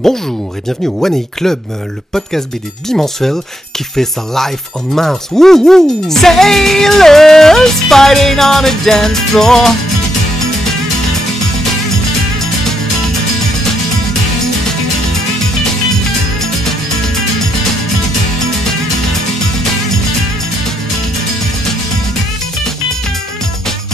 Bonjour et bienvenue au One A Club, le podcast BD bimensuel qui fait sa life on Mars. Wouhou Sailors fighting on a dance floor.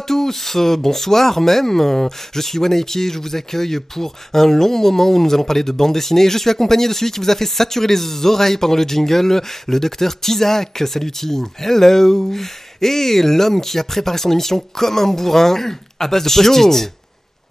À tous, euh, bonsoir même. Euh, Je suis One Pied, je vous accueille pour un long moment où nous allons parler de bande dessinée. Et je suis accompagné de celui qui vous a fait saturer les oreilles pendant le jingle, le docteur Tizak. Salut Ti. Hello. Et l'homme qui a préparé son émission comme un bourrin. À base de post-it.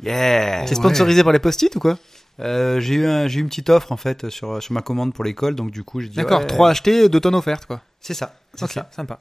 Yeah. T'es sponsorisé par les post-it ou quoi? Euh, j'ai eu un, j'ai eu une petite offre en fait sur sur ma commande pour l'école, donc du coup j'ai dit. D'accord, ouais, 3 achetés, 2 tonnes offertes quoi. C'est ça. C'est Ok, ça. sympa.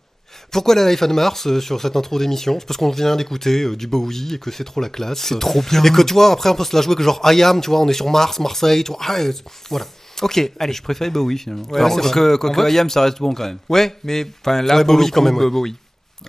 Pourquoi la Life on Mars euh, sur cette intro d'émission? C'est parce qu'on vient d'écouter euh, du Bowie et que c'est trop la classe. Euh, trop bien. Et que tu vois, après on peut se la jouer que genre I am, tu vois, on est sur Mars, Marseille, tu vois. Ah, euh, voilà. Ok, allez. Je préférais Bowie finalement. Ouais, Alors, c'est quoique vrai. quoique On vote IAM ça reste bon quand même. Ouais, mais enfin là Ouais, pour Bowie, le quand coup, même, ouais. euh, Bowie.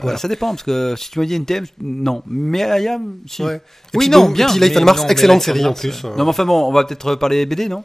Voilà, ça dépend parce que si tu me dis NTM, non. Mais IAM, si. Ouais. Et Oui, puis, non, Bowie- bien, Et puis Life mais on Mars, non, mais excellente Life on série en Mars, plus. euh. Non mais enfin bon, on va peut-être parler BD, non?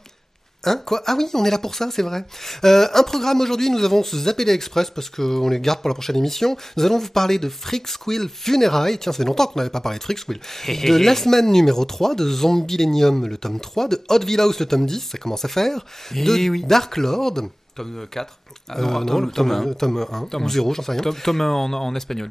Hein Quoi? Ah oui, on est là pour ça, c'est vrai. Euh, un programme aujourd'hui, nous avons zappé les express parce qu'on les garde pour la prochaine émission. Nous allons vous parler de Freak Squill Funérailles. Tiens, ça fait longtemps qu'on n'avait pas parlé de Freak Squill. de Last Man numéro 3, de Zombilenium le tome 3, de Hot House le tome 10, ça commence à faire. Eh de oui. Dark Lord, Tome 4. Ah euh, non, non, tome, le tome, tome 1. euh, tome 1, Tome ou un. 0, j'en sais rien. Tome, tome en, en espagnol.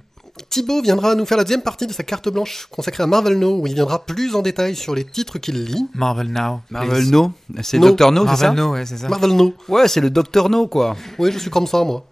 Thibaut viendra nous faire la deuxième partie de sa carte blanche consacrée à Marvel Now, où il viendra plus en détail sur les titres qu'il lit. Marvel Now. Marvel No, c'est No. Doctor No, c'est Marvel ça Now, ouais, c'est ça. Marvel Now. Ouais, c'est le Docteur No quoi. Oui, je suis comme ça, moi.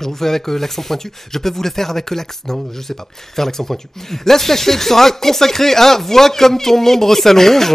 Je vous le fais avec euh, l'accent pointu. Je peux vous le faire avec euh, l'accent... Non, je sais pas. Faire l'accent pointu. La splash page sera consacrée à Vois comme ton nombre s'allonge.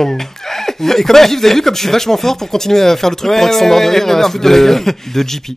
Et comme je dis, vous avez vu comme je suis vachement fort pour continuer à faire le truc Ouais, pour être sans ouais, foutre de la gueule. De, de JP.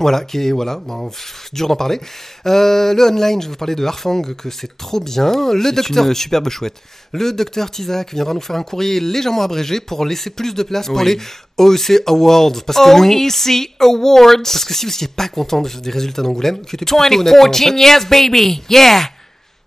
Voilà, qui est, voilà, bon, pff, dur d'en parler. Euh, le online, je vais vous parler de Harfang, que c'est trop bien. Le docteur, une superbe chouette. le docteur Tizak viendra nous faire un courrier légèrement abrégé pour laisser plus de place pour Oui. les OEC Awards. Parce que nous, OEC Awards parce que si vous n'étiez pas content de- des résultats d'Angoulême, qui étaient plutôt honnêtes, hein, en 2014, fait, yes, baby, yeah.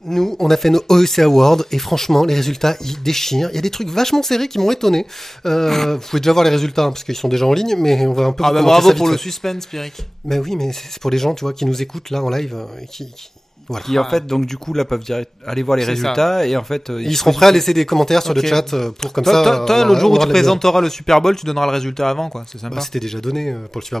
Nous, on a fait nos OEC Awards et franchement, les résultats, ils déchirent. Il y a des trucs vachement serrés qui m'ont étonné. Euh, vous pouvez déjà voir les résultats hein, parce qu'ils sont déjà en ligne, mais on va un peu. Ah bah bravo pour le suspense, Pierrick. Mais oui, mais c'est pour les gens, tu vois, qui nous écoutent là en live, euh, et qui, qui- voilà. Qui en fait donc du coup là peuvent direct aller voir les résultats et en fait euh, Ils seront prêts à laisser des commentaires sur le chat pour comme Toi, ça. toi, toi, on l'autre aura- jour où tu présenteras le Super Bowl, tu donneras le résultat avant, quoi. C'est sympa. C'était déjà donné pour le Super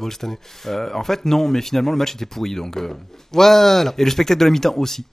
Bowl cette année. Euh, en fait non, mais finalement le match était pourri donc. euh, Voilà. Et le spectacle de la mi-temps aussi.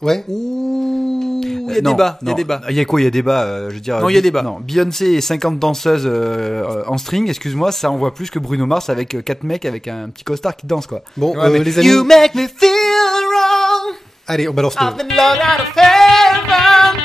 Ouais. Ouh, il y a Euh, débat, il y a débat. Il y a quoi Il y a débat. euh, je veux dire. Non, il y a Bi- débat. Non, Beyoncé et 50 danseuses euh, euh, en string. Excuse-moi, ça envoie plus que Bruno Mars avec euh, quatre mecs avec un petit costard qui danse quoi. Bon, Ouais, euh, mais- les amis, You make me feel wrong. allez, on balance le. I've been locked out of heaven.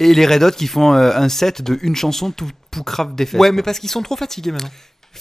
Et les Red Hot qui font euh, un set de une chanson tout poucrave des fesses. Ouais, mais parce qu'ils sont trop fatigués maintenant.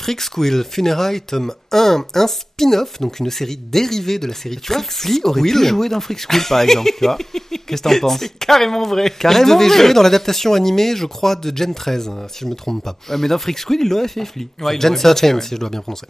Freak Squill Funeral tome 1, un spin-off, donc une série dérivée de la série Tu vois, Freak Flea aurait pu jouer dans Freak School par exemple, tu vois. Qu'est-ce que t'en penses C'est carrément vrai. Il Carrément. devait ouais. jouer dans l'adaptation animée, je crois, de Gen 13, euh, si je me trompe pas. Ouais, mais dans Freak School, il l'aurait fait, Flea. Ouais, il Gen aurait 13, pu, si je dois bien prononcer.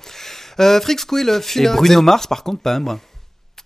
Euh, Freak Squill Et Funeral... Bruno Mars, par contre, pas un brin.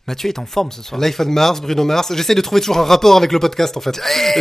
Mathieu est en forme ce soir. L'iPhone Mars, Bruno Mars. J'essaie de trouver toujours un rapport avec le podcast, en fait.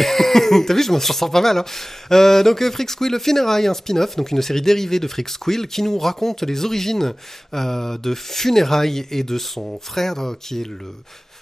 T'as vu, je m'en sors pas mal. Hein. Euh, donc, euh, Freak Squill un spin-off, donc une série dérivée de Freak Squill, qui nous raconte les origines euh, de Funeral et de son frère, euh, qui est le,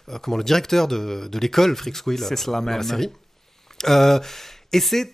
euh, comment, le directeur de, de l'école Freak Squill C'est cela dans la même. série. Euh, et c'est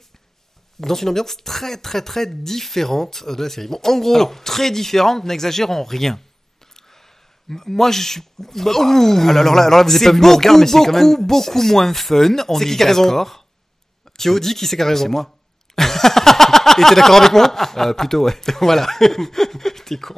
dans une ambiance très très très différente de la série. Bon, en gros, Alors, très différente, n'exagérons rien. Moi, je suis. Alors, alors là, alors là, vous êtes C'est pas venu beaucoup, au regard, mais c'est beaucoup, quand même. beaucoup moins fun. On C'est est qui qui a raison. Thio dit qui c'est qui a C'est raison. moi. Et t'es d'accord avec moi Euh, plutôt, ouais. Voilà. T'es con.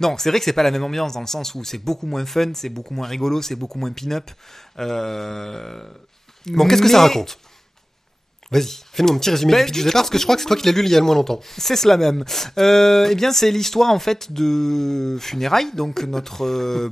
Non, c'est vrai que c'est pas la même ambiance dans le sens où c'est beaucoup moins fun, c'est beaucoup moins rigolo, c'est beaucoup moins pin-up. Euh... Bon, qu'est-ce que ça raconte Vas-y, fais-nous un petit résumé Ben, du pitch de départ, parce que je crois que c'est toi qui l'as lu il y a le moins longtemps. C'est cela même. Euh, eh bien, c'est l'histoire en fait de Funérailles, donc notre euh,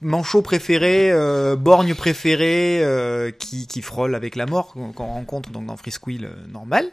manchot préféré, euh, borgne préféré, euh, qui, qui frôle avec la mort qu'on rencontre donc dans Free euh, normal,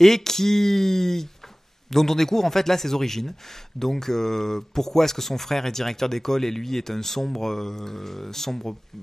et qui dont on découvre en fait là ses origines. Donc pourquoi est-ce que son frère est directeur d'école et lui est un sombre sombre hum,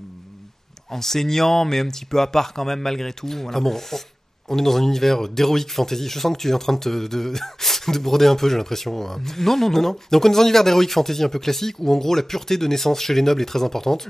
enseignant, mais un petit peu à part quand même malgré tout. Voilà. Ah bon, on- est dans un univers d'héroïque fantasy. Je sens que tu es en train de, te- de, de broder un peu, j'ai l'impression. euh. Non, non, non, Non, non. Donc on est dans un univers d'héroïque fantasy un peu classique, où en gros la pureté de naissance chez les nobles est très importante.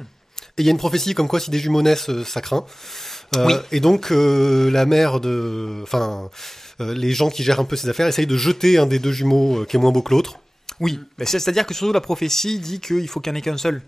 Et il y a une prophétie comme quoi si des jumeaux naissent, euh, ça craint. Euh, Oui. Et donc euh, la mère de... Enfin, euh, les gens qui gèrent un peu ces affaires essayent de jeter un des deux jumeaux qui est moins beau que l'autre. Oui, c'est-à-dire que surtout la prophétie dit qu'il faut qu'il n'y en ait qu'un seul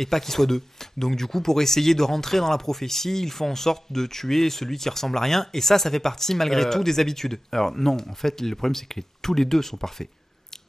et pas qu'il soit deux. Donc du coup, pour essayer de rentrer dans la prophétie, ils font en sorte de tuer celui qui ressemble à rien et ça, ça fait partie malgré Euh, tout des habitudes. Alors non, en fait, le problème c'est que tous les deux sont parfaits.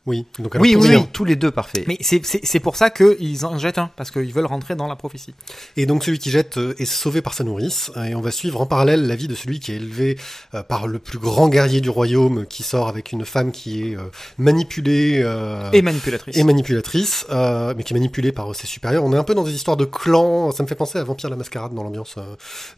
Oui. Donc Oui, oui, oui. Tous les deux parfaits. Mais c'est- c'est c'est pour ça qu'ils en jettent un parce qu'ils veulent rentrer dans la prophétie. Et donc celui qui jette euh, est sauvé par sa nourrice, euh, et on va suivre en parallèle la vie de celui qui est élevé euh, par le plus grand guerrier du royaume, qui sort avec une femme qui est manipulée euh, Et manipulatrice. et manipulatrice, euh, mais qui est manipulée par ses supérieurs. On est un peu dans des histoires de clans, ça me fait penser à Vampire la Mascarade dans l'ambiance, euh,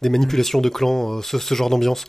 des manipulations de clans, euh, ce, ce genre d'ambiance.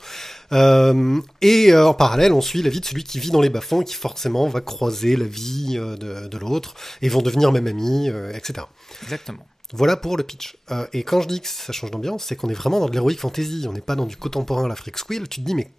Euh, et euh, en parallèle, on suit la vie de celui qui vit dans les bas-fonds et qui forcément va croiser la vie euh, de, de l'autre, et vont devenir même amis, euh, etc. Exactement. Voilà pour le pitch. Euh, et quand je dis que ça change d'ambiance, c'est qu'on est vraiment dans de l'heroic fantasy. On n'est pas dans du contemporain à la Freak Squill. Tu te dis, mais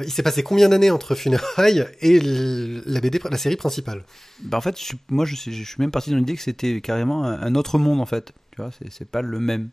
euh, il s'est passé combien d'années entre Funérailles et la BD, la série principale? Bah, en fait, je moi je suis, je suis même parti dans l'idée que c'était carrément un, un autre monde en fait. Tu vois, c'est pas le même.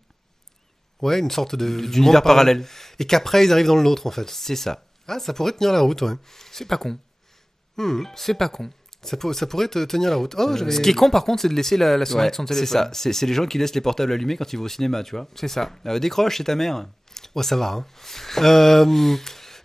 Ouais, une sorte de monde D'univers parallèle. Et qu'après ils arrivent dans l'autre en fait. C'est ça. Ah, ça pourrait tenir la route, ouais. C'est pas con. Hmm. C'est pas con. Ça, pour- ça pourrait te tenir la route. Oh, Euh, j'avais- Ce qui est con par contre, c'est de laisser la, la Ouais, sonnette de son c'est téléphone. ça. C'est c'est les gens qui laissent les portables allumés quand ils vont au cinéma, tu vois. C'est ça. Euh, décroche, c'est ta mère. Ouais, ça va. Hein. Euh,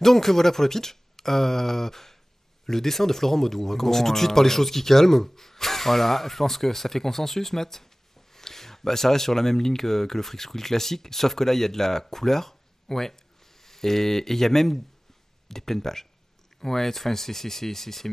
donc voilà pour le pitch. Euh, le dessin de Florent Maudou. On va commencer Bon, tout de suite par les choses qui calment. Voilà, je pense que ça fait consensus, Matt. Bah, ça reste sur la même ligne que, que le Freak School classique, sauf que là il y a de la couleur Ouais. et et il y a même des pleines pages. Ouais, enfin, c'est c'est c'est c'est c'est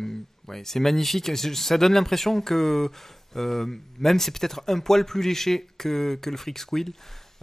ouais, c'est magnifique. Ça donne l'impression que euh, même c'est peut-être un poil plus léché que que le Freak Squill,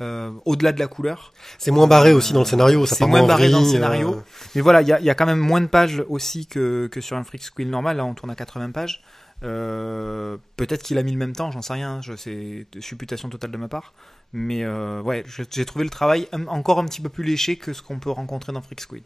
euh, au-delà de la couleur. C'est moins barré aussi dans le scénario. Ça C'est moins barré dans le scénario. euh, Mais voilà, il y a, il y a quand même moins de pages aussi que que sur un Freak Squill normal. Là, on tourne à 80 pages. Euh, peut-être qu'il a mis le même temps, j'en sais rien. Je c'est supputation totale de ma part. Mais euh, ouais, j'ai trouvé le travail encore un petit peu plus léché que ce qu'on peut rencontrer dans Freak Squill.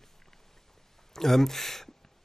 Euh,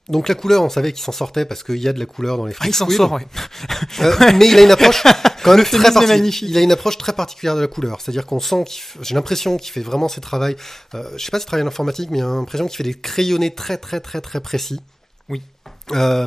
donc la couleur, on savait qu'il s'en sortait parce qu'il y a de la couleur dans les Ah, Freak il s'en sort, ouais. Euh, mais il a une approche quand même très magnifique. Il a une approche très particulière de la couleur. C'est-à-dire qu'on sent qu'il, f- j'ai l'impression qu'il fait vraiment ses travaux. Euh, je sais pas s'il travaille en informatique, mais il a l'impression qu'il fait des crayonnés très très très très précis. Oui. Euh,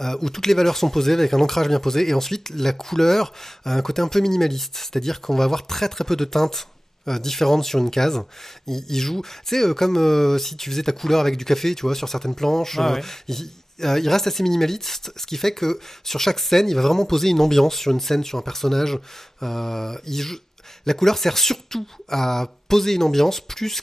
euh, où toutes les valeurs sont posées avec un ancrage bien posé et ensuite la couleur a un côté un peu minimaliste c'est-à-dire qu'on va avoir très très peu de teintes euh, différentes sur une case il, il joue tu sais euh, comme si tu faisais ta couleur avec du café tu vois sur certaines planches Ah ouais. il, euh, il reste assez minimaliste, ce qui fait que sur chaque scène, il va vraiment poser une ambiance sur une scène, sur un personnage. Euh, il joue- La couleur sert surtout à poser une ambiance plus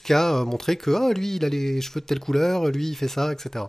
qu'à euh, montrer que ah lui il a les cheveux de telle couleur, lui il fait ça, etc.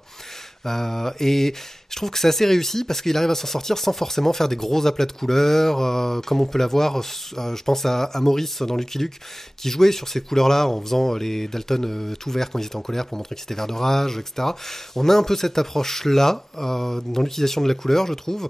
Euh, et je trouve que c'est assez réussi parce qu'il arrive à s'en sortir sans forcément faire des gros aplats de couleurs, euh, comme on peut l'avoir. euh, je pense à, à Maurice dans Lucky Luke qui jouait sur ces couleurs-là en faisant euh, les Dalton tout verts quand ils étaient en colère pour montrer qu'ils étaient verts de rage, etc. On a un peu cette approche-là dans l'utilisation de la couleur, je trouve,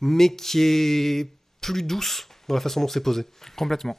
mais qui est plus douce dans la façon dont c'est posé. Complètement.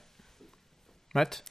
Matt?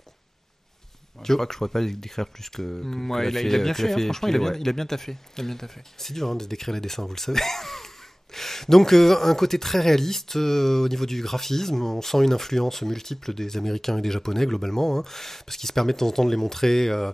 Je crois que je pourrais pas les décrire plus que. ouais, il, a, il a bien fait, hein, franchement, il a bien, ouais. il a bien taffé. Il a bien taffé. C'est dur hein, de décrire les dessins, vous le savez. Donc euh, un côté très réaliste euh, au niveau du graphisme, on sent une influence multiple des Américains et des Japonais globalement, hein, parce qu'ils se permettent de temps en temps de les montrer. euh,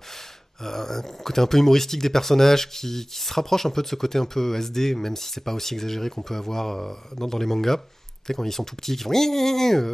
euh, un côté un peu humoristique des personnages qui, qui se rapproche un peu de ce côté un peu SD, même si c'est pas aussi exagéré qu'on peut avoir euh, dans, dans les mangas. Tu sais, quand ils sont tout petits, qui font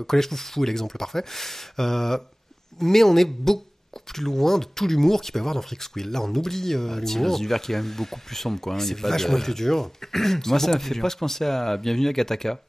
Collège Foufou est l'exemple parfait. Euh, mais on est beaucoup plus loin de tout l'humour qu'il peut y avoir dans Freak Squill. Là, on oublie euh, Ah, C'est l'humour. un univers qui est quand même beaucoup plus sombre, quoi. hein, C'est de- vachement plus dur. Moi, C'est ça me fait presque penser à Bienvenue à Gataka.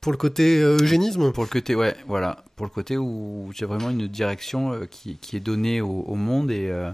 Pour le côté euh, eugénisme Pour le côté, ouais, voilà. Pour le côté où tu as vraiment une direction euh, qui, qui est donnée au, au monde et, euh,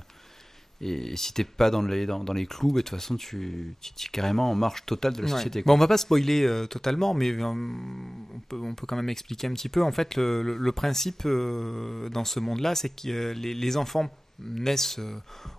Et si t'es pas dans les, dans, dans les clous, bah, de toute façon, tu, tu, tu es carrément en marche totale de la Ouais. société. quoi. Bon, on va pas spoiler euh, totalement, mais euh, on, peut, on peut quand même expliquer un petit peu. En fait, le, le- le principe euh, dans ce monde-là, c'est que les, les enfants naissent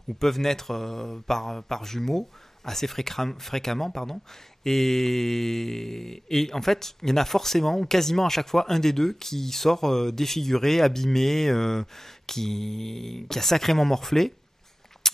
ou peuvent naître par, par jumeaux assez fréquem- fréquemment, pardon. Et, et en fait, il y en a forcément, ou quasiment à chaque fois, un des deux qui sort défiguré, abîmé, qui, qui a sacrément morflé.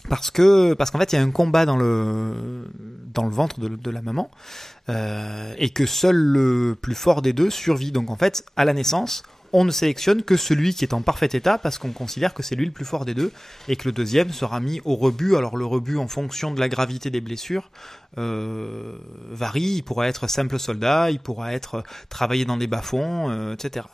Parce que parce qu'en fait il y a un combat dans le dans le ventre de, la maman euh, et que seul le plus fort des deux survit. Donc en fait à la naissance on ne sélectionne que celui qui est en parfait état parce qu'on considère que c'est lui le plus fort des deux et que le deuxième sera mis au rebut. Alors le rebut en fonction de la gravité des blessures euh, varie. Il pourra être simple soldat, il pourra être travaillé dans des bas-fonds, euh, etc.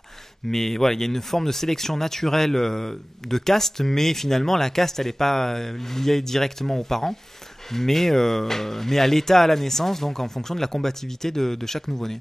Mais voilà, il y a une forme de sélection naturelle euh, de caste, mais finalement la caste elle n'est pas euh, liée directement aux parents, mais, euh, mais à l'état à la naissance, donc en fonction de la combativité de, de chaque nouveau-né.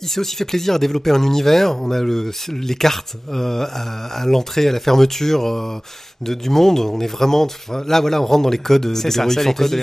Il s'est aussi fait plaisir à développer un univers. On a le, les cartes euh, à, à l'entrée, à la fermeture euh, de, du monde. On est vraiment là, voilà, on rentre dans les codes de codes Fantasy,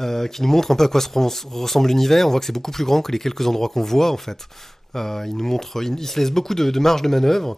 euh, qui nous montrent un peu à quoi se res- ressemble l'univers. On voit que c'est beaucoup plus grand que les quelques endroits qu'on voit en fait. Euh, il nous montre, il, il se laisse beaucoup de, de marge de manœuvre.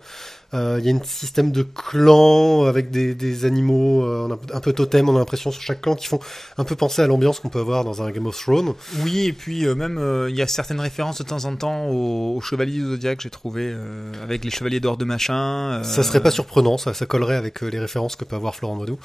Euh, il y a un système de clans avec des, des animaux euh, un peu- totem, on a l'impression sur chaque clan qui font un peu penser à l'ambiance qu'on peut avoir dans un Game of Thrones. Oui, et puis euh, même euh, il y a certaines références de temps en temps aux, aux chevaliers du zodiaque, j'ai trouvé euh, avec les chevaliers d'or de machin. Ça serait pas surprenant, ça, ça collerait avec les références que peut avoir Florent Modou.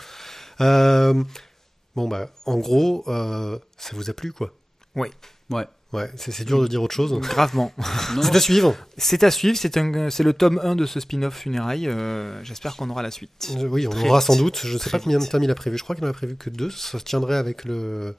Euh, bon bah, en gros, euh, ça vous a plu quoi Oui. Ouais. Ouais, c'est c'est dur de dire autre chose. Gravement. Non, C'est à suivre. C'est à suivre, c'est un, c'est le tome 1 de ce spin-off funérailles. euh, J'espère qu'on aura la suite. Euh, Oui, on Très aura sans doute. Je sais Très pas combien de temps il a prévu. Je crois qu'il en a prévu que deux. Ça se tiendrait avec le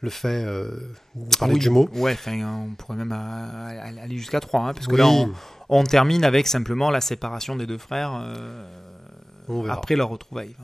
le fait euh, de parler Oui. de jumeaux. Ouais, enfin, on pourrait même à- aller jusqu'à 3, hein, parce que Oui, là, on, on termine avec simplement la séparation des deux frères euh, on verra. après leur retrouvaille.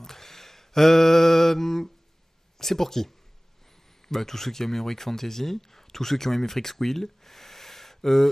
Euh, c'est pour qui? Bah, tous ceux qui aiment Heroic Fantasy, tous ceux qui ont aimé Freak Squill. Euh,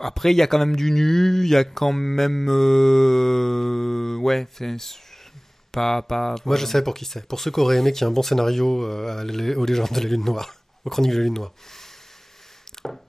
après, il y a quand même du nu, il y a quand même. euh, ouais, c'est pas. pas Moi, je sais pour qui c'est. Pour ceux qui auraient aimé qu'il y ait un bon scénario euh, aux légendes de la Lune Noire, aux chroniques de la Lune Noire.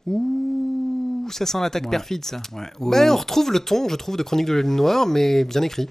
Ouh, ça sent l'attaque Ouais. perfide, ça. Ouais. Ou- Ben, on retrouve le ton, je trouve, de Chroniques de la Lune Noire, mais bien écrit.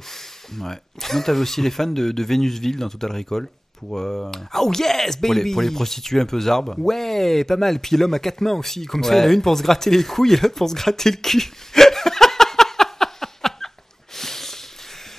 ouais. Sinon, t'avais aussi les fans de, de Vénusville dans Total Recall pour, euh, Oh yes, pour, baby les, pour les prostituées un peu zarbes. Ouais, pas mal. Puis l'homme a quatre mains aussi. Comme ça, il y en a une pour se gratter les couilles et l'autre pour se gratter le cul.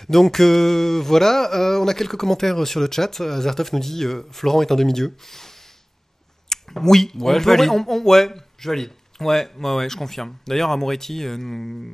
Donc euh, voilà, euh, on a quelques commentaires sur le chat. Azertov nous dit euh, Florent est un demi-dieu. Oui, Ouais, on je peut- valide. on- on- ouais, Je valide. Ouais, ouais, ouais, je confirme. D'ailleurs, Amoretti euh, nous,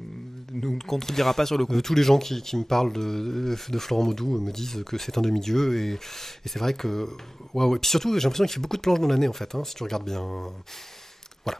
nous contredira pas sur le coup. Euh, tous les gens qui, qui me parlent de, de Florent Maudou euh, me disent que c'est un demi-dieu et, et c'est vrai que waouh. Et puis surtout, j'ai l'impression qu'il fait beaucoup de planches dans l'année en fait. Hein, si tu regardes bien,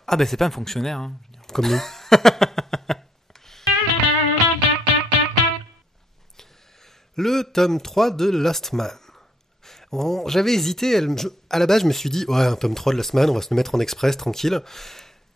Ah ben c'est pas un fonctionnaire. Hein. comme nous. Le tome 3 de Last Man. Bon, J'avais hésité, elle- je- à la base je me suis dit, ouais, un tome 3 de Last Man, on va se le mettre en express, tranquille.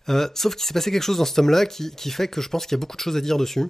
Euh, sauf qu'il s'est passé quelque chose dans ce tome-là qui, qui fait que je pense qu'il y a beaucoup de choses à dire dessus.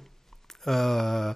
Euh,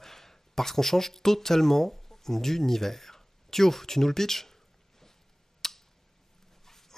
parce qu'on change totalement d'univers. Thio, tu nous le pitch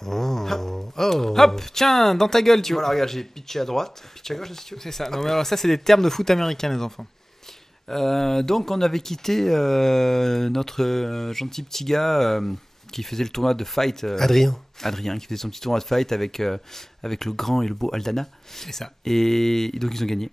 Oh. Oh. Hop, tiens, dans ta gueule, tu vois. Voilà, regarde, j'ai pitché à droite, pitché à gauche si tu veux. C'est ça. Non, mais alors ça, c'est des termes de foot américain, les enfants. Euh, donc on avait quitté euh, notre euh, gentil petit gars euh, qui faisait le tournoi de fight, euh, Adrien. Adrien, qui faisait son petit tournoi de fight avec, euh, avec le grand et le beau Aldana. C'est ça. Et donc ils ont gagné.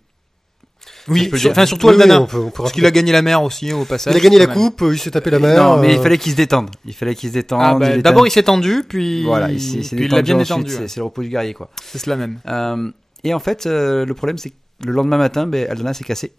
Oui, sur- enfin surtout Oui, oui, Aldana. on peut- on peut parce qu'il a gagné la mer aussi au passage. Il a gagné la coupe, il s'est tapé la mer. non, mais il euh, fallait qu'il se détende. Il fallait qu'il se détende. Ah, bah, D'abord, il s'est tendu, puis, Voilà, il s'est détendu bien ensuite, étendu. c'est- ouais. C'est le repos du guerrier, quoi. C'est cela même. Euh, et en fait, euh, le problème, c'est que le lendemain matin, ben, Aldana s'est cassé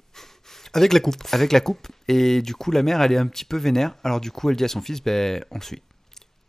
Avec la coupe. avec la coupe. Et du coup, la mère, elle est un petit peu vénère. Alors, du coup, elle dit à son fils, ben, on le suit.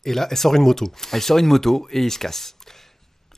Et là, elle sort une moto. Elle sort une moto et il se casse.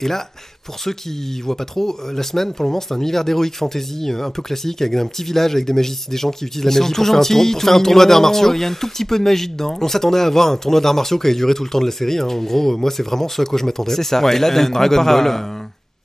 Et là, pour ceux qui voient pas trop, euh, la semaine, pour le moment, c'est un univers d'héroïque fantasy euh, un peu classique, avec un petit village avec des magiciens, des gens qui utilisent la Ils magie pour faire un, gentils, tour- pour tout faire un tournoi d'arts martiaux. Il y a un tout petit peu de magie dedans. On s'attendait à avoir un tournoi d'arts martiaux qui avait duré tout le temps de la série. hein. En gros, euh, moi, c'est vraiment ce à quoi je m'attendais. C'est ça. Ouais, et là, d'un Dragon Ball.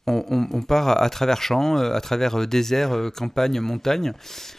On, on- on part à, à travers champs, euh, à travers euh, déserts, euh, campagnes, montagnes,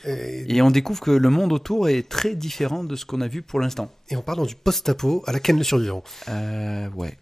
Et, et on découvre que le monde autour est très différent de ce qu'on a vu pour l'instant. et on part dans du post-apo à la canne le survivant. Euh, ouais.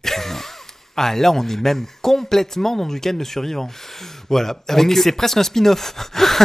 Ah là, on est même complètement dans du Ken le survivant. Voilà. C'est presque un spin-off.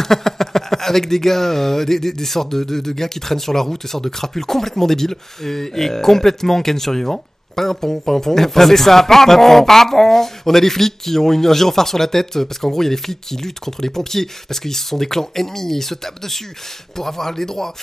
avec des gars, euh, des, des, des sortes de, de, de gars qui traînent sur la route, des sortes de crapules complètement débiles. Et, et Euh. complètement Ken survivant. Pimpon, pimpon. C'est ça. Pardon, pardon. On a des flics qui ont une- un gyrophare sur la tête, euh, parce qu'en gros, il y a des flics qui luttent contre les pompiers, parce qu'ils sont des clans ennemis et ils se tapent dessus pour avoir les droits.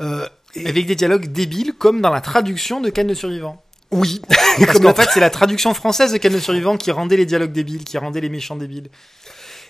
Euh, et- Avec des dialogues débiles, comme dans la traduction de Ken le survivant. oui. Parce qu'en fait, c'est la traduction française de Ken le survivant qui rendait les dialogues débiles, qui rendait les méchants débiles.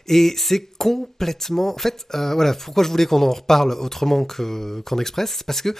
Et c'est complètement. En fait, euh, voilà, pourquoi je voulais qu'on en reparle autrement que qu'en express, c'est parce que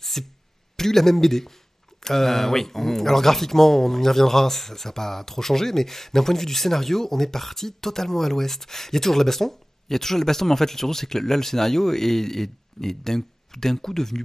c'est plus la même BD. Euh, Euh, oui, on- Alors graphiquement, on y reviendra, ça n'a pas trop changé, mais d'un point de vue du scénario, on est parti totalement à l'ouest. Il y a toujours la baston, Il y a toujours le baston, mais en fait, surtout, c'est que là, le scénario est, est, est d'un d'un coup devenu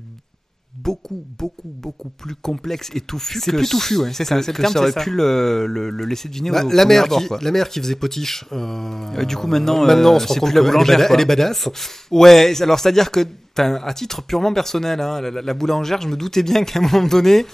beaucoup, beaucoup, beaucoup plus complexe et touffu C'est que plus touffu, ouais, c'est ça, que- c'est le que terme, ça aurait c'est ça. pu le, le, le laisser deviner Bah, au la mère abord, qui, quoi. la mère qui faisait potiche. euh, Euh, du coup, maintenant, maintenant, euh, on se rend c'est compte la qu'elle est elle est badass. Ouais, alors c'est-à-dire que, enfin, à titre purement personnel, hein, la, la- la boulangère, je me doutais bien qu'à un moment donné,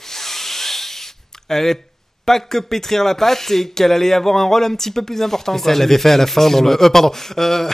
elle allait pas que pétrir la pâte et qu'elle allait avoir un rôle un petit peu plus important. Et quoi. ça, elle l'avait fait à la fin dans le. Euh, pardon. Euh,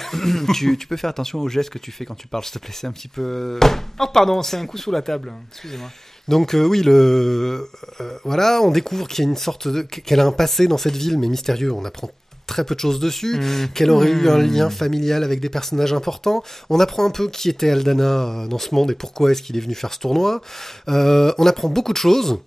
tu, tu peux faire attention aux gestes que tu fais quand tu parles, s'il te plaît. C'est un petit peu. Oh pardon, c'est un coup sous la table. Excusez-moi. Donc euh, oui, le euh, voilà, on découvre qu'il y a une sorte de qu'elle a un passé dans cette ville, mais mystérieux. On apprend très peu de choses dessus. Hmm. Qu'elle aurait eu un Hmm. lien familial avec des personnages importants. On apprend un peu qui était Aldana euh, dans ce monde et pourquoi est-ce qu'il est venu faire ce tournoi. Euh, on apprend beaucoup de choses.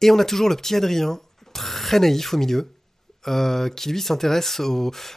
Et on a toujours le petit Adrien, très naïf au milieu, euh, qui lui s'intéresse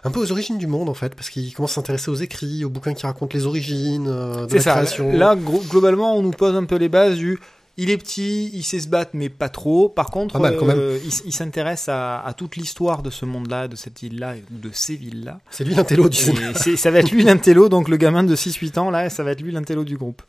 un peu aux origines du monde en fait, parce qu'il commence à s'intéresser aux écrits, aux bouquins qui racontent les origines euh, de C'est la ça. création. Là, globalement, on nous pose un peu les bases du. Il est petit, il sait se battre, mais pas trop. Par contre, mal, euh, il, s'intéresse à, à toute l'histoire de ce monde-là, de cette île-là, ou de ces villes-là. C'est lui l'intello du c'est- ça va être lui l'intello, donc le gamin de 6-8 ans, là, ça va être lui l'intello du groupe.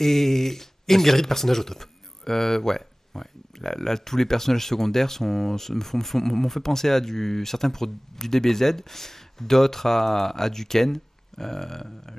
Et, et une galerie de personnages au top. Euh, ouais. Ouais. Là, là, tous les personnages secondaires sont, m'ont fait penser à du. Certains pour du DBZ, d'autres à, à du Ken. Euh,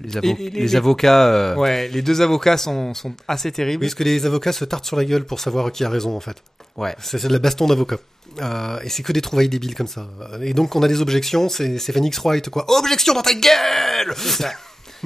les, avo- Et- et les- les les- avocats. euh, Ouais, les deux avocats sont, sont assez terribles. Oui, parce que les avocats se tartent sur la gueule pour savoir qui a raison en fait. ouais. C'est c'est de la baston d'avocats. Euh, et c'est que des trouvailles débiles comme ça. Et donc on a des objections, c'est c'est Phoenix Wright quoi. Objection dans ta gueule ça.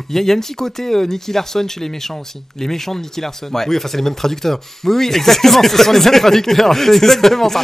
Il y, a- il y a un petit côté euh, Nicky Larson chez les méchants aussi. Les méchants de Nicky Larson. Ouais. Oui, enfin c'est les mêmes traducteurs. Oui, oui, exactement, ce sont les mêmes traducteurs. C'est exactement ça.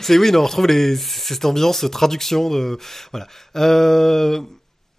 C'est oui, non, on retrouve les, c'est cette ambiance traduction de, voilà. Euh,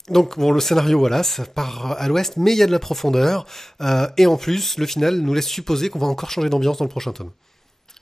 donc bon, le scénario, voilà, ça part à l'ouest, mais il y a de la profondeur. Euh, et en plus, le final nous laisse supposer qu'on va encore changer d'ambiance dans le prochain tome.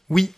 Oui.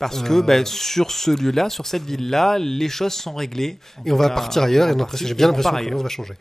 Parce que Euh. bah, sur ce lieu-là, sur cette ville-là, les choses sont réglées. Et on va partir ailleurs. Et j'ai bien l'impression que l'ambiance va changer.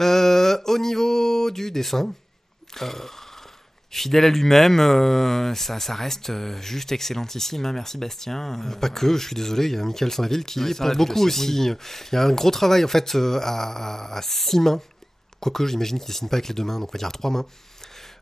Euh, au niveau du dessin, Fidèle à lui-même, euh, ça, ça reste euh, juste excellentissime. Hein, merci Bastien. Euh, Pas que, je suis désolé, il y a Michael Sanlaville qui Ouais, porte beaucoup aussi. Il y a un gros travail en fait euh, à, à, à six mains, quoique j'imagine qu'il dessine pas avec les deux mains, donc on va dire à trois mains.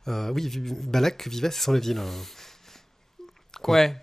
Euh, oui, Balak, Vives et Sanlaville. euh. Quoi Ouais.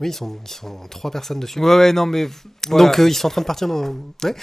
Oui, ils sont, ils sont trois personnes dessus. Ouais, ouais, non, mais. voilà. Donc euh, ils sont en train de partir dans. Ouais.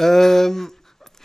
Euh,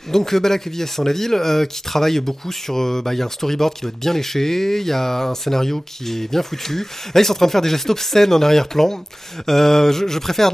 donc euh, Balak Vives sans la ville, euh, qui travaille beaucoup sur. bah, il y a un storyboard qui doit être bien léché, il y a un scénario qui est bien foutu. Là, ils sont en train de faire des gestes obscènes en arrière-plan. Je, je préfère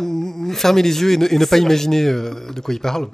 fermer les yeux et ne, et ne pas imaginer de quoi ils parlent.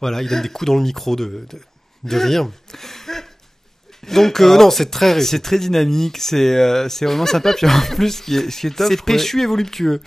Voilà, il donne des coups dans le micro de, de, de rire. Donc euh, Alors, non, c'est très. C'est très dynamique, c'est euh, c'est vraiment sympa. Puis en plus, ce qui est, ce qui est top, c'est péchu et voluptueux.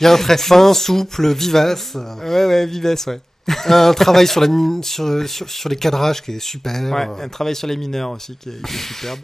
Il y a un trait fin, souple, vivace. Ouais, ouais, Vives, ouais. un travail sur, la, sur, sur, sur les cadrages qui est super. Ouais, un travail sur les mineurs aussi qui est, qui est superbe.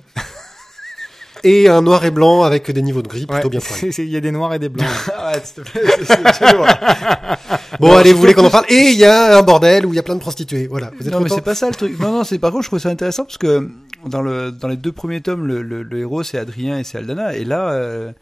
Et un noir et blanc avec des niveaux de gris plutôt Ouais, bien c'est- Il y a des noirs et des blancs. Arrête, s'il te plaît. c'est-. Bon, Non, allez, vous voulez qu'on en parle Et il y a un bordel où il y a plein de prostituées. Voilà. Vous êtes non, mais c'est pas ça le truc. Non, non, c'est par contre, je trouve ça intéressant parce que dans le dans les deux premiers tomes, le, le, le héros c'est Adrien et c'est Aldana, et là, euh,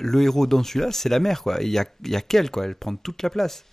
le héros dans celui-là, c'est la mère, quoi. Et Il y a il y a qu'elle, quoi. Elle prend toute la place.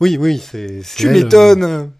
Oui, oui, c'est. tu m'étonnes.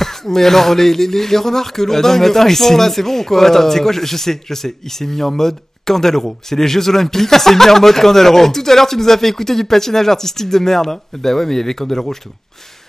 Euh. Mais alors, les, les, les, remarques lourdingues, il franchement, s'est là, c'est bon, quoi. Ouais, attends, tu sais quoi, je, je sais, je sais. Il s'est mis en mode Candeloro. C'est les Jeux Olympiques, c'est mis en mode Candeloro. Tout à l'heure, tu nous as fait écouter du patinage artistique de merde. hein. bah ouais, mais il y avait Candeloro, je trouve.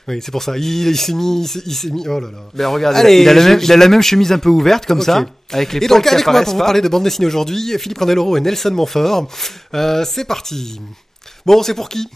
Oui, c'est pour ça. Il, il s'est mis, il s'est- il s'est mis. Oh là là. Ben regarde, Allez, il, a la je- même, je- il a la même chemise un peu ouverte comme ça, avec les Et donc avec moi pour vous parler de bande dessinée aujourd'hui, Philippe Candeloro et Nelson Montfort. Euh, c'est parti. Bon, c'est pour qui?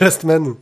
Last Man.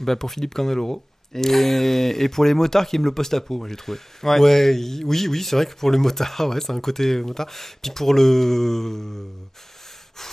Bah, pour Philippe Candeloro. Et, et pour les motards qui aiment le post-apo, moi j'ai trouvé. Ouais. Ouais, oui, oui, c'est vrai que pour le motard, ouais, c'est un côté motard. Puis pour le,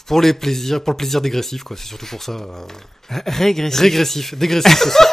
pour les plaisirs, pour le plaisir dégressif, quoi. C'est surtout pour ça. euh, Régressif. Régressif, dégressif aussi.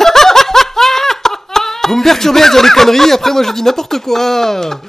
Vous me perturbez à dire des conneries, après moi je dis n'importe quoi.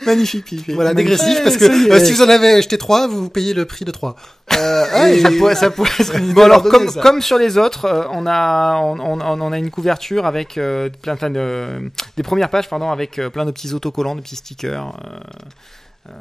Magnifique. Voilà, dégressif, parce ça y que euh, si vous en avez acheté trois, vous payez le prix de trois. Ah, Et- ça, pourrait, ça pourrait être Bon alors comme ça. comme sur les autres, euh, on a on, on, on a une couverture avec euh, plein plein de des premières pages pardon avec euh, plein de petits autocollants, de petits stickers euh,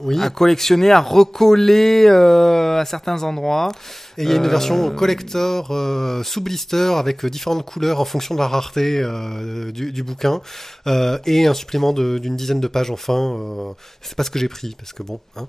Oui. à collectionner, à recoller euh, à certains endroits. Et il y a une Euh, version collector euh, sous blister avec euh, différentes couleurs en fonction de la rareté euh, du, du bouquin euh, et un supplément d'une dizaine de pages enfin. Euh, c'est pas ce que j'ai pris parce que bon, hein,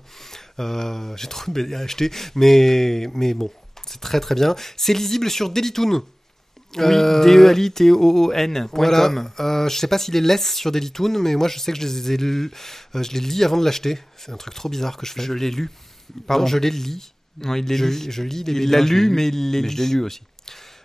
euh, j'ai trop de BD à acheter, mais mais bon, c'est très très bien. C'est lisible sur Dailytoon. Oui, Euh, D E L I T O O N. Voilà. Euh, je sais pas s'il est laisse sur Dailytoon, mais moi je sais que je les ai, lu- euh, je les lis avant de l'acheter. C'est un truc trop bizarre que je fais. Je l'ai lu. Pardon. Non, je les lis. Non, il Je, lu. je lis les Il l'a lu, mais il les Mais je l'ai lu aussi.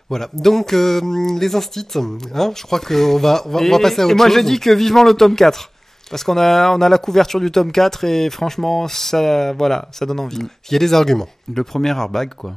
Voilà. Donc euh, les instits, hein, je crois qu'on va, on va, on va Et, passer à autre et moi chose. je dis que vivement le tome 4. Parce qu'on a, on a la couverture du tome 4 et franchement, ça, voilà, ça donne envie. Mm. Il y a des arguments. Le premier airbag, quoi.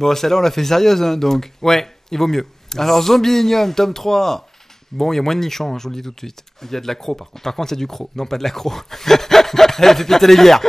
Bon, celle-là, on l'a fait sérieuse, hein, donc. Ouais, il vaut mieux. Alors, Zombienium, tome 3. Bon, il y a moins de nichons, hein, je vous le dis tout de suite. Il y a de la croc, par contre. Par contre, c'est du croc. Non, pas de l'accro. Elle fait péter les bières.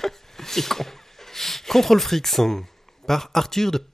C'est con. Control Freaks par Arthur de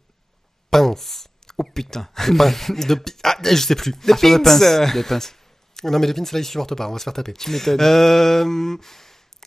Pince. Oh putain. De Pin- de Pi- ah, je sais plus. De Arthur de Pince. pince. De pince. Non mais les pins là ils supportent pas, on va se faire taper. Tu m'étonnes. Euh,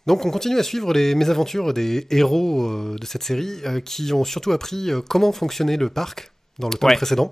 donc on continue à suivre les mésaventures des héros euh, de cette série euh, qui ont surtout appris euh, comment fonctionnait le parc dans le tome Ouais. précédent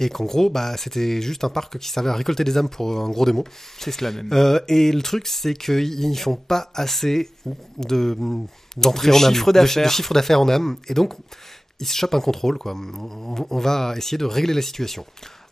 et qu'en gros bah c'était juste un parc qui servait à récolter des âmes pour un gros démon. C'est cela même. Euh, et le truc, c'est qu'ils font pas assez de d'entrée De en âme, chiffre de- d'affaires. de, chiffre d'affaires en âme, et donc ils se chopent un contrôle. Quoi. On, on va essayer de régler la situation.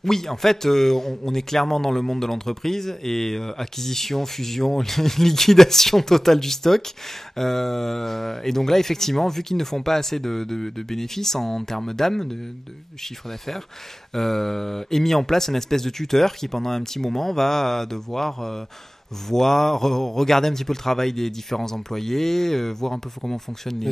Oui, en fait, euh, on, on est clairement dans le monde de l'entreprise et euh, acquisition, fusion, liquidation totale du stock. Euh, et donc là, effectivement, vu qu'ils ne font pas assez de, bénéfices en, termes d'âme, de, de chiffre d'affaires, euh, est mis en place une espèce de tuteur qui, pendant un petit moment, va devoir euh, voir, re- regarder un petit peu le travail des différents employés, euh, voir un peu comment fonctionnent les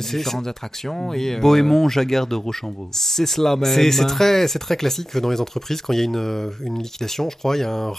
différentes attractions. Et, euh, Bohémond, Jagard de Rochambeau. C'est cela même. C'est très, c'est très classique dans les entreprises quand il y a une, euh, une liquidation. Je crois il y a un,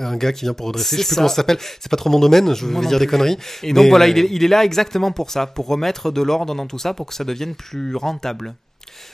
un gars qui vient pour redresser. Je sais plus comment ça s'appelle. C'est pas trop mon domaine. Je Moi vais dire des conneries. Et donc voilà, euh, il est, il est là exactement pour ça, pour remettre de l'ordre dans tout ça, pour que ça devienne plus rentable.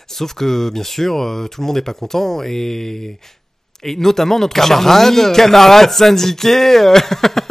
Sauf que bien sûr, euh, tout le monde n'est pas content et Et notamment notre Camarade. cher ami, camarade syndiqué. euh,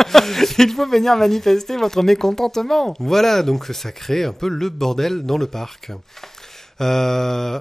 il faut venir manifester votre mécontentement. Voilà, donc ça crée un peu le bordel dans le parc. Euh,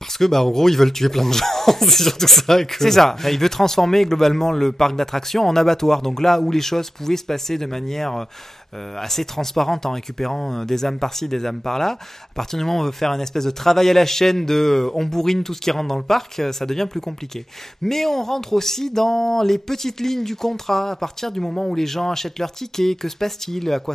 parce que, bah, en gros, ils veulent tuer plein de gens, c'est surtout ça. que- C'est ça. Il veut transformer globalement le parc d'attractions en abattoir. Donc là où les choses pouvaient se passer de manière euh, assez transparente en récupérant euh, des âmes par-ci, des âmes par-là, à partir du moment où on veut faire une espèce de travail à la chaîne de euh, on bourrine tout ce qui rentre dans le parc, euh, ça devient plus compliqué. Mais on rentre aussi dans les petites lignes du contrat. À partir du moment où les gens achètent leur ticket, que se passe-t-il, à quoi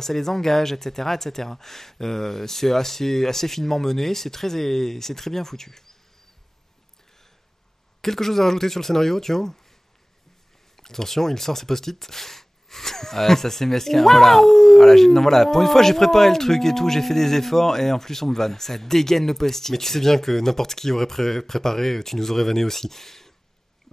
ça les engage, etc., etc. Euh, c'est assez finement mené. C'est très bien foutu. Quelque chose à rajouter sur le scénario, tu Attention, il sort ses post-it. Ah, ça c'est mesquin. Voilà. Voilà, j'ai- non, voilà. Pour une fois, j'ai préparé le truc et tout, j'ai fait des efforts et en plus on me vanne. Ça dégaine le post-it. Mais tu sais bien que n'importe qui aurait pré- préparé, tu nous aurais vanné aussi.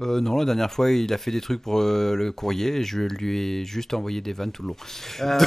Euh, non, la dernière fois, il a fait des trucs pour euh, le courrier et je lui ai juste envoyé des vannes tout le long. Euh,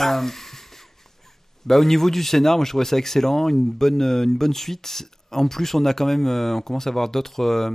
bah, au niveau du scénar, moi je trouvais ça excellent, une bonne, une bonne suite. En plus, on a quand même, euh, on commence à avoir d'autres, euh,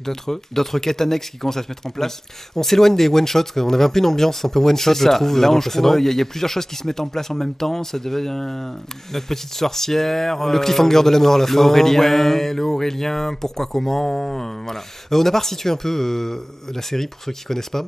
D'autres D'autres quêtes annexes qui commencent à se mettre en place. On s'éloigne des one shots. On avait un peu une ambiance un peu one shot, C'est je ça. trouve. Là, il y, a- il y a plusieurs choses qui se mettent en place en même temps. Ça devait. euh, Notre petite sorcière. Le euh, cliffhanger de la mort à la le fin. Aurélien. Ouais, le Aurélien, pourquoi, comment, euh, voilà. Euh, on a pas resitué un peu euh, la série pour ceux qui connaissent pas.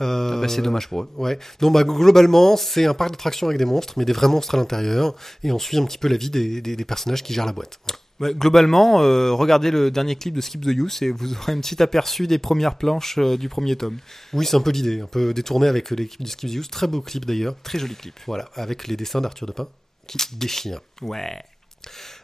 Euh, ah bah, c'est dommage pour eux. Ouais. Donc bah, globalement, c'est un parc d'attractions avec des monstres, mais des vrais monstres à l'intérieur, et on suit un petit peu la vie des, des, des personnages qui gèrent la boîte. Voilà. Ouais, globalement, euh, regardez le dernier clip de Skip the Use et vous aurez un petit aperçu des premières planches euh, du premier tome. Oui, c'est un peu l'idée, un peu détourné avec l'équipe du Skip the Use. Très beau clip d'ailleurs. Très joli clip. Voilà, avec les dessins d'Arthur Depin qui déchirent. Ouais.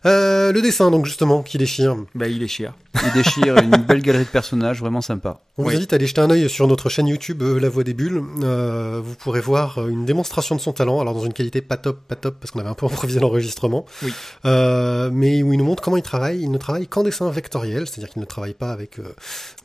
Euh, le dessin, donc justement, qui déchire. Bah, il est chier. Ils déchirent une belle galerie de personnages, vraiment sympa. On Oui. vous invite à aller jeter un œil sur notre chaîne YouTube euh, La Voix des Bulles. Euh, vous pourrez voir une démonstration de son talent, alors dans une qualité pas top, pas top, parce qu'on avait un peu improvisé l'enregistrement. Oui. Euh, mais où il nous montre comment il travaille. Il ne travaille qu'en dessin vectoriel, c'est-à-dire qu'il ne travaille pas avec euh,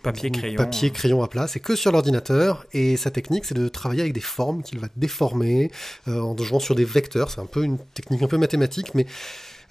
Papier, crayon. papier, crayon à plat, c'est que sur l'ordinateur. Et sa technique, c'est de travailler avec des formes qu'il va déformer euh, en jouant sur des vecteurs. C'est un peu une technique un peu mathématique, mais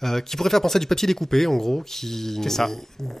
euh, qui pourrait faire penser à du papier découpé, en gros, qui, C'est ça.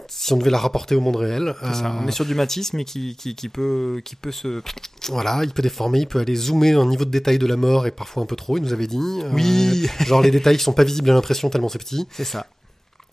si on devait la rapporter au monde réel. C'est ça. Euh, On est sur du Matisse, mais qui, qui, qui peut, qui peut se. Voilà, il peut déformer, il peut aller zoomer un niveau de détail de la mort et parfois un peu trop, il nous avait dit. Euh, Oui. genre les détails qui sont pas visibles à l'impression tellement c'est petit. C'est ça.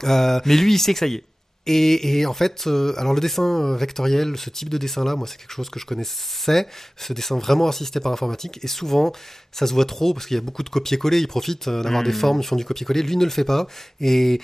Euh, Mais lui, il sait que ça y est. et, et en fait, euh, alors le dessin euh, vectoriel, ce type de dessin-là, moi c'est quelque chose que je connaissais, ce dessin vraiment assisté par informatique, et souvent ça se voit trop parce qu'il y a beaucoup de copier-coller, ils profitent euh, d'avoir des formes, ils font du copier-coller, lui ne le fait pas, et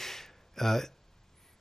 euh,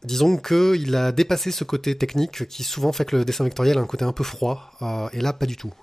disons que il a dépassé ce côté technique qui souvent fait que le dessin vectoriel a un côté un peu froid, et là pas du tout.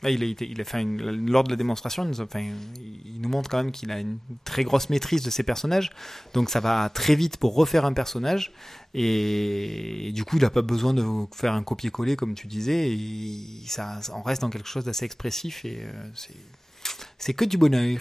Là, il a été, il a fait une, lors de la démonstration, il nous, a- enfin, il nous montre quand même qu'il a une très grosse maîtrise de ses personnages. Donc ça va très vite pour refaire un personnage. Et, du coup, il n'a pas besoin de faire un copier-coller comme tu disais. Et ça, on reste dans quelque chose d'assez expressif et euh, c'est, que du bonheur.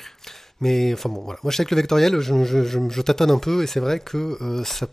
Mais enfin bon, voilà. Moi, je sais que le vectoriel, je, je, je, je tâtonne un peu, et c'est vrai que euh, ça,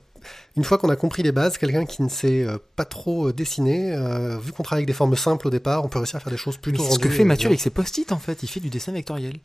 une fois qu'on a compris les bases, quelqu'un qui ne sait euh, pas trop euh, dessiner, euh, vu qu'on travaille avec des formes simples au départ, on peut réussir à faire des choses plutôt c'est ce que fait Mathieu avec ses post-it en fait. Il fait du dessin vectoriel.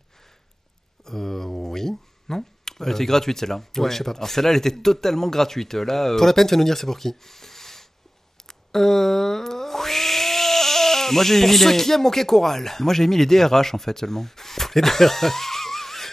Euh, oui. Elle était gratuite celle-là. Ouais, Ouais. je sais pas. Alors celle-là, elle était totalement gratuite. Là, euh, Pour la peine, tu vas nous dire c'est pour qui. moi j'ai Pour mis ceux les, qui aiment Moquet Choral. moi j'ai mis les DRH en fait seulement.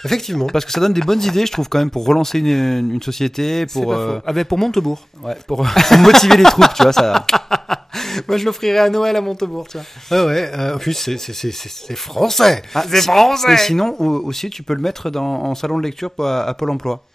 Effectivement. Parce que ça donne des bonnes idées, je trouve quand même pour relancer une, une société, C'est pour pas euh, faux. Ah ben, pour Montebourg. ouais, pour, pour motiver les troupes, tu vois ça. Moi, je l'offrirai à Noël à Montebourg, tu vois. Ah ouais, euh, en plus, c'est, c'est, c'est, c'est, c'est français. c'est français Et sinon au- aussi tu peux le mettre dans, en salon de lecture pour- à, à Pôle Emploi.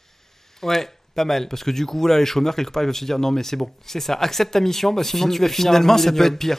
Ouais, pas mal. Parce que du coup là les chômeurs quelque part ils peuvent se dire non mais c'est bon. C'est ça. Accepte ta mission, bah, sinon Fin- tu vas finir finalement ça peut être pire.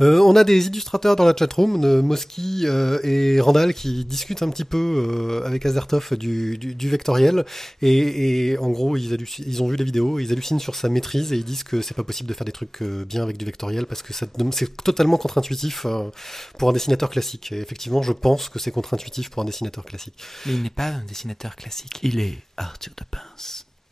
Euh, on a des illustrateurs dans la chatroom, de Moski euh, et Randall, qui discutent un petit peu euh, avec Azertov du, du, du vectoriel. Et, et en gros, ils, ils ont vu la vidéo, ils hallucinent sur sa maîtrise et ils disent que c'est pas possible de faire des trucs euh, bien avec du vectoriel parce que c'est totalement contre-intuitif euh, pour un dessinateur classique. Et effectivement, je pense que c'est contre-intuitif pour un dessinateur classique. Mais il n'est pas un dessinateur classique. Il est Arthur de Pince.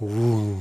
Ouh.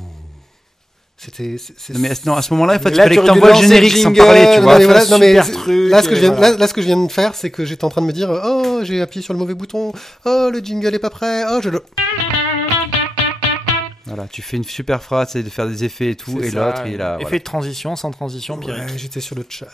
C'était. Non mais non à ce moment-là il fallait tu que t'envoies le générique sans parler tu non, vois. mais voilà, non, mais truc, là, ce que je viens, voilà. là, là, ce que je viens de faire, c'est que j'étais en train de me dire, oh, j'ai appuyé sur le mauvais bouton, oh, le jingle est pas prêt, oh, je le. Voilà, tu fais une super phrase, c'est de faire des effets et tout, et l'autre il a. Effet voilà. de transition, sans transition. Ouais, j'étais sur le chat.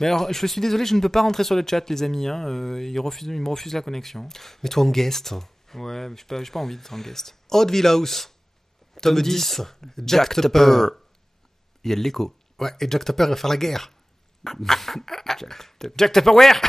Mais alors, je suis désolé, je ne peux pas rentrer sur le chat, les amis. Hein. euh, ils, refusent, ils me refusent la connexion. Mets-toi en guest. Ouais, mais j'ai pas, j'ai pas envie d'être en guest. Oddville House. Tome Tome 10. Jack, Tupper. Il y a de l'écho. Ouais, et Jack Tupper va faire la guerre. Jack Tupperware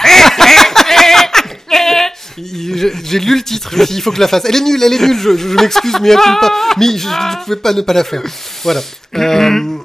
J'ai j'ai lu le titre, je me suis dit, il faut que je la fasse. Elle est nulle, elle est nulle, je, je, je m'excuse, mais elle pas. Mais je ne pouvais pas ne pas la faire. Voilà. Euh...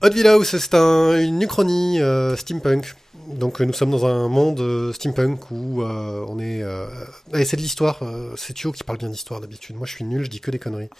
Oddville House, c'est un, une uchronie euh, steampunk. Donc euh, nous sommes dans un monde euh, steampunk où euh, on est... Euh... allez, c'est de l'histoire, euh, c'est Thio qui parle bien d'histoire d'habitude. Moi je suis nul, je dis que des conneries.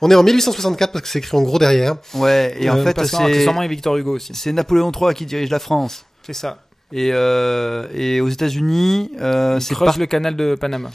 On est en 1864 parce que c'est écrit en gros derrière. Ouais, et en Euh, fait c'est Victor Hugo aussi. c'est Napoléon III qui dirige la France. C'est ça. Et, euh, et aux États-Unis, euh, Il c'est par... le canal de Panama.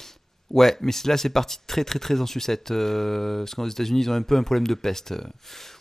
Ouais, mais c'est- là c'est parti très très très en sucette. euh, parce qu'aux États-Unis ils ont un peu un problème de peste.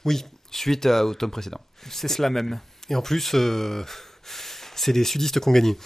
Oui. Suite à- au tome précédent. C'est cela même. Et en plus, euh, c'est les sudistes qui ont gagné.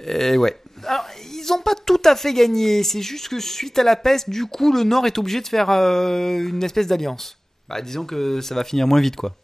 Et ouais. Alors, ils ont pas tout à fait gagné. C'est juste que suite à la peste, du coup, le Nord est obligé de faire euh, une espèce d'alliance. Bah, disons que ça va finir moins vite, quoi.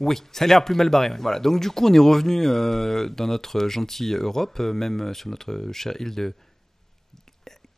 Oui, ça a l'air plus mal barré. ouais. Voilà, donc du coup, on est revenu euh, dans notre gentille Europe, euh, même sur notre chère île de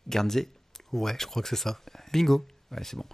Guernsey. Ouais, je crois que c'est ça. Bingo. Ouais, c'est bon.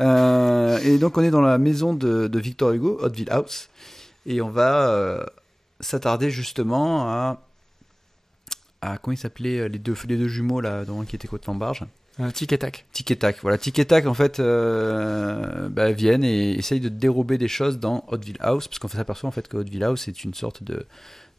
Euh, et donc, on est dans la maison de, de Victor Hugo, Hauteville House, et on va euh, s'attarder justement à. à comment ils s'appelaient les deux, les deux jumeaux là, dont un qui était côte Lambarge Un tic et tac. Tic et Tac. Voilà, Tic et Tac, en fait, euh, bah, viennent et essayent de dérober des choses dans Hauteville House, parce qu'on s'aperçoit en fait que Hauteville House est une sorte de,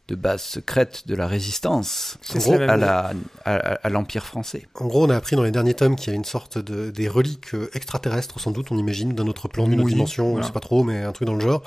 de base secrète de la résistance gros, à la- à- à l'Empire français. En gros, on a appris dans les derniers tomes qu'il y a une sorte de des reliques euh, extraterrestres, sans doute, on imagine, d'un autre plan, d'une autre dimension, on voilà. sait pas trop, mais un truc dans le genre.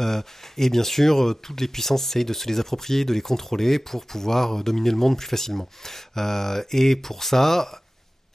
Euh, et bien sûr, euh, toutes les puissances essayent de se les approprier, de les contrôler pour pouvoir dominer le monde plus facilement. Euh, et pour ça,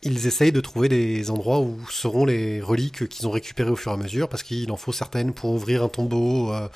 ils essayent de trouver des endroits où seront les reliques qu'ils ont récupérées au fur et à mesure, parce qu'il en faut certaines pour ouvrir un tombeau. euh,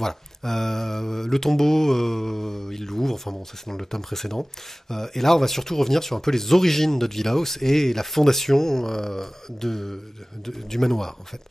voilà. Euh, le tombeau, euh, il l'ouvre, enfin bon, ça c'est dans le tome précédent. Euh, et là, on va surtout revenir sur un peu les origines d'Hauteville House et la fondation euh, de, de- du manoir, en fait.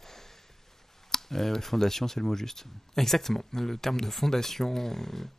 Euh, fondation, c'est le mot juste. Exactement. Le terme de fondation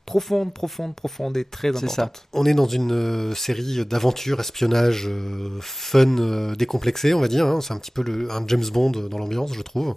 profonde, profonde, profonde et très C'est importante. On est dans une série d'aventures, espionnage, fun, décomplexé, on va dire. hein. C'est un petit peu le, un James Bond dans l'ambiance, je trouve.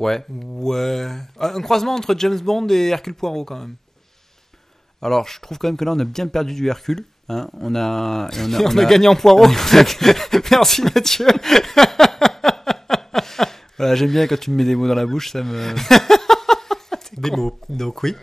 Ouais. Ouais. Un croisement entre James Bond et Hercule Poirot quand même. Alors, je trouve quand même que là, on a bien perdu du Hercule. hein. On a, et on a, on, a, gagné en Poirot. Merci Mathieu. Voilà, j'aime bien quand tu me mets des mots dans la bouche, ça me. Des mots. Donc oui.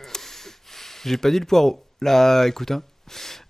J'ai pas dit le poireau. Là, écoute, hein.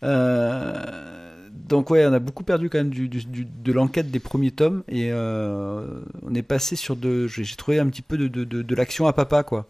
Euh, donc ouais, on a beaucoup perdu quand même du, du- du- de l'enquête des premiers tomes et euh, on est passé sur de, j'ai trouvé un petit peu de, de, de, de l'action à papa quoi.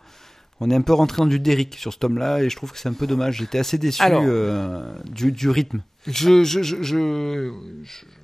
On est un peu rentré dans du Derrick sur ce tome-là et je trouve que c'est un peu dommage. J'étais assez déçu Alors. euh, du, du rythme. Je, je, je,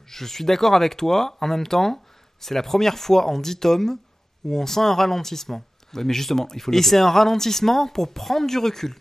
je, suis d'accord avec toi. En même temps, c'est la première fois en 10 tomes où on sent un ralentissement. Ouais, mais justement, il faut le Et c'est un ralentissement pour prendre du recul.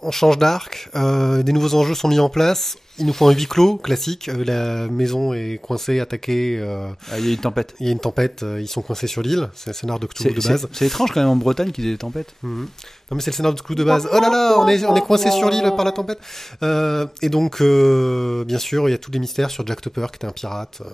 On change d'arc, euh, des nouveaux enjeux sont mis en place. Il nous faut un huis clos classique. Euh, la maison est coincée, attaquée. euh, Ah, Il y a une tempête. il y a une tempête. euh, ils sont coincés sur l'île. C'est le scénar de Cthulhu de base. c'est étrange quand même en Bretagne qu'ils aient des tempêtes. Mhm. Non mais c'est le scénario de Clou de base. Oh là là, on est on est coincé sur l'île par la tempête. Euh, et donc euh, bien sûr il y a tous les mystères sur Jack Topper qui était un pirate, euh,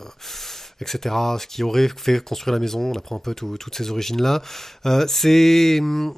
etc. Ce qui aurait fait construire la maison. On apprend un peu tout- toutes ces origines là. Euh, c'est hum,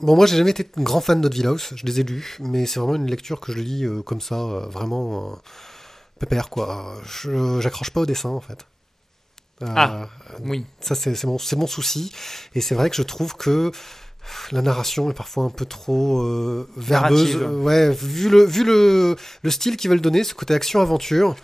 bon moi j'ai jamais été un grand fan d'Hauteville House. Je les ai lus, mais c'est vraiment une lecture que je lis euh, comme ça, euh, vraiment euh, pépère quoi. J'accroche pas au dessin en fait. Euh, Ah. Oui. ça, c'est mon, mon souci. Et c'est vrai que je trouve que la narration est parfois un peu trop euh, verbeuse. Ouais, vu le, vu le, le style qu'ils veulent donner, ce côté action-aventure.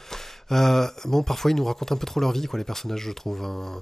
Euh, bon, parfois ils nous racontent un peu trop leur vie, quoi, les personnages, je trouve. hein.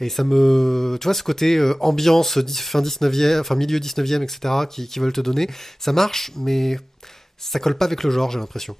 Et ça me, tu vois, ce côté euh, ambiance fin 19e, enfin milieu 19e, etc., qui, qui veulent te donner, ça marche, mais ça colle pas avec le genre, j'ai l'impression.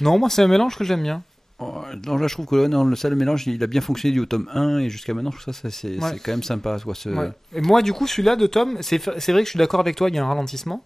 Non, moi, c'est un mélange que j'aime bien. Oh, non, là, je trouve que là, non, le, ça, le mélange, il a bien fonctionné du au tome 1 et jusqu'à maintenant, je trouve ça, ça, c'est Ouais. quand même sympa. Quoi, ce... Ouais. Et moi, du coup, celui-là de Tom, c'est c'est vrai que je suis d'accord avec toi, il y a un ralentissement.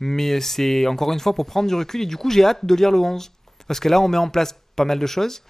Mais c'est encore une fois pour prendre du recul. Et du coup, j'ai hâte de lire le 11. Parce que là, on met en place pas mal de choses.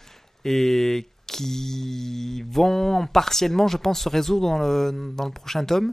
Et qui vont partiellement, je pense, se résoudre dans le, dans le prochain tome.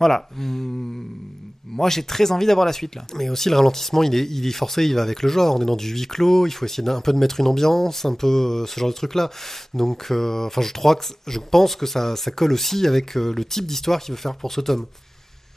Voilà. Hum, moi, j'ai très envie d'avoir la suite là. Mais aussi le ralentissement, il est, il est forcé, il va avec le genre. On est dans du huis clos, il faut essayer un peu de mettre une ambiance, un peu euh, ce genre de truc là. Donc, euh, enfin, je crois que je pense que ça, ça colle aussi avec euh, le type d'histoire qu'il veut faire pour ce tome.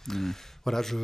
Mm. Voilà, je,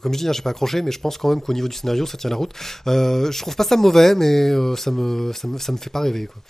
comme je dis, hein, j'ai pas accroché, mais je pense quand même qu'au niveau du scénario, ça tient la route. Euh, je trouve pas ça mauvais, mais ça me, ça me, ça me fait pas rêver, quoi.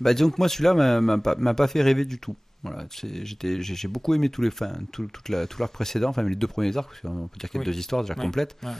Bah disons que moi celui-là m'a- m'a pas, m'a pas fait rêver du tout. Voilà, c'est- j'étais, j'ai, j'ai beaucoup aimé tous les, enfin, tout, toute la, tout l'arc précédent, enfin les deux premiers arcs, parce qu'on peut dire qu'il y a Oui. deux histoires déjà Ouais. complètes. Ouais.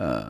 Euh,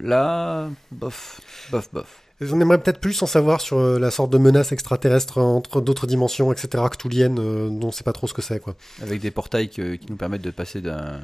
là, bof, bof, bof. On aimerait peut-être plus en savoir sur euh, la sorte de menace extraterrestre entre d'autres dimensions, etc., cthulhiennes, euh, dont on sait pas trop ce que c'est, quoi. Avec des portails que- qui nous permettent de passer d'un,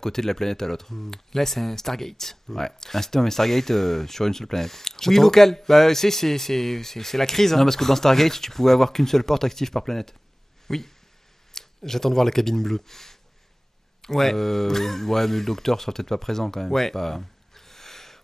côté de la planète à l'autre. Là, c'est un Stargate. Mm. Ouais. Un système Stargate euh, sur une seule planète. Oui, local. Bah, c'est la crise. hein. Non, parce que dans Stargate, tu pouvais avoir qu'une seule porte active par planète. J'attends de voir la cabine bleue. Ouais. Euh, ouais, mais le docteur sera peut-être pas présent quand même. Ouais. Pas...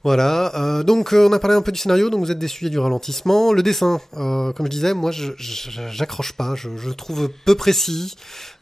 Voilà. euh, donc euh, on a parlé un peu du scénario, donc vous êtes y a du ralentissement. Le dessin, euh, comme je disais, moi j'accroche pas, je, trouve peu précis,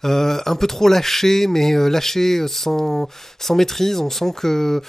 euh, un peu trop lâché, mais euh, lâché sans sans maîtrise. On sent que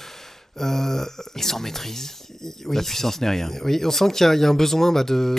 euh, Et sans maîtrise. Oui, La puissance n'est rien. Oui, on sent qu'il y, a- il y a un besoin bah, de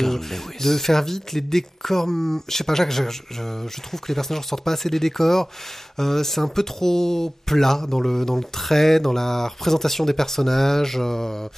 de faire vite les décors je sais pas Jacques je, je, je trouve que les personnages ressortent pas assez des décors. Euh, c'est un peu trop plat dans le dans le trait dans la représentation des personnages euh,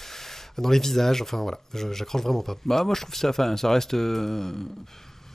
dans les visages enfin voilà. J'accroche vraiment pas. Bah, moi je trouve ça, enfin, ça reste euh,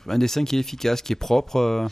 un dessin qui est efficace, qui est propre,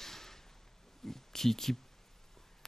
qui, qui,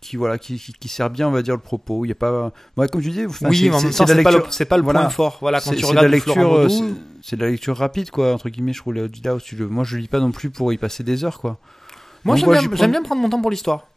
qui, voilà, qui, qui, qui sert bien, on va dire, le propos. Il y a pas, ouais, comme je disais, enfin, Oui, c'est- pas, le- pas le voilà. point fort. Voilà, quand tu regardes la lecture, euh, c'est- de la lecture rapide, quoi, entre guillemets, je trouve, House. Tu le- Moi, je lis pas non plus pour y passer des heures, quoi. Moi, j'aime bien, prends- bien prendre mon temps pour l'histoire.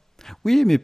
Oui, mais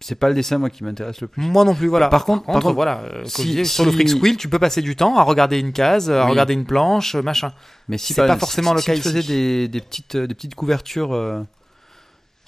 c'est pas le dessin, moi, qui m'intéresse le plus. Moi non plus, voilà. Par contre- par contre, voilà, euh, si- disais, sur le si- Freak Squill, tu peux passer du temps à regarder une case, à Oui. regarder une planche, machin. Mais si C'est pas forcément si- le si cas tu faisais des, des petites, euh, des petites couvertures,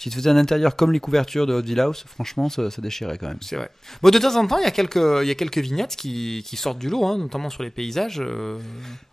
si tu faisais un intérieur comme les couvertures de Hot House, franchement, ça, ça déchirait quand même. C'est vrai. Bon, de temps en temps, il y a quelques, il y a quelques vignettes qui, qui sortent du lot, hein, notamment sur les paysages. euh.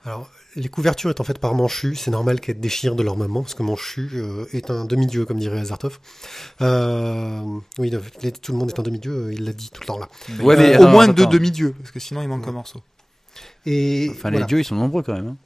alors les couvertures étant faites par Manchu c'est normal qu'elles déchirent de leur maman parce que Manchu euh, est un demi-dieu comme dirait Azartov euh, oui tout le monde est un demi-dieu il l'a dit tout le temps là Ouais, mais au moins attends, deux demi-dieux, parce que sinon il manque un morceau. et Enfin, voilà. les dieux, ils sont nombreux quand même. hein.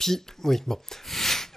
Puis, oui, bon.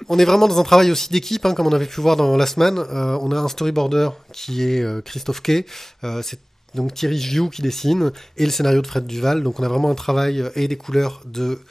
On est vraiment dans un travail aussi d'équipe, hein, comme on avait pu voir dans la semaine. Euh, on a un storyboarder qui est euh, Christophe Kay. Euh, c'est donc Thierry Giou qui dessine et le scénario de Fred Duval. Donc on a vraiment un travail euh, et des couleurs de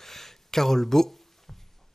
Carole Beau.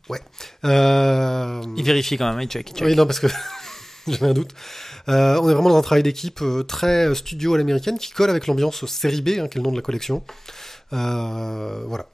Ouais. Il vérifie quand même, il check, il check. Oui, non, parce que j'avais un doute. Euh, on est vraiment dans un travail d'équipe euh, très studio à l'américaine qui colle avec l'ambiance série B, hein, qui est le nom de la collection. Euh, voilà.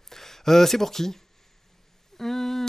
C'est pour qui? Euh,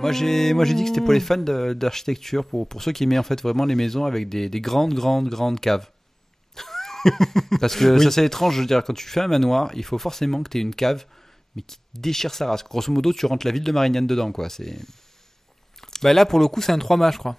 moi, j'ai, moi, j'ai dit que c'était pour les fans de- d'architecture, pour, pour ceux qui aimaient en fait vraiment les maisons avec des, des grandes, grandes, grandes caves. Parce que Oui. ça, c'est étrange. Je veux dire, quand tu fais un manoir, il faut forcément que tu aies une cave, mais qui déchire sa race. Grosso modo, tu rentres la ville de Marignane dedans, quoi. C'est. Bah là, pour le coup, c'est un 3 mâts, je crois.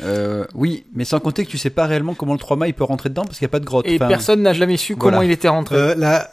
Euh, oui, mais sans compter que tu sais pas réellement comment le 3 mâts il peut rentrer dedans parce qu'il n'y a pas de grotte. Et Enfin, personne n'a jamais su comment voilà. il était rentré. Euh, la, euh,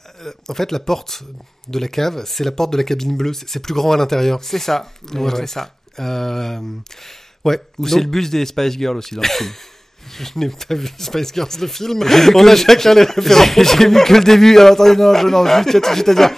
En fait, la porte de la cave, c'est la porte de la cabine bleue. C'est plus grand à l'intérieur. C'est ça. Ouais, c'est ça. Euh... Ouais. Ou Donc, c'est le bus des Spice Girls aussi dans le film. Je n'ai pas vu Spice Girls le film. On a chacun les références. J'ai vu que le début. Alors attendez, non, je, non, juste, juste, juste à dire,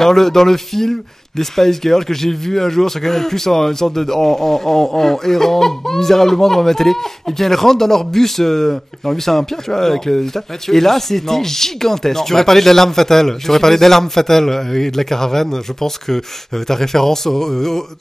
dans le dans le film des Spice Girls que j'ai vu un jour sur Canal Plus en une sorte de en, en, en, en errant misérablement devant ma télé, et bien elles rentrent dans leur bus, euh, dans le bus à un pierre, tu vois, Non. avec le. Mathieu, Et là, c'était gigantesque. Non. Tu aurais parlé de l'alarme fatale. je Tu aurais parlé d'alarme fatale euh, et de la caravane. Je pense que euh, ta référence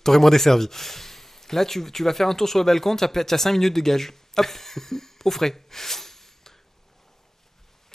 t'aurait moins desservi. Là, tu, tu vas faire un tour sur le balcon, tu as, 5 minutes de gage. Hop, au frais.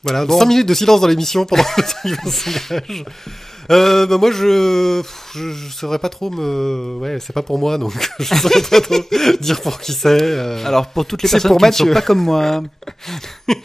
Voilà, Bon. 5 minutes de silence dans l'émission pendant que s'engage. Euh, bah moi je, je je saurais pas trop me ouais c'est pas pour moi donc je saurais pas trop dire pour qui c'est euh. Alors pour toutes les personnes pour qui ne sont pas comme moi,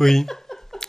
oui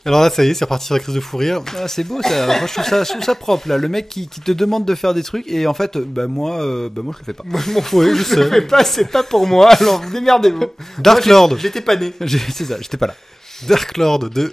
alors là ça y est c'est reparti sur la crise de fou rire ah, c'est beau ça. Moi, je trouve ça, je trouve ça propre là. Le mec qui, qui te demande de faire des trucs et en fait, bah moi, euh, bah moi je le fais pas. Moi, je m'en fous. oui je Je sais fais pas, c'est pas pour moi, alors vous démerdez-vous. Dark Moi, Lord J'étais pas né. J'ai- C'est ça, j'étais pas là. Dark Lord de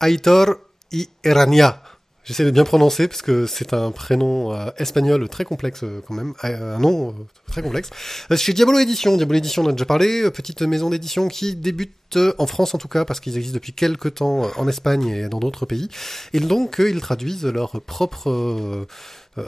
Aitor y Erania. J'essaie de bien prononcer parce que c'est un prénom euh, espagnol très complexe euh, quand même, Euh, un nom très complexe. Chez Diabolo Édition, Diabolo Édition on a déjà parlé, petite maison d'édition qui débute en France en tout cas parce qu'ils existent depuis quelques temps en Espagne et dans d'autres pays. Et donc ils traduisent leur propre euh, euh,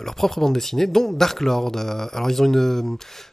leur propre bande dessinée, dont Dark Lord. Euh, alors ils ont une euh,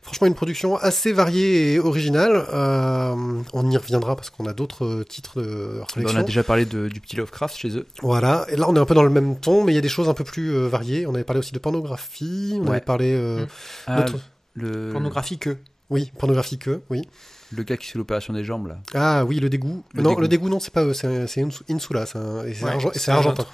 franchement une production assez variée et originale. Euh, on y reviendra parce qu'on a d'autres euh, titres de leur collection. on a déjà parlé de, du petit Lovecraft chez eux. Voilà, et là on est un peu dans le même ton, mais il y a des choses un peu plus euh, variées. On avait parlé aussi de pornographie, on Ouais. avait parlé... euh, Mm. Ah, d'autres- le, Pornographie que. Oui, pornographie que, oui. le gars qui fait l'opération des jambes là. Ah oui, le dégoût. Le non, dégoût. le dégoût, non, c'est pas eux, c'est c'est Insu- Insula, c'est un- et c'est Ouais, argent- argentin.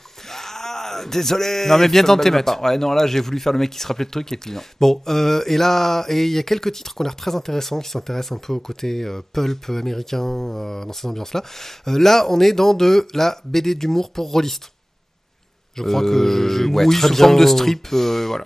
Désolé. Non, mais bien tenté, me va Matt. pas. Ouais, non, là j'ai voulu faire le mec qui se rappelait de trucs et puis non. Bon, euh, et là, et il y a quelques titres qu'on a l'air très intéressants, qui s'intéressent un peu au côté euh, pulp américain, euh, dans ces ambiances-là. Euh, là, on est dans de la BD d'humour pour rôliste. Je crois Euh, que j'ai ouais. oui, très sous bien- forme de strip, euh, voilà.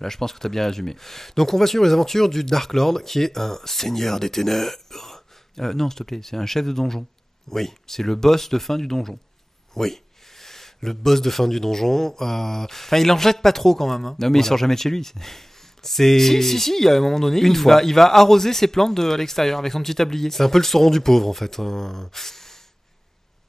Là, je pense que tu as bien résumé. Donc on va suivre les aventures du Dark Lord, qui est un seigneur des ténèbres. Euh, non, s'il te plaît, c'est un chef de donjon. Oui, C'est le boss de fin du donjon. oui. Le boss de fin du donjon. euh, Enfin, il en jette pas trop quand même. hein. Non, mais il sort jamais de chez lui. c'est- Si, si, si, il y a un moment donné, Une il, fois. Va, il va arroser ses plantes de, à l'extérieur avec son petit tablier. c'est un peu le Sauron du pauvre en fait. hein.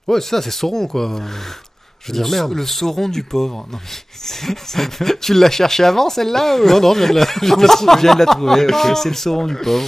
Ouais, c'est ça, c'est Sauron quoi. Je veux dire le, merde. Le sauron du pauvre. Non, mais- tu l'as cherché avant celle-là ou... Non, non, je viens de la- je viens de la trouver. Je viens de la trouver, ok, c'est le sauron du pauvre.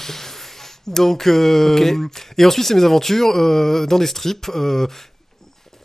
Donc, euh, et ensuite c'est mes aventures euh, dans des strips, euh,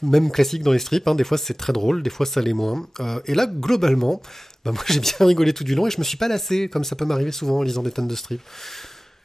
même classiques dans les strips. Hein, des fois c'est très drôle, des fois ça l'est moins. Euh, et là globalement, bah, moi j'ai bien rigolé tout du long et je me suis pas lassé comme ça peut m'arriver souvent en lisant des tonnes de strips.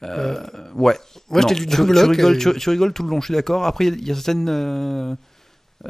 Euh, ouais. Moi Non, je lu tu, deux tu rigoles, et- tu, tu rigoles tout le long, je suis d'accord. Après, il y a- il y, a certaines, euh,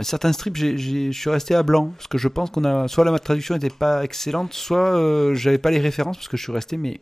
certains strips, j'ai- j'ai- je suis resté à blanc parce que je pense qu'on a soit la traduction n'était pas excellente, soit euh, j'avais pas les références parce que je suis resté mais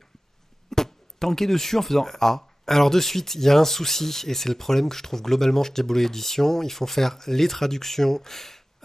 tanké dessus en faisant ah. Alors de suite, il y a un souci, et c'est le problème que je trouve globalement chez Diabolo Édition. Ils font faire les traductions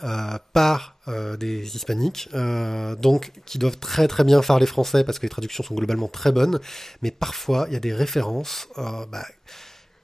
euh, par euh, des hispaniques, euh, donc qui doivent très très bien faire les français parce que les traductions sont globalement très bonnes, mais parfois il y a des références bah,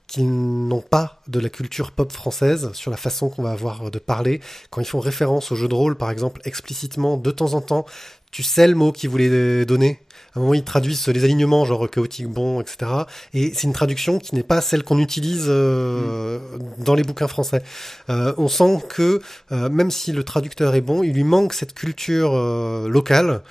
qui n'ont pas de la culture pop française sur la façon qu'on va avoir de parler. Quand ils font référence au jeu de rôle, par exemple, explicitement, de temps en temps, tu sais le mot qu'ils voulaient donner? À un moment, ils traduisent les alignements, genre chaotique bon, etc. Et c'est une traduction qui n'est pas celle qu'on utilise euh, dans les bouquins français. Euh, on sent que euh, même si le traducteur est bon, il lui manque cette culture euh, locale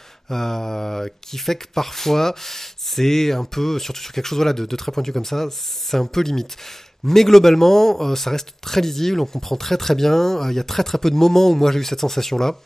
euh, qui fait que parfois c'est un peu, surtout sur quelque chose voilà, de, de très pointu comme ça, c'est un peu limite. Mais globalement, euh, ça reste très lisible, on comprend très très bien. Euh, Il y a très très peu de moments où moi j'ai eu cette sensation-là.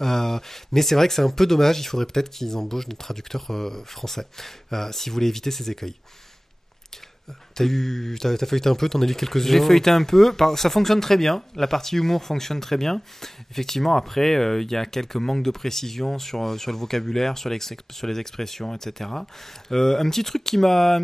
Euh, mais c'est vrai que c'est un peu dommage. Il faudrait peut-être qu'ils embauchent des traducteurs euh, français euh, si vous voulez éviter ces écueils. T'as eu, feuilleté un peu, t'en as lu quelques-uns. J'ai feuilleté un peu. Ça fonctionne très bien. La partie humour fonctionne très bien. Effectivement, après, il y a quelques manques de précision sur, sur le vocabulaire, sur, l'ex- sur les expressions, etc. Un petit truc qui m'a,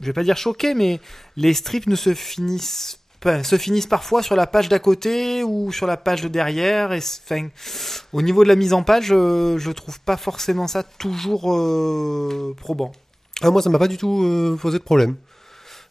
je vais pas dire choqué, mais les strips ne se finissent se finissent parfois sur la page d'à côté ou sur la page de derrière. Et, c'est- enfin, au niveau de la mise en page, euh, je trouve pas forcément ça toujours euh, probant. Ah moi ça m'a pas du tout euh, posé de problème.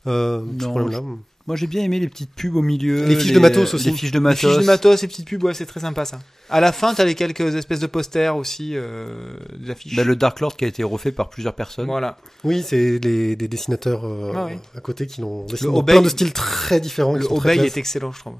Euh, ce Non, problème-là. Moi j'ai bien aimé les petites pubs au milieu. Les fiches de matos aussi. Les fiches de Les matos. fiches de matos, ces petites pubs, ouais, c'est très sympa ça. À la fin, t'as les quelques espèces de posters aussi, euh, des affiches. Bah, le Dark Lord qui a été refait par plusieurs personnes. Voilà. Oui, c'est les, des dessinateurs euh, Ah oui. à côté qui l'ont dessiné Le Obey- plein de styles très différents. Le Obey est excellent, je trouve.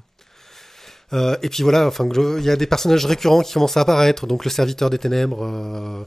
Euh, et puis voilà, enfin, il y a des personnages récurrents qui commencent à apparaître. Donc le serviteur des ténèbres euh,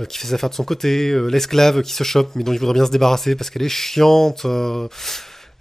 euh, qui fait ses affaires de son côté, euh, l'esclave qui se chope mais dont il voudrait bien se débarrasser parce qu'elle est chiante.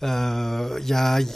Euh, euh, Il y a, il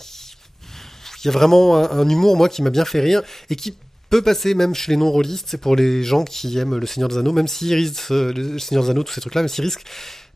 y a vraiment un, un humour moi qui m'a bien fait rire et qui peut passer même chez les non-rôlistes. C'est pour les gens qui aiment le Seigneur des Anneaux, même s'ils risquent euh, le Seigneur des Anneaux, tous ces trucs-là, même s'ils risquent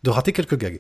de rater quelques gags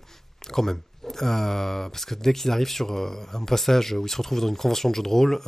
quand même. Euh, parce que dès qu'ils arrivent sur euh, un passage où ils se retrouvent dans une convention de jeu de rôle,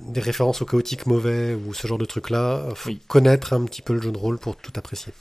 des références au chaotique mauvais ou ce genre de trucs-là, faut Oui. connaître un petit peu le jeu de rôle pour tout apprécier.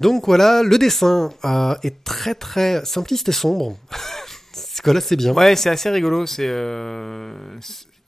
Donc voilà, le dessin euh, est très très simpliste et sombre. Ce que là c'est bien. Ouais, c'est assez rigolo. C'est, euh,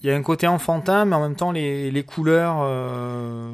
il y a un côté enfantin, mais en même temps, les, les couleurs euh,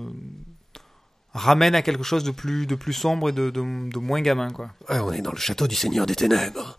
ramènent à quelque chose de plus, de plus sombre et de, de, de moins gamin, quoi. Ouais, on est dans le château du Seigneur des Ténèbres.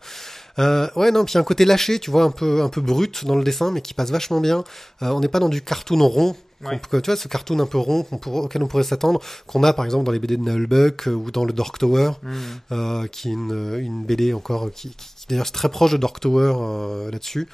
Euh, ouais, non, puis il y a un côté lâché, tu vois, un peu, un peu brut dans le dessin, mais qui passe vachement bien. Euh, on n'est pas dans du cartoon rond. Ouais. qu'on peut- tu vois, ce cartoon un peu rond qu'on pourrait- auquel on pourrait s'attendre, qu'on a par exemple dans les BD de Nullbuck euh, ou dans le Dark Tower, Mm. euh, qui est une, une BD encore qui, qui, qui d'ailleurs c'est très proche de Dark Tower euh, là-dessus.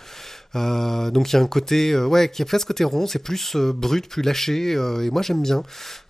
Euh, donc il y a un côté, euh, ouais, qui a pas ce côté rond, c'est plus euh, brut, plus lâché, euh, et moi j'aime bien.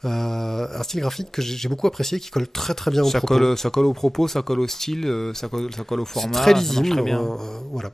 Euh, un style graphique que j'ai beaucoup apprécié, qui colle très très bien au Ça propos. colle, ça colle au propos, ça colle au style, euh, ça colle, ça colle au C'est format. très lisible, très bien. euh, euh, voilà.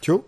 Thio?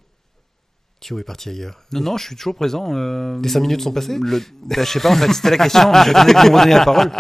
Thio est parti ailleurs. Non, non, je suis toujours présent. euh, Les cinq minutes sont passées le... bah, Je sais pas, en fait, c'était la question. J'attendais que vous me la parole.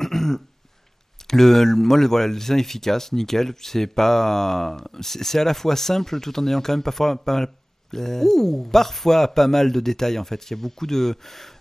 Le, le- moi, le, voilà, le dessin est efficace, nickel. C'est pas, c'est à la fois simple tout en ayant quand même parfois pas mal, euh, parfois pas mal de détails en fait. Il y a beaucoup de,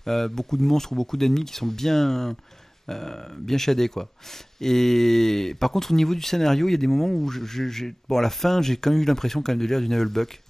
euh, beaucoup de monstres ou beaucoup d'ennemis qui sont bien, euh, bien shadés quoi. Et par contre, au niveau du scénario, il y a des moments où, je, je- j'ai- bon, à la fin, j'ai quand même eu l'impression quand même de lire du Buck,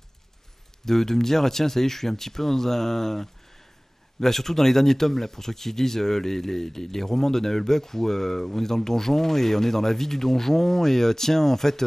de, me dire ah, tiens, ça y est, je suis un petit peu dans un Bah, surtout dans les derniers tomes, là, pour ceux qui lisent euh, les, les, les, romans de Nullbuck, où, euh, on est dans le donjon et on est dans la vie du donjon et euh, tiens, en fait,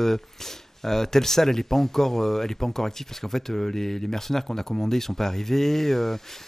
telle salle, elle n'est pas encore, pas encore active parce qu'en fait, les, les mercenaires qu'on a commandés, ils sont pas arrivés.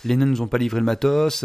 les nains nous ont pas livré le matos.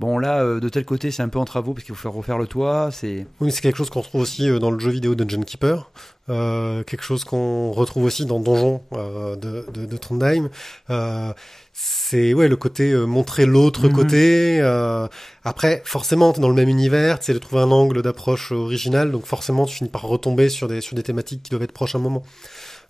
Bon, là, euh, de tel côté, c'est un peu en travaux parce qu'il faut faire refaire le toit. C'est Oui, c'est quelque chose qu'on retrouve aussi euh, dans le jeu vidéo Dungeon Keeper, euh, quelque chose qu'on retrouve aussi dans Donjon euh, de, de, de Trondheim. Euh, c'est ouais le côté euh, montrer l'autre Mhm. côté. euh, après, forcément, t'es dans le même univers, c'est de trouver un angle d'approche original, donc forcément, tu finis par retomber sur des sur des thématiques qui doivent être proches à un moment.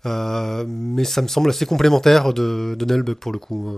Euh, mais ça me semble assez complémentaire de, de pour le coup,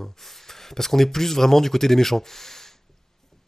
parce qu'on est plus vraiment du côté des méchants.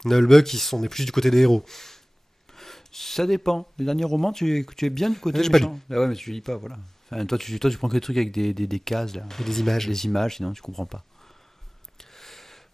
Nullbug, ils sont, on est plus du côté des héros. Ça dépend. Les derniers romans, tu, es- tu es bien du côté J'ai pas méchant. Ah ouais, mais tu lis pas, voilà. Enfin, toi, tu, toi, tu prends que des trucs avec des, des, des cases, là. Et des images. des images, sinon tu comprends pas.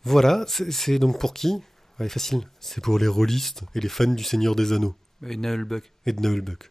Voilà, c'est donc pour qui? Ouais, facile. C'est pour les rôlistes et les fans du Seigneur des Anneaux Et Nullbuck. et de Nullbuck.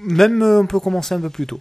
Même euh, on peut commencer un peu plus tôt.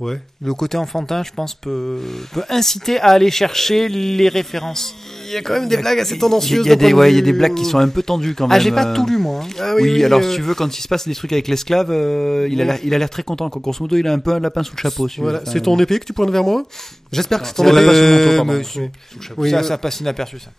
Ouais. Le côté enfantin, je pense, peut, peut inciter à aller chercher les références. Il y a quand même des blagues assez tendancieuses. Il y a, des, point ouais, de il y a des vue- blagues qui sont un peu tendues quand même. Ah, j'ai pas euh. tout lu, moi. hein. Ah Oui, alors euh, si tu veux, quand il se passe des trucs avec l'esclave, euh, il, a l'air- il a l'air très content. quoi. Grosso modo, il a un peu un lapin sous le chapeau. si. Voilà, c'est ton épée que tu pointes vers moi? J'espère que c'est ton épée. pas sur mon tour, Euh. Oui. sous le chapeau. Ça, euh, ça passe inaperçu, ça.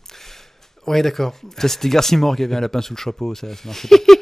Ouais, d'accord. Ça, c'était Garcimore qui avait un lapin sous le chapeau. Ça, ça marchait pas.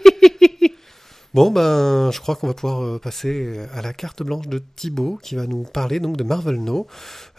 Bon, ben, je crois qu'on va pouvoir euh, passer à la carte blanche de Thibaut, qui va nous parler donc de Marvel No.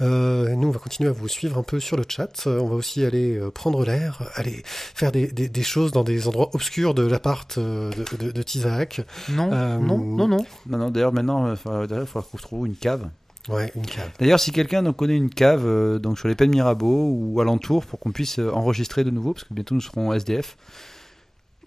Euh, et nous, on va continuer à vous suivre un peu sur le chat. Euh, on va aussi aller prendre l'air, aller faire des, des, des choses dans des endroits obscurs de l'appart de, de, de Tizak. Non, Euh, non, non, non. non, non, d'ailleurs, maintenant, il faudra qu'on trouve une cave. Ouais, une cave. D'ailleurs, si quelqu'un connaît une cave euh, donc sur les Pennes Mirabeau ou alentour pour qu'on puisse enregistrer de nouveau, parce que bientôt nous serons SDF.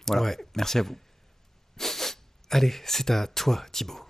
Voilà. Ouais. Merci à vous. Allez, c'est à toi, Thibaut.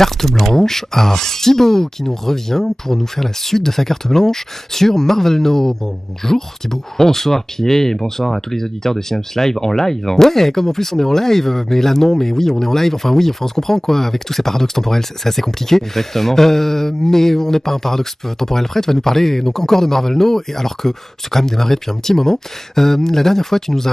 Carte blanche à Thibaut qui nous revient pour nous faire la suite de sa carte blanche sur Marvel No. Bonjour Thibaut. Bonsoir Pierre et bonsoir à tous les auditeurs de Synops Live en live. Ouais, comme en plus on est en live, mais là non, mais oui, on est en live. Enfin oui, enfin on se comprend quoi. Avec tous ces paradoxes temporels, c'est assez compliqué. Exactement. Euh, mais on n'est pas un paradoxe temporel près. Tu vas nous parler donc encore de Marvel No, et alors que c'est quand même démarré depuis un petit moment. Euh, la dernière fois, tu nous as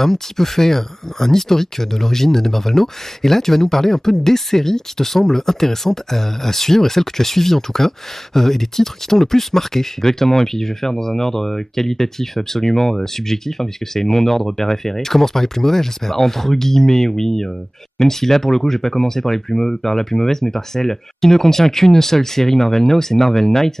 un petit peu fait un historique de l'origine de Marvel No, et là, tu vas nous parler un peu des séries qui te semblent intéressantes à, à suivre, et celles que tu as suivies en tout cas, euh, et des titres qui t'ont le plus marqué. Exactement, et puis je vais faire dans un ordre euh, qualitatif absolument euh, subjectif, hein, puisque c'est mon ordre préféré. Tu commences par les plus mauvais, j'espère. Entre guillemets, oui. euh, même si là, pour le coup, je vais pas commencer par, les plus par la plus mauvaise, mais par celle qui ne contient qu'une seule série Marvel Now, c'est Marvel Knight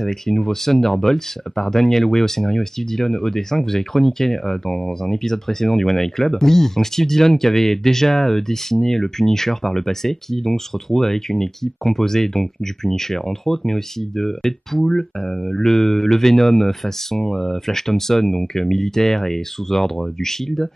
avec les nouveaux Thunderbolts par Daniel Way au scénario et Steve Dillon au dessin que vous avez chroniqué dans un épisode précédent du One Night Club. Oui. Donc Steve Dillon qui avait déjà dessiné le Punisher par le passé, qui donc se retrouve avec une équipe composée donc du Punisher entre autres, mais aussi de Deadpool, euh, le, le Venom façon euh, Flash Thompson donc euh, militaire et sous ordre du Shield,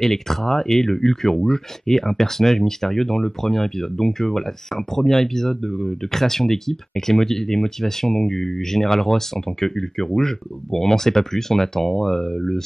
Elektra et le Hulk rouge et un personnage mystérieux dans le premier épisode. Donc voilà, c'est un premier épisode de, de création d'équipe avec les, motivations donc du général Ross en tant que Hulk rouge. Bon, on n'en sait pas plus, on attend. le,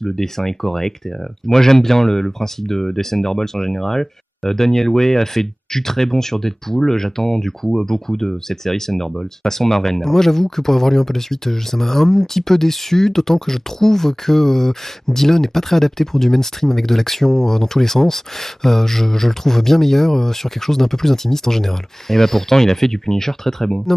le, dessin est correct. Moi, j'aime bien le, principe de, des Thunderbolts en général. Daniel Way a fait du très bon sur Deadpool. J'attends du coup beaucoup de cette série Thunderbolts façon Marvel. Now. Moi, j'avoue que pour avoir lu un peu la suite, ça m'a un petit peu déçu, d'autant que je trouve que euh, Dylan n'est pas très adapté pour du mainstream avec de l'action euh, dans tous les sens. Euh, je, je le trouve bien meilleur sur quelque chose d'un peu plus intimiste en général. Et bah pourtant, il a fait du Punisher très très bon. Non,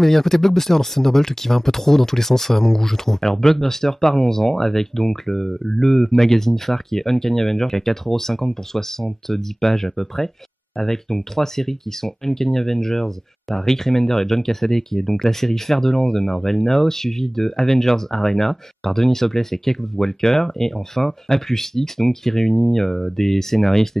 mais il y a un côté blockbuster dans Thunderbolt qui va un peu trop dans tous les sens à mon goût, je trouve. Alors Blockbuster, parlons-en, avec donc le, le magazine phare qui est Uncanny Avenger, qui a 4,50€ pour 70 pages à peu près, avec donc trois séries qui sont Uncanny Avengers par Rick Remender et John Cassaday, qui est donc la série fer de lance de Marvel Now, suivie de Avengers Arena par Denis Hopeless et Kev Walker, et enfin A plus X, donc qui réunit euh, des scénaristes et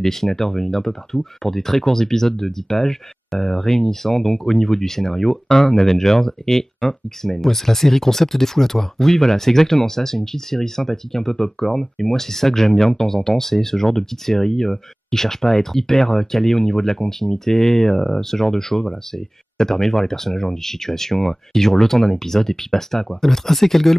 dessinateurs venus d'un peu partout pour des très courts épisodes de 10 pages, euh, réunissant donc au niveau du scénario un Avengers et un X-Men. Ouais, c'est la série concept défoulatoire. Oui, voilà, c'est exactement ça. C'est une petite série sympathique, un peu popcorn. Et moi, c'est ça que j'aime bien de temps en temps. C'est ce genre de petite série euh, qui cherche pas à être hyper calé au niveau de la continuité, euh, ce genre de choses. Voilà, c'est ça permet de voir les personnages dans des situations euh, qui durent le temps d'un épisode et puis basta quoi. Ça doit être assez quelle gueule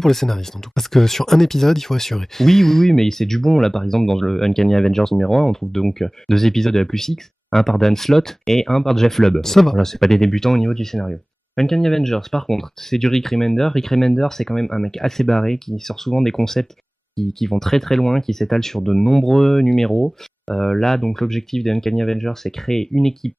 pour les scénaristes en tout cas. Parce que sur un épisode, il faut assurer. Oui, oui, oui, mais c'est du bon. Là, par exemple, dans le Uncanny Avengers numéro 1, on trouve donc euh, deux épisodes de la plus X, un par Dan Slott et un par Jeff Lubb. Ça va. Voilà, c'est pas des débutants au niveau du scénario. Uncanny Avengers, par contre, c'est du Rick Remender. Rick Remender, c'est quand même un mec assez barré qui sort souvent des concepts qui, qui vont très très loin, qui s'étalent sur de nombreux numéros. Euh, là, donc, l'objectif des Uncanny Avengers, c'est créer une équipe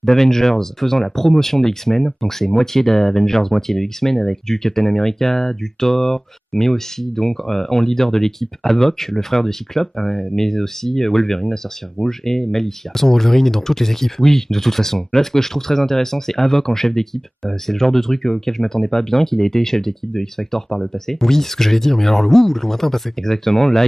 d'Avengers faisant la promotion des X-Men. Donc, c'est moitié d'Avengers, moitié de X-Men avec du Captain America, du Thor, mais aussi donc euh, en leader de l'équipe Havok, le frère de Cyclope, euh, mais aussi euh, Wolverine, la sorcière rouge et Malicia. De toute façon, Wolverine est dans toutes les équipes. Oui, de toute façon. Là, ce que je trouve très intéressant, c'est Havok en chef d'équipe. Euh, c'est le genre de truc auquel je m'attendais pas bien, qu'il a été chef d'équipe de X-Factor par le passé. Oui, c'est ce que j'allais dire, mais alors le ouh, le lointain passé. Exactement, là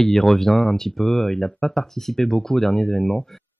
il revient un petit peu, il n'a pas participé beaucoup aux derniers événements,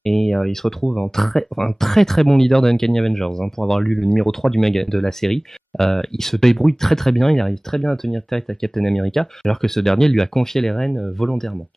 et euh, il se retrouve un très très bon leader de Uncanny Avengers, hein, pour avoir lu le numéro 3 du maga de la série. Euh, il se débrouille très très bien, il arrive très bien à tenir tête à Captain America, alors que ce dernier lui a confié les rênes euh, volontairement.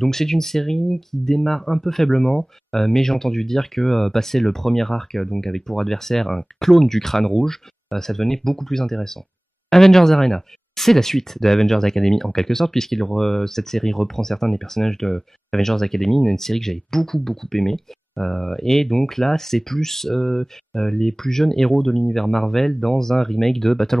Donc c'est une série qui démarre un peu faiblement, mais j'ai entendu dire que passer le premier arc, avec pour adversaire un clone du crâne rouge, ça devenait beaucoup plus intéressant. Avengers Arena, c'est la suite de Avengers Academy en quelque sorte, puisqu'il re- cette série reprend certains des personnages de Avengers Academy, une série que j'avais beaucoup beaucoup aimé. Euh, et donc là, c'est plus euh, euh, les plus jeunes héros de l'univers Marvel dans un remake de Battle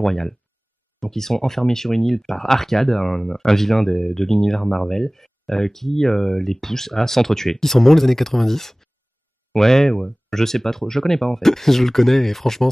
Royale. Donc ils sont enfermés sur une île par Arcade, un, vilain de, l'univers Marvel, qui les pousse à s'entretuer. Ils sont bons les années 90. Ouais, ouais, je sais pas trop, je connais pas en fait. je le connais et franchement,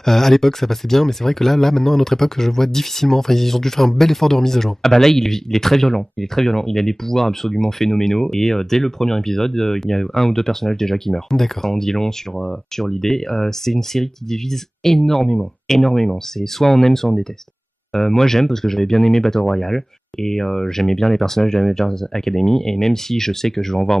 euh, à l'époque ça passait bien, mais c'est vrai que là, là maintenant à notre époque, je vois difficilement. Enfin, ils ont dû faire un bel effort de remise à jour. Ah bah là, il, il est très violent. Il est très violent. Il a des pouvoirs absolument phénoménaux. Et euh, dès le premier épisode, euh, il y a un ou deux personnages déjà qui meurent. D'accord. En dit long sur sur l'idée. C'est une série qui divise énormément, énormément. C'est soit on aime, soit on déteste. Euh, moi, j'aime parce que j'avais bien aimé Battle Royale et euh, j'aimais bien les personnages de Avengers Academy. Et même si je sais que je vais en voir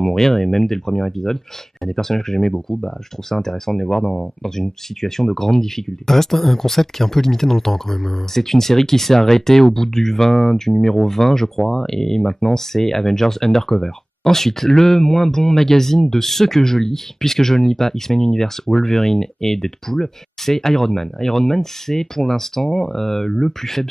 mourir, et même dès le premier épisode, il y a des personnages que j'aimais beaucoup. Bah, je trouve ça intéressant de les voir dans dans une situation de grande difficulté. Ça reste un, concept qui est un peu limité dans le temps quand même. C'est une série qui s'est arrêtée au bout du 20, du numéro 20, je crois, et maintenant c'est Avengers Undercover. Ensuite, le moins bon magazine de ce que je lis, puisque je ne lis pas X-Men Universe, Wolverine et Deadpool, c'est Iron Man. Iron Man, c'est pour l'instant euh, le plus faible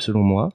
selon moi,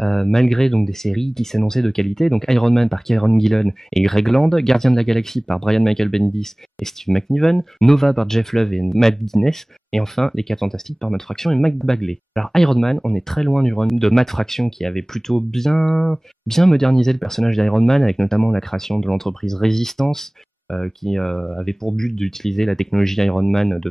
euh, malgré des séries qui s'annonçaient de qualité. Donc Iron Man par Kieron Gillen et Greg Land, Gardien de la Galaxie par Brian Michael Bendis et Steve McNiven, Nova par Jeff Love et Matt Guinness, et enfin Les 4 Fantastiques par Matt Fraction et Mike Bagley. Alors Iron Man, on est très loin du run de Matt Fraction qui avait plutôt bien bien modernisé le personnage d'Iron Man avec notamment la création de l'entreprise Résistance euh, qui euh, avait pour but d'utiliser la technologie Iron Man de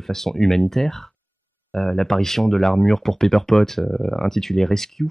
façon humanitaire. Euh, L'apparition de l'armure pour Pepper Pot euh, intitulée Rescue.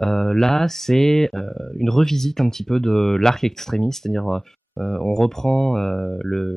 Euh, là, c'est une revisite un petit peu de l'arc Extremis, c'est-à-dire on reprend euh, le,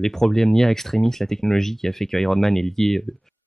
les problèmes liés à Extremis, la technologie qui a fait que Iron Man est lié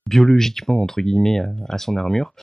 biologiquement entre guillemets à, son armure.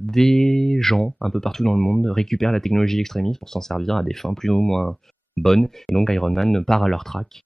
Des gens un peu partout dans le monde récupèrent la technologie Extremis pour s'en servir à des fins plus ou moins bonnes, et donc Iron Man part à leur track.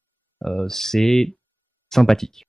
C'est sympathique,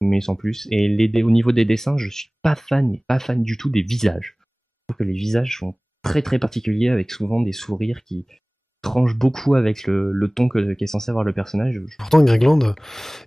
mais sans plus. Et les, au niveau des dessins, je suis pas fan, mais pas fan du tout des visages. Je trouve que les visages sont très très particuliers, avec souvent des sourires qui tranchent beaucoup avec le, le ton que, qu'est censé avoir le personnage. Pourtant, Greg Land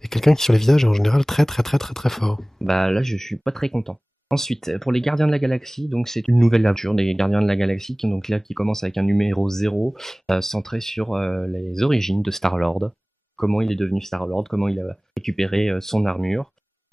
est quelqu'un qui sur les visages est en général très très très très très fort. Bah là, je suis pas très content. Ensuite, pour les Gardiens de la Galaxie, donc c'est une nouvelle aventure des Gardiens de la Galaxie, qui, donc là qui commence avec un numéro 0, euh, centré sur euh, les origines de Star-Lord, comment il est devenu Star-Lord, comment il a récupéré euh, son armure,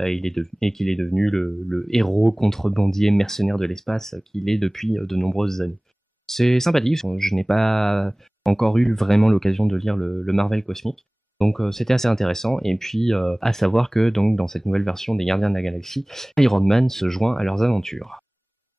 devenu, et qu'il est devenu le, héros contrebandier mercenaire de l'espace qu'il est depuis euh, de nombreuses années. C'est sympathique, je n'ai pas encore eu vraiment l'occasion de lire le, Marvel cosmique, donc euh, c'était assez intéressant. Et puis euh, à savoir que donc dans cette nouvelle version des Gardiens de la Galaxie, Iron Man se joint à leurs aventures.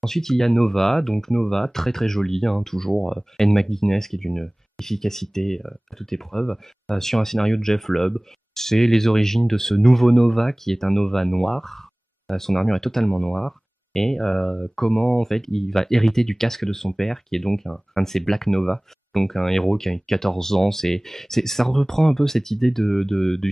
Ensuite il y a Nova, donc Nova très très jolie, hein, toujours euh, Anne McGuinness qui est d'une efficacité euh, à toute épreuve, euh, sur un scénario de Jeff Lubb. C'est les origines de ce nouveau Nova qui est un Nova noir. Euh, son armure est totalement noire. Et euh, comment en fait il va hériter du casque de son père, qui est donc un, un de ces Black Nova, donc un héros qui a 14 ans. C'est, c'est, ça reprend un peu cette idée de, de du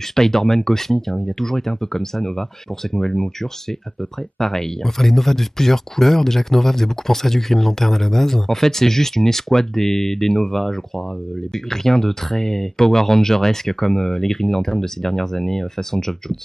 Spider-Man cosmique. hein. Il a toujours été un peu comme ça, Nova. Pour cette nouvelle mouture, c'est à peu près pareil. Enfin, les Nova de plusieurs couleurs. Déjà que Nova faisait beaucoup penser à du Green Lantern à la base. En fait, c'est juste une escouade des, des Nova, je crois. euh, les- rien de très Power Ranger-esque comme euh, les Green Lantern de ces dernières années, euh, façon Geoff Jones.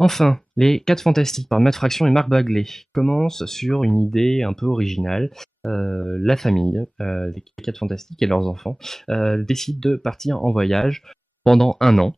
Enfin, les 4 Fantastiques par Matt Fraction et Mark Bagley commencent sur une idée un peu originale. Euh, la famille, euh, les 4 Fantastiques et leurs enfants, euh, décident de partir en voyage pendant un an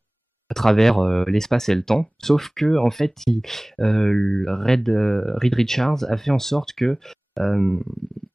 à travers euh, l'espace et le temps. Sauf que en fait, euh, euh, Reed Richards a fait en sorte que euh,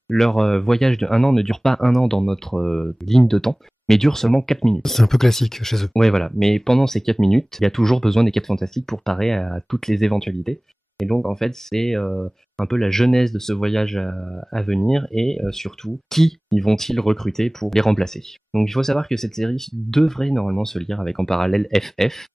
leur euh, voyage de un an ne dure pas un an dans notre euh, ligne de temps, mais dure seulement 4 minutes. C'est un peu classique chez eux. Ouais, voilà. Mais pendant ces 4 minutes, il y a toujours besoin des 4 fantastiques pour parer à toutes les éventualités. Et donc, en fait, c'est euh, un peu la genèse de ce voyage à, à venir et euh, surtout, qui ils vont-ils recruter pour les remplacer Donc, il faut savoir que cette série devrait normalement se lire avec en parallèle FF,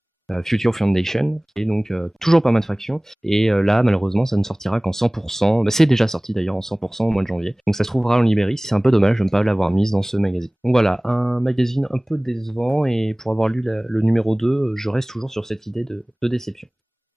Future Foundation, est donc euh, toujours pas mal de fractions. Et euh, là, malheureusement, ça ne sortira qu'en 100%. Bah, c'est déjà sorti d'ailleurs en 100% au mois de janvier. Donc, ça se trouvera en librairie. C'est un peu dommage de ne pas l'avoir mise dans ce magazine. Donc voilà, un magazine un peu décevant. Et pour avoir lu le numéro 2, je reste toujours sur cette idée de, de déception.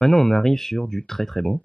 Maintenant, on arrive sur du très très bon.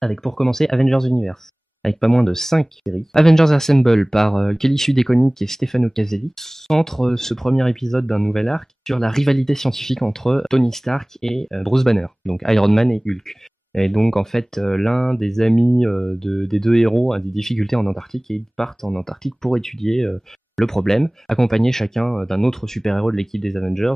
Avec pour commencer Avengers Universe. Avec pas moins de 5 séries. Avengers Assemble par euh, Kelly Sue DeConnick et Stefano Caselli centre euh, ce premier épisode d'un nouvel arc sur la rivalité scientifique entre Tony Stark et euh, Bruce Banner, donc Iron Man et Hulk. Et donc en fait, euh, l'un des amis euh, de- des deux héros a des difficultés en Antarctique et ils partent en Antarctique pour étudier euh, le problème, accompagnés chacun euh, d'un autre super-héros de l'équipe des Avengers.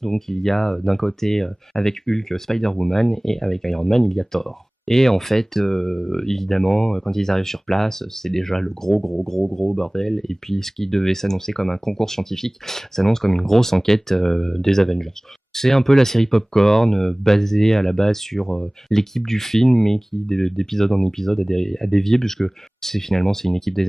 Donc il y a euh, d'un côté euh, avec Hulk euh, Spider-Woman et avec Iron Man il y a Thor. Et en fait, euh, évidemment, euh, quand ils arrivent sur place, c'est déjà le gros, gros, gros, gros bordel. Et puis, ce qui devait s'annoncer comme un concours scientifique s'annonce comme une grosse enquête euh, des Avengers. C'est un peu la série Popcorn, basée à la base sur l'équipe du film, mais qui, d'é- d'épisode en épisode, a, dé- a dévié, puisque c'est finalement c'est une équipe des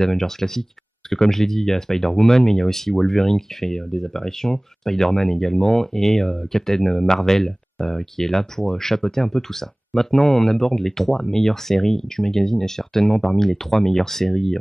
Avengers classiques. Parce que comme je l'ai dit, il y a Spider-Woman, mais il y a aussi Wolverine qui fait des apparitions, Spider-Man également, et Captain Marvel euh, qui est là pour euh, chapeauter un peu tout ça. Maintenant, on aborde les trois meilleures séries du magazine et certainement parmi les trois meilleures séries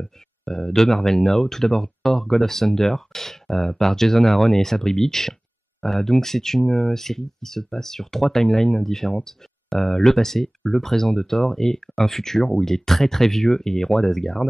euh, de Marvel Now. Tout d'abord, Thor God of Thunder par Jason Aaron et Sabri Beach. Donc, c'est une série qui se passe sur trois timelines différentes. Le passé, le présent de Thor et un futur où il est très très vieux et roi d'Asgard.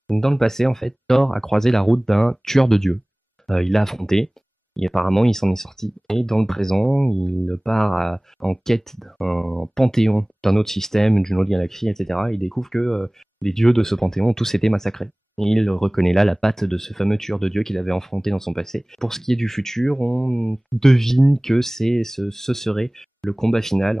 Donc, dans le passé, en fait, Thor a croisé la route d'un tueur de dieu. Il l'a affronté, et apparemment, il s'en est sorti. Et dans le présent, il part à- en quête d'un panthéon, d'un autre système, d'une autre galaxie, etc. Il découvre que euh, les dieux de ce panthéon ont tous été massacrés. Et il reconnaît là la patte de ce fameux tueur de dieu qu'il avait affronté dans son passé. Pour ce qui est du futur, on devine que c'est ce, ce serait le combat final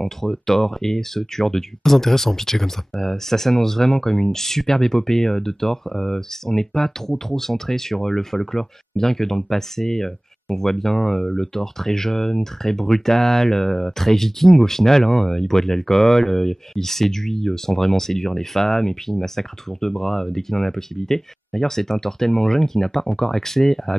entre Thor et ce tueur de dieu. Très intéressant, pitché comme ça. Euh, ça s'annonce vraiment comme une superbe épopée euh, de Thor. Euh, on n'est pas trop trop centré sur le folklore, bien que dans le passé, on voit bien euh, le Thor très jeune, très brutal, euh, très viking au final. Hein. Il boit de l'alcool, euh, il séduit euh, sans vraiment séduire les femmes, et puis il massacre à tour de bras euh, dès qu'il en a la possibilité. D'ailleurs, c'est un Thor tellement jeune qu'il n'a pas encore accès à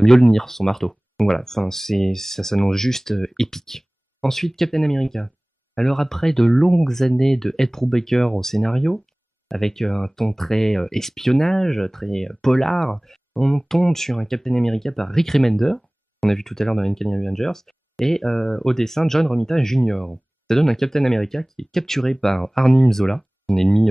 Mjolnir, son marteau. Donc voilà, ça s'annonce juste euh, épique. Ensuite, Captain America. Alors après de longues années de Ed Brubaker au scénario, avec euh, un ton très euh, espionnage, très euh, polar, on tombe sur un Captain America par Rick Remender, qu'on a vu tout à l'heure dans Uncanny Avengers, et euh, au dessin John Romita Jr. Ça donne un Captain America qui est capturé par Arnim Zola, son ennemi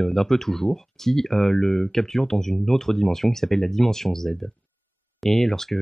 euh, d'un peu toujours, qui euh, le capture dans une autre dimension qui s'appelle la dimension Z. Et lorsque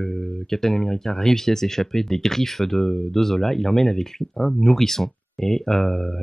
Captain America réussit à s'échapper des griffes de, Zola, il emmène avec lui un nourrisson. Et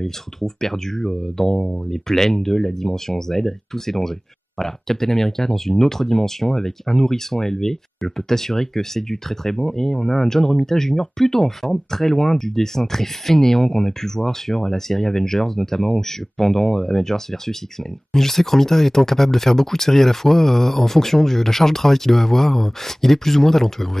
il se retrouve perdu dans les plaines de la dimension Z, avec tous ses dangers. Voilà, Captain America dans une autre dimension avec un nourrisson à élever. Je peux t'assurer que c'est du très très bon. Et on a un John Romita Jr. plutôt en forme, très loin du dessin très fainéant qu'on a pu voir sur la série Avengers, notamment ou pendant euh, Avengers vs X-Men. Mais je sais que Romita étant capable de faire beaucoup de séries à la fois, euh, en fonction de la charge de travail qu'il doit avoir, euh, il est plus ou moins talentueux, on va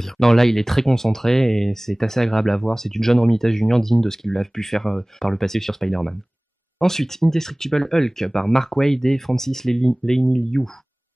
dire. Non, là, il est très concentré et c'est assez agréable à voir. C'est du John Romita Jr. digne de ce qu'il a pu faire euh, par le passé sur Spider-Man. Ensuite, Indestructible Hulk par Mark Waid et Francis Laney Liu.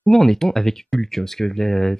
Où en est-on avec Hulk? Parce que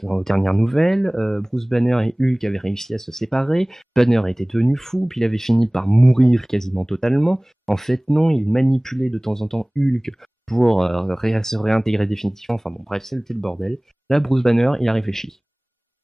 dans les dernières nouvelles, euh, Bruce Banner et Hulk avaient réussi à se séparer. Banner était devenu fou, puis il avait fini par mourir quasiment totalement. En fait, non, il manipulait de temps en temps Hulk pour euh, se réintégrer définitivement. Enfin bon, bref, c'était le bordel. Là, Bruce Banner, il a réfléchi.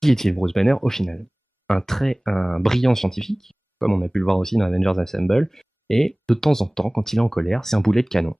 Qui est-il Bruce Banner au final? Un très un brillant scientifique, comme on a pu le voir aussi dans Avengers Assemble, et de temps en temps, quand il est en colère, c'est un boulet de canon.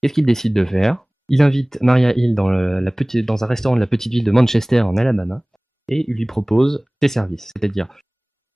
Qu'est-ce qu'il décide de faire? Il invite Maria Hill dans, un restaurant de la petite ville de Manchester en Alabama, et il lui propose ses services, c'est-à-dire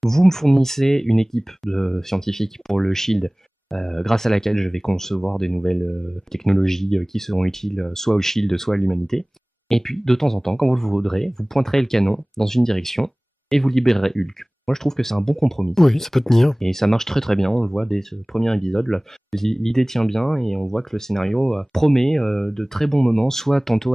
vous me fournissez une équipe de scientifiques pour le Shield, euh, grâce à laquelle je vais concevoir des nouvelles euh, technologies euh, qui seront utiles soit au Shield, soit à l'humanité. Et puis, de temps en temps, quand vous le voudrez, vous pointerez le canon dans une direction et vous libérerez Hulk. Moi, je trouve que c'est un bon compromis. Oui, ça peut tenir. Et ça marche très très bien, on le voit dès ce premier épisode. L'idée tient bien et on voit que le scénario euh, promet euh, de très bons moments, soit tantôt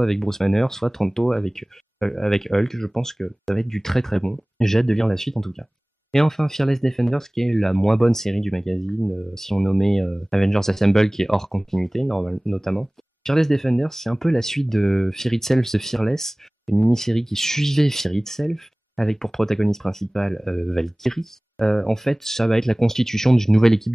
avec Bruce Banner, soit tantôt avec, euh, avec Hulk. Je pense que ça va être du très très bon. J'ai hâte de lire la suite en tout cas. Et enfin Fearless Defenders, qui est la moins bonne série du magazine, euh, si on nommait euh, Avengers Assemble, qui est hors continuité normal- notamment. Fearless Defenders, c'est un peu la suite de Fear Itself, The Fearless, une mini-série qui suivait Fear Itself, avec pour protagoniste principale euh, Valkyrie. Euh, en fait, ça va être la constitution d'une nouvelle équipe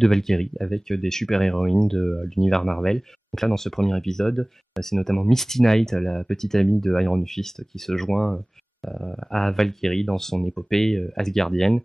de Valkyrie, avec euh, des super-héroïnes de l'univers Marvel. Donc là, dans ce premier épisode, c'est notamment Misty Knight, la petite amie de Iron Fist, qui se joint à Valkyrie dans son épopée asgardienne,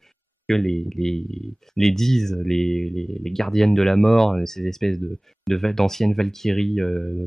que les, les, les disent, les, les, gardiennes de la mort, ces espèces de de va- d'anciennes Valkyries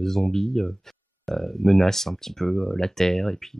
zombies, menacent un petit peu la Terre, et puis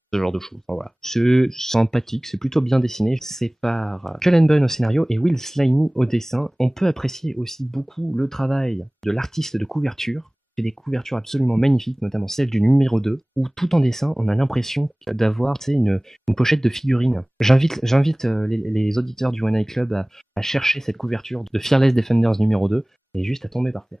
ce genre de choses. C'est sympathique, c'est plutôt bien dessiné. C'est par euh, Cullen Bunn au scénario et Will Slaney au dessin. On peut apprécier aussi beaucoup le travail de l'artiste de couverture. C'est des couvertures absolument magnifiques, notamment celle du numéro 2, où tout en dessin, on a l'impression d'avoir une, une pochette de figurines. J'invite, j'invite euh, les, les auditeurs du One Eye Club à, à chercher cette couverture de Fearless Defenders numéro 2 et juste à tomber par terre.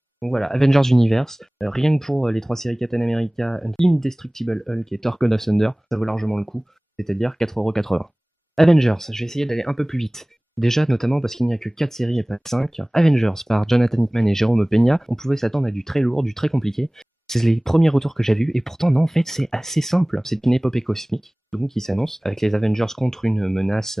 Donc voilà, Avengers Universe, euh, rien que pour euh, les trois séries Captain America, Indestructible Hulk et Thor God of Thunder, ça vaut largement le coup, c'est-à-dire 4,80€. Avengers, je vais essayer d'aller un peu plus vite. Déjà, notamment parce qu'il n'y a que 4 séries et pas 5. Avengers par Jonathan Hickman et Jérôme Peña, on pouvait s'attendre à du très lourd, du très compliqué. C'est les premiers retours que j'ai vus, et pourtant non, en fait, c'est assez simple. C'est une épopée cosmique, donc qui s'annonce, avec les Avengers contre une menace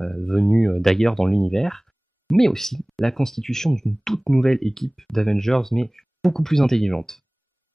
euh, venue d'ailleurs dans l'univers, mais aussi la constitution d'une toute nouvelle équipe d'Avengers, mais beaucoup plus intelligente.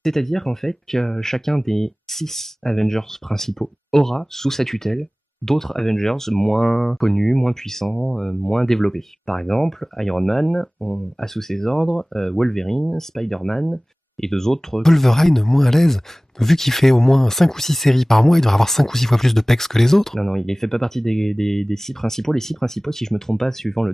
C'est-à-dire qu'en fait, que chacun des 6 Avengers principaux aura sous sa tutelle d'autres Avengers moins connus, moins puissants, euh, moins développés. Par exemple, Iron Man on a sous ses ordres euh, Wolverine, Spider-Man et deux autres. Wolverine, moins à l'aise. Vu qu'il fait au moins 5 ou 6 séries par mois, il devrait avoir 5 ou 6 fois plus de pecs que les autres. Non, non, il ne fait pas partie des, des, des six principaux. Les six principaux, si je me trompe pas, suivant le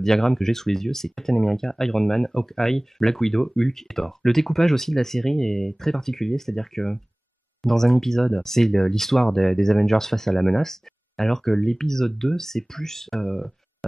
diagramme que j'ai sous les yeux, c'est Captain America, Iron Man, Hawkeye, Black Widow, Hulk et Thor. Le découpage aussi de la série est très particulier, c'est-à-dire que dans un épisode, c'est l'histoire des, des Avengers face à la menace, alors que l'épisode 2, c'est plus euh,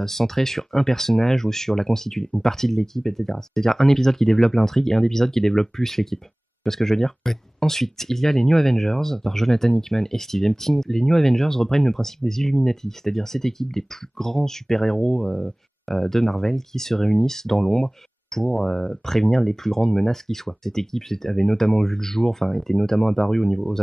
centré sur un personnage ou sur la constitu une partie de l'équipe, etc. C'est-à-dire un épisode qui développe l'intrigue et un épisode qui développe plus l'équipe. Tu vois ce que je veux dire? Ensuite, il y a les New Avengers par Jonathan Hickman et Steve Epting. Les New Avengers reprennent le principe des Illuminati, c'est-à-dire cette équipe des plus grands super-héros euh, euh, de Marvel qui se réunissent dans l'ombre pour euh, prévenir les plus grandes menaces qui soient. Cette équipe avait notamment vu le jour, enfin était notamment apparue au niveau, aux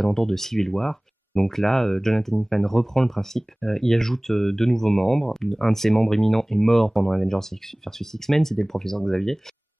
alentours de Civil War. Donc là, euh, Jonathan Hickman reprend le principe, euh, il ajoute euh, deux nouveaux membres. Un de ses membres éminents est mort pendant Avengers versus X-Men, c'était le professeur Xavier.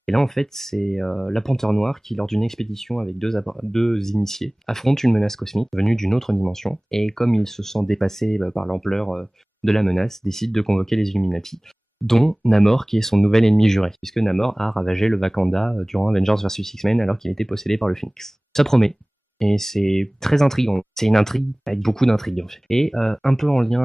Et là, en fait, c'est euh, la Panthère Noire qui, lors d'une expédition avec deux, initiés, affronte une menace cosmique venue d'une autre dimension. Et comme il se sent dépassé bah, par l'ampleur euh, de la menace, décide de convoquer les Illuminati, dont Namor, qui est son nouvel ennemi juré, puisque Namor a ravagé le Wakanda euh, durant Avengers vs X-Men alors qu'il était possédé par le Phoenix. Ça promet. Et c'est très intriguant. C'est une intrigue avec beaucoup d'intrigues en fait. Et euh, un peu en lien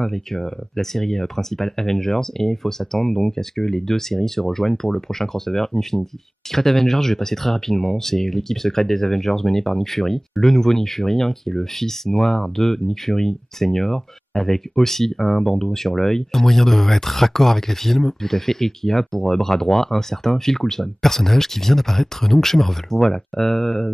avec euh, la série euh, principale Avengers, et il faut s'attendre donc à ce que les deux séries se rejoignent pour le prochain crossover Infinity. Secret Avengers, je vais passer très rapidement. C'est l'équipe secrète des Avengers menée par Nick Fury, le nouveau Nick Fury, hein, qui est le fils noir de Nick Fury senior, avec aussi un bandeau sur l'œil, Un moyen de être raccord avec les films. tout à fait, et qui a pour euh, bras droit un certain Phil Coulson. Personnage qui vient d'apparaître donc chez Marvel. Voilà. Euh,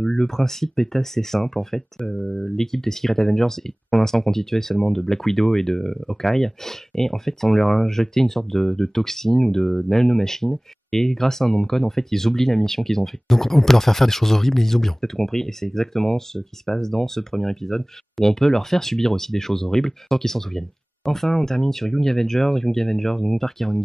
le principe est assez simple en fait. Euh, L'équipe des Secret Avengers est pour l'instant constituée seulement de Black Widow et de Hawkeye. Et en fait, on leur a injecté une sorte de, de toxine ou de nanomachine. Et grâce à un nom de code, en fait, ils oublient la mission qu'ils ont fait. Donc on peut leur faire faire des choses horribles et ils oublient. T'as tout compris, et c'est exactement ce qui se passe dans ce premier épisode, où on peut leur faire subir aussi des choses horribles sans qu'ils s'en souviennent. Enfin, on termine sur Young Avengers, Young Avengers donc par Karen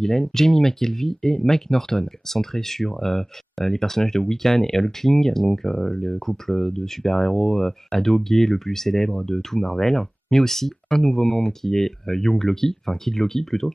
Gillen, Jamie McKelvey et Mike Norton, centré sur euh, euh, les personnages de Wiccan et Hulkling, donc euh, le couple de super-héros ado gay le plus célèbre de tout Marvel, mais aussi un nouveau membre qui est Young Loki, enfin Kid Loki plutôt,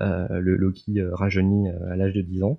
le Loki rajeuni à l'âge de 10 ans,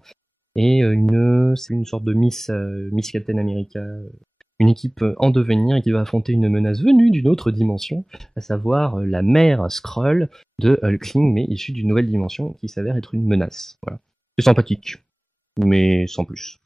et une sorte de Miss Captain America une équipe euh, en devenir qui va affronter une menace venue d'une autre dimension, à savoir euh, la mère Skrull de Hulkling, mais issue d'une nouvelle dimension qui s'avère être une menace. Voilà. C'est sympathique, mais sans plus.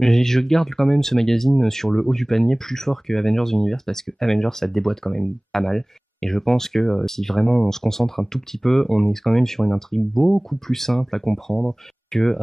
Je garde quand même ce magazine sur le haut du panier plus fort que Avengers Universe parce que Avengers ça déboîte quand même pas mal. Et je pense que euh, si vraiment on se concentre un tout petit peu, on est quand même sur une intrigue beaucoup plus simple à comprendre que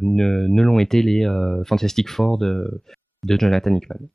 ne, l'ont été les Fantastic Four de, de Jonathan Hickman.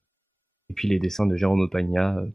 Et puis les dessins de Jérôme Opagna, euh,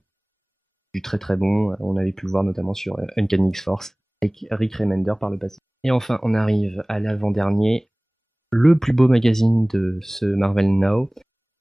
du très très bon, on avait pu le voir notamment sur euh, Uncanny X-Force, avec Rick Remender par le passé. Et enfin, on arrive à l'avant-dernier, le plus beau magazine de ce Marvel Now,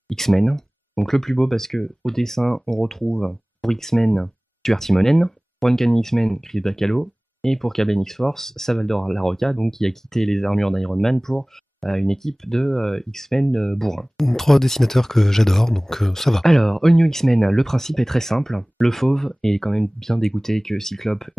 X-Men. Donc le plus beau parce que au dessin, on retrouve pour X-Men Stuart Timonen, pour Uncanny X-Men Chris Bacalo, et pour Cable X-Force, Salvador Larocca, donc qui a quitté les armures d'Iron Man pour euh, une équipe de euh, X-Men euh, bourrin. Trois dessinateurs que j'adore, donc euh, ça va. Alors, All New X-Men, le principe est très simple. Le fauve est quand même bien dégoûté que Cyclope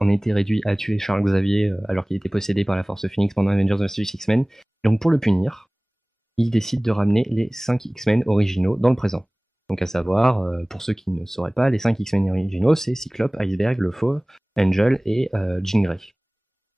en ait été réduit à tuer Charles Xavier alors qu'il était possédé par la Force Phoenix pendant Avengers vs X-Men. Donc pour le punir, il décide de ramener les 5 X-Men originaux dans le présent. Donc à savoir, pour ceux qui ne sauraient pas, les 5 X-Men originaux, c'est Cyclope, Iceberg, le fauve, Angel et euh, Jean Grey.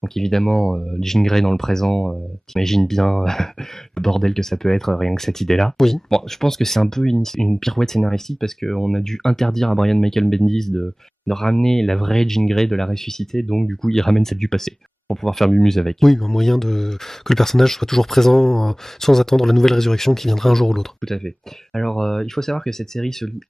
Donc évidemment, euh, Jean Grey dans le présent, euh, t'imagines bien euh, le bordel que ça peut être rien que cette idée-là. Oui. Bon, je pense que c'est un peu une, une pirouette scénaristique parce qu'on a dû interdire à Brian Michael Bendis de, de ramener la vraie Jean Grey de la ressuscité, donc du coup il ramène celle du passé pour pouvoir faire mumuse avec. Oui, un moyen de que le personnage soit toujours présent euh, sans attendre la nouvelle résurrection qui viendra un jour ou l'autre. Tout à fait. Alors, euh, il faut savoir que cette série se lit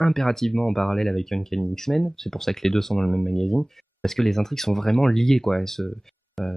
impérativement en parallèle avec Uncanny X-Men. C'est pour ça que les deux sont dans le même magazine, parce que les intrigues sont vraiment liées, quoi. Elles se-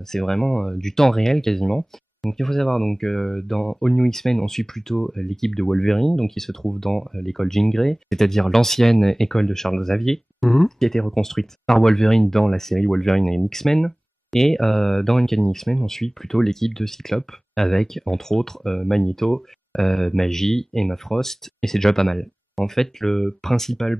c'est vraiment euh, du temps réel quasiment. Donc, il faut savoir donc euh, dans All New X-Men, on suit plutôt euh, l'équipe de Wolverine, donc qui se trouve dans euh, l'école Jean Grey, c'est-à-dire l'ancienne école de Charles Xavier, Mhm. qui a été reconstruite par Wolverine dans la série Wolverine et X-Men. Et euh, dans Uncanny X-Men, on suit plutôt l'équipe de Cyclope, avec, entre autres, euh, Magneto, euh, Magie, Emma Frost, et c'est déjà pas mal. En fait, le principal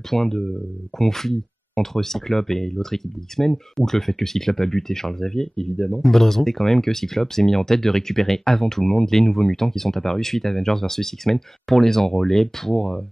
point de conflit entre Cyclope et l'autre équipe des X-Men, outre le fait que Cyclope a buté Charles Xavier, évidemment, bonne raison. c'est quand même que Cyclope s'est mis en tête de récupérer avant tout le monde les nouveaux mutants qui sont apparus suite à Avengers vs X-Men pour les enrôler, pour euh,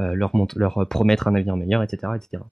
euh, leur, leur promettre un avenir meilleur, etc. etc.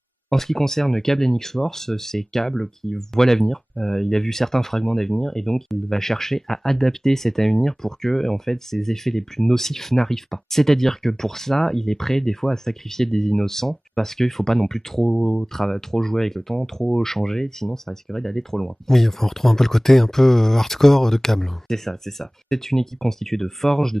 En ce qui concerne Cable et X-Force, c'est Cable qui voit l'avenir. Euh, il a vu certains fragments d'avenir et donc il va chercher à adapter cet avenir pour que, en fait, ses effets les plus nocifs n'arrivent pas. C'est-à-dire que pour ça, il est prêt des fois à sacrifier des innocents parce qu'il faut pas non plus trop trop jouer avec le temps, trop changer, sinon ça risquerait d'aller trop loin. Oui, enfin, on retrouve un peu le côté un peu euh, hardcore de câble. C'est ça, c'est ça. C'est une équipe constituée de Forge, de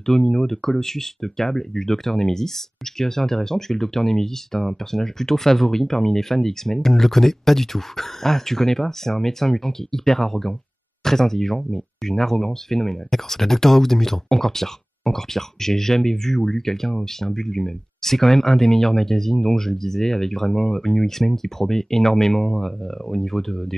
Domino, de Colossus, de Cable et du Docteur Nemesis. Ce qui est assez intéressant puisque le Docteur Nemesis est un personnage plutôt favori parmi les fans des X-Men. Je ne le connais pas du tout. Ah, tu connais pas? C'est un médecin mutant qui est hyper arrogant, très intelligent, mais d'une arrogance phénoménale. D'accord, c'est la Doctor House des mutants. Encore pire. Encore pire. J'ai jamais vu ou lu quelqu'un aussi imbu de lui-même. C'est quand même un des meilleurs magazines, donc je le disais, avec vraiment New X-Men qui promet énormément euh, au niveau de- des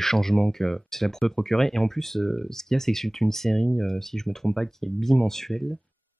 changements que cela peut procurer. Et en plus, euh, ce qu'il y a, c'est que c'est une série, euh, si je me trompe pas, qui est bimensuelle.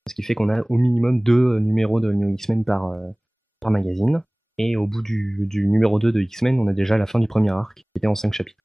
Ce qui fait qu'on a au minimum deux numéros de New X-Men par, par magazine. Et au bout du, du numéro 2 de X-Men, on a déjà la fin du premier arc, qui était en 5 chapitres.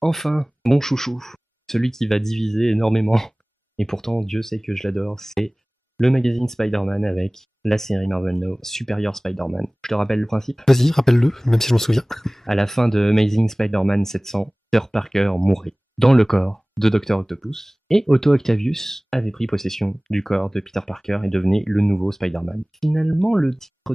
Enfin, mon chouchou, celui qui va diviser énormément, et pourtant Dieu sait que je l'adore, c'est le magazine Spider-Man avec la série Marvel Now Superior Spider-Man. Je te rappelle le principe? Vas-y, rappelle-le, même si je m'en souviens. À la fin de Amazing Spider-Man 700, Peter Parker mourait dans le corps de Dr. Octopus, et Otto Octavius avait pris possession du corps de Peter Parker et devenait le nouveau Spider-Man. Finalement, le titre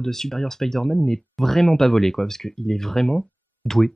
de Superior Spider-Man n'est vraiment pas volé, quoi, parce qu'il est vraiment doué.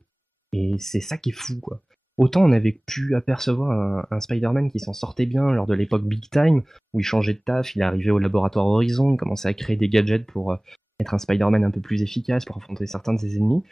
Et c'est ça qui est fou, quoi. Autant on avait pu apercevoir un, Spider-Man qui s'en sortait bien lors de l'époque Big Time, où il changeait de taf, il arrivait au laboratoire Horizon, il commençait à créer des gadgets pour euh, être un Spider-Man un peu plus efficace, pour affronter certains de ses ennemis.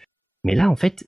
Mais là, en fait,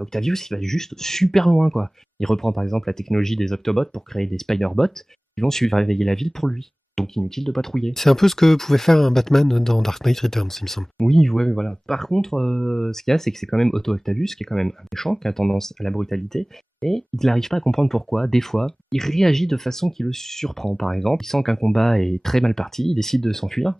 Octavius, il va juste super loin, quoi. Il reprend par exemple la technologie des Octobots pour créer des Spider-Bots qui vont surveiller la ville pour lui. Donc inutile de patrouiller. C'est un peu ce que pouvait faire un Batman dans Dark Knight Returns, il me semble. Oui, ouais, voilà. Par contre, euh, ce qu'il y a, c'est que c'est quand même Otto Octavius, qui est quand même un méchant, qui a tendance à la brutalité, et il n'arrive pas à comprendre pourquoi, des fois, il réagit de façon qui le surprend. Par exemple, il sent qu'un combat est très mal parti, il décide de s'enfuir.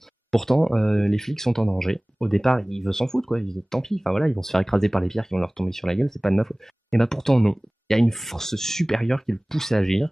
Pourtant, euh, les flics sont en danger. Au départ, il veut s'en foutre, quoi. Il dit, tant pis, enfin voilà, ils vont se faire écraser par les pierres qui vont leur tomber sur la gueule, c'est pas de ma faute. Et bah pourtant, non. Il y a une force supérieure qui le pousse à agir.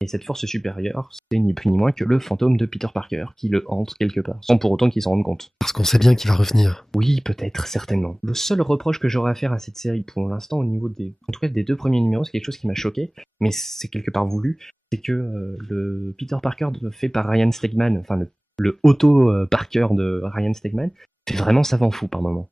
Et cette force supérieure, c'est ni plus ni moins que le fantôme de Peter Parker, qui le hante quelque part, sans pour autant qu'il s'en rende compte. Parce qu'on sait bien qu'il va revenir. Oui, peut-être, certainement. Le seul reproche que j'aurais à faire à cette série pour l'instant, au niveau des, en tout cas des deux premiers numéros, c'est quelque chose qui m'a choqué, mais c'est quelque part voulu, c'est que euh, le Peter Parker fait par Ryan Stegman, enfin le, le auto euh, Parker de Ryan Stegman, fait vraiment savant fou par moment.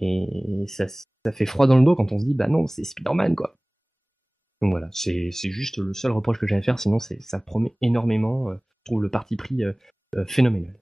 Et ça, fait froid dans le dos quand on se dit, bah non, c'est Spider-Man, quoi. Donc voilà, c'est juste le seul reproche que j'ai à faire, sinon ça promet énormément. euh, Je trouve le parti pris euh, phénoménal.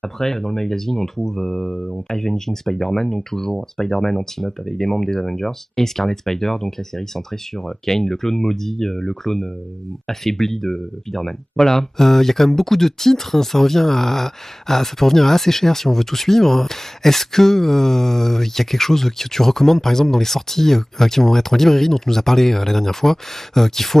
Après, dans le magazine, on trouve euh, Avenging Spider-Man, donc toujours Spider-Man en team-up avec des membres des Avengers, et Scarlet Spider, donc la série centrée sur euh, Kane, le clone maudit, euh, le clone euh, affaibli de Spider-Man. Voilà, Euh, Il y a quand même beaucoup de titres, hein, ça revient à, à- ça peut revenir à assez cher si on veut tout suivre. Est-ce que euh, il y a quelque chose que tu recommandes, par exemple, dans les sorties euh, qui vont être en librairie, dont tu nous as parlé euh, la dernière fois, euh, qu'il faut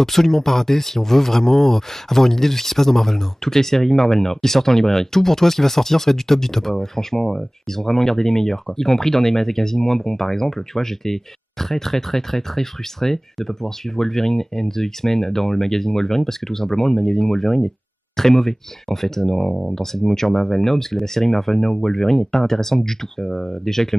absolument pas rater si on veut vraiment euh, avoir une idée de ce qui se passe dans Marvel Now? Toutes les séries Marvel Now qui sortent en librairie. Tout pour toi, ce qui va sortir, ça va être du top du top. Ouais, franchement, euh, ils ont vraiment gardé les meilleurs, quoi. Y compris dans des magazines moins bons, par exemple. Tu vois, j'étais très, très, très, très, très frustré de pas pouvoir suivre Wolverine and the X-Men dans le magazine Wolverine parce que tout simplement, le magazine Wolverine est très mauvais, en fait, dans, dans cette mouture Marvel Now, parce que la série Marvel Now Wolverine n'est pas intéressante du tout. Euh, déjà que le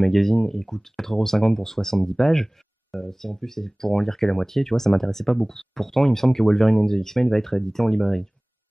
magazine il coûte 4,50€ pour 70 pages. Euh, si en plus c'est pour en lire que la moitié, tu vois, ça m'intéressait pas beaucoup. Pourtant, il me semble que Wolverine and the X-Men va être édité en librairie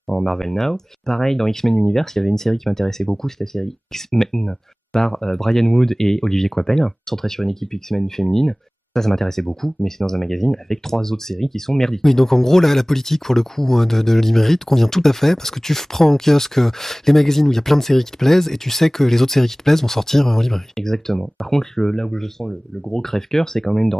en Marvel Now. Pareil, dans X-Men Universe, il y avait une série qui m'intéressait beaucoup, c'est la série X-Men par euh, Brian Wood et Olivier Coipel, centrée sur une équipe X-Men féminine. Ça, ça m'intéressait beaucoup, mais c'est dans un magazine avec trois autres séries qui sont merdiques. Oui, donc en gros, la, la politique, pour le coup, euh, de, de la librairie te convient tout à fait, parce que tu prends en kiosque euh, les magazines où il y a plein de séries qui te plaisent, et tu sais que les autres séries qui te plaisent vont sortir euh, en librairie. Exactement. Par contre, le- là où je sens le, le gros crève-cœur, c'est quand même dans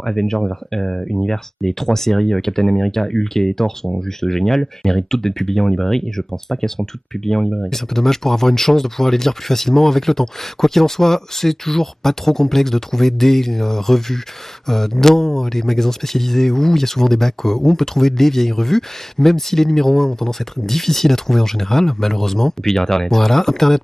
Avengers euh, Universe. Les trois séries euh, Captain America, Hulk et Thor sont juste géniales, méritent toutes d'être publiées en librairie, et je pense pas qu'elles seront toutes publiées en librairie. C'est un peu dommage pour avoir une chance de pouvoir les lire plus facilement avec le temps. Quoi qu'il en soit, c'est toujours pas trop complexe de trouver des euh, revues euh, dans les magasins spécialisés où il y a souvent des bacs euh, où on peut trouver des vieilles revues, même si les numéros 1 ont tendance à être difficiles à trouver en général, malheureusement. Et puis il y a Internet. Voilà, Internet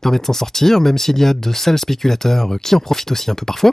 permet de s'en sortir, même s'il y a de sales spéculateurs euh, qui en profitent aussi un peu parfois.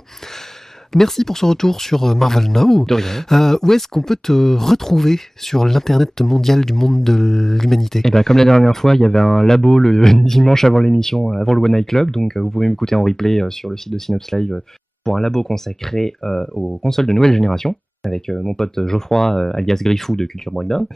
Merci pour ce retour sur euh, Marvel Now. De rien. Euh, où est-ce qu'on peut te retrouver sur l'internet mondial du monde de l'humanité? Et ben comme la dernière fois, il y avait un labo le dimanche avant l'émission, avant le One Night Club, donc vous pouvez m'écouter en replay sur le site de Synops Live pour un labo consacré euh, aux consoles de nouvelle génération, avec euh, mon pote Geoffroy, euh, alias Griffou de Culture Breakdown.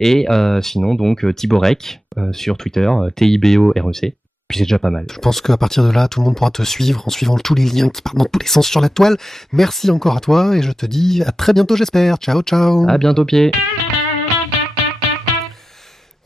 Et sinon donc Thiborek euh, sur Twitter, euh, T-I-B-O-R-E-C. Puis c'est déjà pas mal. Je pense qu'à partir de là, tout le monde pourra te suivre en suivant tous les liens qui partent dans tous les sens sur la toile. Merci encore à toi et je te dis à très bientôt j'espère. Ciao ciao. À bientôt pied.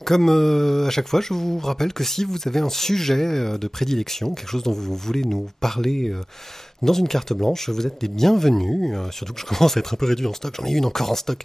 Comme euh, à chaque fois, je vous rappelle que si vous avez un sujet euh, de prédilection, quelque chose dont vous voulez nous parler euh, dans une carte blanche, vous êtes les bienvenus. euh, surtout que je commence à être un peu réduit en stock. J'en ai une encore en stock.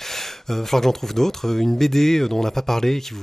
Euh, va falloir que j'en trouve d'autres. Euh, Une BD euh, dont on n'a pas parlé, qui vous,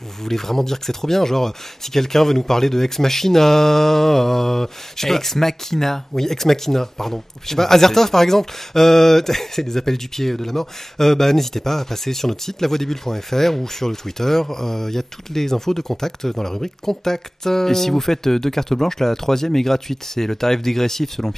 vous voulez vraiment dire que c'est trop bien. Genre, euh, si quelqu'un veut nous parler de Ex Machina, euh, pas. Ex Machina. Oui, Ex Machina, pardon. Je sais pas, Azertov par exemple, euh, c'est des appels du pied de la mort. Euh, bah, n'hésitez pas à passer sur notre site lavoidesbulles.fr ou sur le Twitter. Euh, Il y a toutes les infos de contact dans la rubrique contact. Et si vous faites euh, deux cartes blanches, la troisième est gratuite. C'est le tarif dégressif selon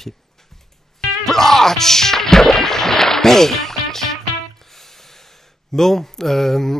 pied. Bon, euh,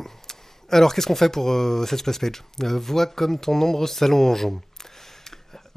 alors qu'est-ce qu'on fait pour euh, cette splash page? Euh, Vois comme ton nombre s'allonge.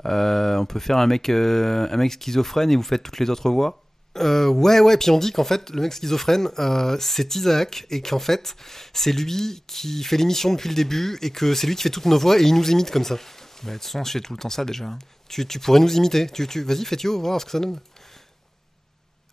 Euh, on peut faire un mec, euh, un mec schizophrène et vous faites toutes les autres voix? Euh, ouais, ouais, puis on dit qu'en fait, le mec schizophrène, euh, c'est Isaac, et qu'en fait, c'est lui qui fait l'émission depuis le début, et que c'est lui qui fait toutes nos voix, et il nous imite comme ça. Bah, de toute façon, je fais tout le temps ça déjà. hein. Tu, tu pourrais nous imiter. Tu, tu, vas-y, fais Thio, voir ce que ça donne.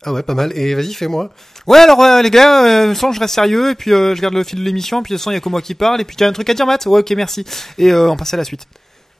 Ah ouais, pas mal. Et vas-y, fais-moi. Ouais, alors euh, les gars, euh, sans je reste sérieux, et puis euh, je garde le fil de l'émission, puis de toute façon, il y a que moi qui parle, et puis tu as un truc à dire, Matt? Ouais, ok, merci. Et euh, on passe à la suite.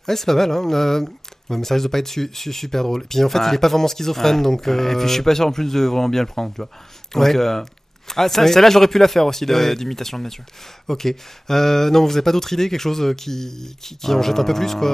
Ouais, c'est pas mal. Hein. Euh, ouais, mais ça risque de pas être su- su- super drôle. Puis en fait, Ouais. il est pas vraiment schizophrène, Ouais. donc. euh, Et puis je suis pas sûr en plus de vraiment bien le prendre, tu vois. Donc, Ouais. euh, Ah, ça, Oui. celle-là, j'aurais pu la faire aussi, de- Ouais. d'imitation de nature. Ok. Euh, non, vous avez pas d'autres idées, quelque chose qui, qui, qui en jette un peu plus, euh, quoi.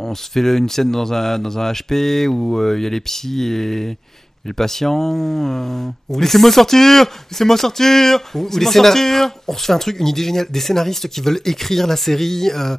On se fait une scène dans un, dans un HP où euh, il y a les psys et, et le patient. euh. Laissez-moi sortir Laissez-moi sortir ou- ou les Laissez-moi scénar- sortir On se fait un truc, une idée géniale. Des scénaristes qui veulent écrire la série. euh,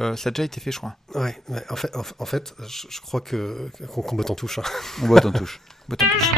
euh, Ça a déjà été fait, je crois. Ouais, ouais, en fait, en, en fait, je, je crois que qu'on qu'on botte en touche. hein. On botte en touche. Bouton touche.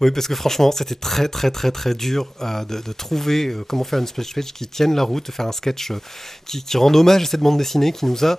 Oui, parce que franchement, c'était très très très très dur euh, de, de trouver euh, comment faire une splash page qui tienne la route, faire un sketch euh, qui, qui rende hommage à cette bande dessinée qui nous a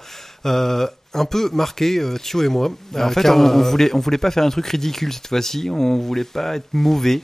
un peu marqué, Thio et moi. en fait, car, on, on voulait, on voulait pas faire un truc ridicule cette fois-ci. On voulait pas être mauvais.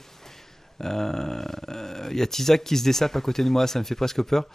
Il y a Tizak qui se dessape à côté de moi, ça me fait presque peur.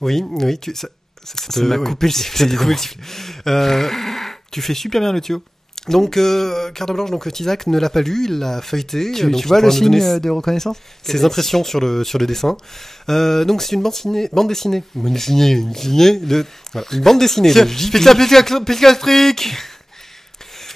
Oui, oui, tu, ça, ça, ça Ça te- m'a oui. coupé le sifflet. Tu fais super bien le tuyau. Donc, euh, carte blanche, donc Tizak ne l'a pas lu, il l'a feuilleté. Tu, donc tu vois le signe euh, de reconnaissance ses impressions sur le sur le dessin. Euh, donc c'est une bande dessinée, bande dessinée, bande dessinée, une dessinée de voilà, une bande dessinée de JP,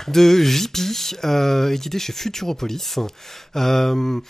de JP euh, édité chez Futuropolis. Euh,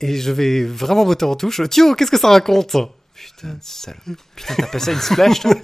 et je vais vraiment voter en touche. Thio, qu'est-ce que ça raconte Putain, sale. Putain, t'as passé une splash, toi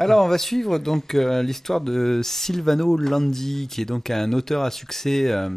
Alors, on va suivre donc euh, l'histoire de Silvano Landi, qui est donc un auteur à succès, euh,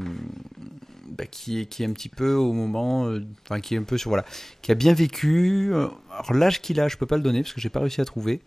bah, qui est qui est un petit peu au moment, euh, enfin qui est un peu sur voilà, qui a bien vécu. Alors l'âge qu'il a, je peux pas le donner parce que j'ai pas réussi à trouver,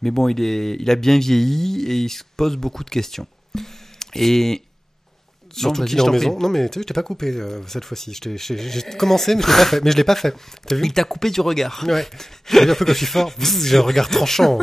mais bon, il est, il a bien vieilli et il se pose beaucoup de questions. Et Surtout qu'il je est en maison. prie. Non mais t'as vu, je t'ai pas coupé euh, cette fois-ci. J'ai j'ai commencé, mais je l'ai pas fait. Mais je l'ai pas fait. T'as vu Il t'a coupé du regard. Ouais. Vu un peu que je suis fort? J'ai un regard tranchant.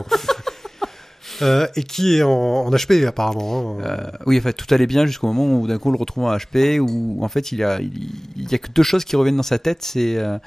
Euh, et qui est en, en HP apparemment. hein. Euh, oui, en fait, tout allait bien jusqu'au moment où d'un coup on le retrouve en HP, où en fait il a, il, il y a que deux choses qui reviennent dans sa tête, c'est euh,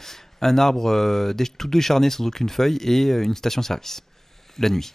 un arbre euh, dé- tout décharné sans aucune feuille et une station-service la nuit.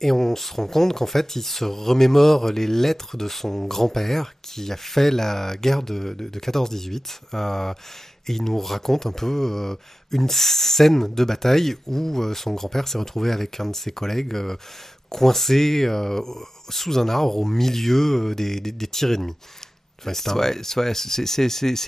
Et on se rend compte qu'en fait, il se remémore les lettres de son grand-père qui a fait la guerre de, de, de 14-18. euh, et il nous raconte un peu euh, une scène de bataille où euh, son grand-père s'est retrouvé avec un de ses collègues euh, coincé sous un arbre au milieu des, des, tirs ennemis. C'est un-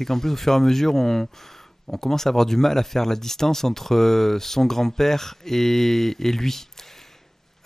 qu'en plus au fur et à mesure on, commence à avoir du mal à faire la distance entre son grand-père et lui.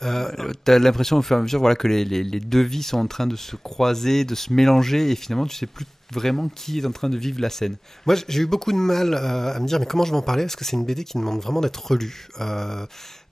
Euh, Euh, T'as l'impression au fur et à mesure voilà, que les, les, deux vies sont en train de se croiser, de se mélanger et finalement tu sais plus vraiment qui est en train de vivre la scène. Moi, j'ai eu beaucoup de mal euh, à me dire, mais comment je vais en parler? Parce que c'est une BD qui demande vraiment d'être relue. Euh,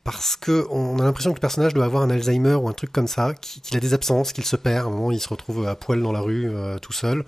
parce que on a l'impression que le personnage doit avoir un Alzheimer ou un truc comme ça, qui- qu'il a des absences, qu'il se perd. À un moment, il se retrouve à poil dans la rue, euh, tout seul.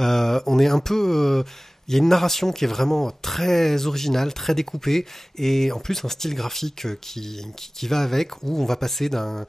On est un peu... il y a une narration qui est vraiment très originale, très découpée, et en plus un style graphique euh, qui, qui, va avec, où on va passer d'un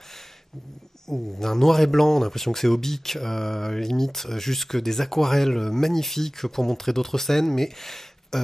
d'un noir et blanc, on a l'impression que c'est bic, euh, limite, euh, jusque des aquarelles magnifiques pour montrer d'autres scènes, mais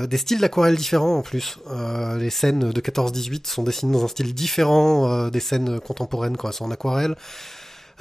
des styles d'aquarelles différents en plus. Les scènes de 14-18 sont dessinées dans un style différent des scènes contemporaines quand elles sont en aquarelle.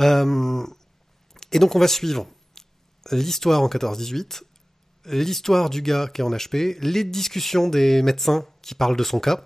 Et donc on va suivre l'histoire en 14-18, l'histoire du gars qui est en HP, les discussions des médecins qui parlent de son cas.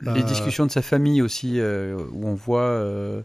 Les Euh, discussions de sa famille aussi, euh, où on voit euh,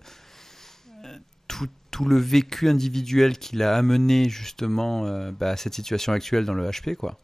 tout, tout le vécu individuel qu'il a amené justement bah, à cette situation actuelle dans le HP. Quoi.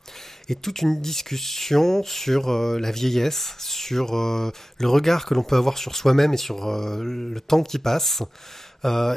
et toute une discussion sur la vieillesse, sur le regard que l'on peut avoir sur soi-même et sur le temps qui passe,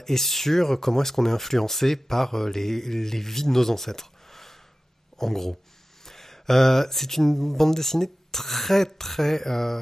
et sur comment est-ce qu'on est influencé par les, les vies de nos ancêtres, en gros. Euh, c'est une bande dessinée très très euh,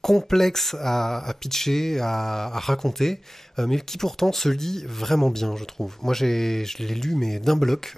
complexe à, pitcher, à, raconter, euh, mais qui pourtant se lit vraiment bien, je trouve. Moi, j'ai, je l'ai lu, mais d'un bloc.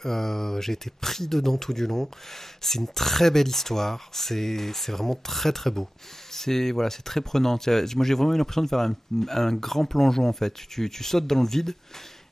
J'ai été pris dedans tout du long. C'est une très belle histoire. C'est, vraiment très très beau. C'est voilà, c'est très prenant. Moi, j'ai vraiment eu l'impression de faire un, un grand plongeon en fait. Tu, tu sautes dans le vide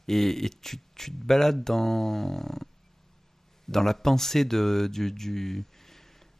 et, et tu, tu te balades dans dans la pensée de du,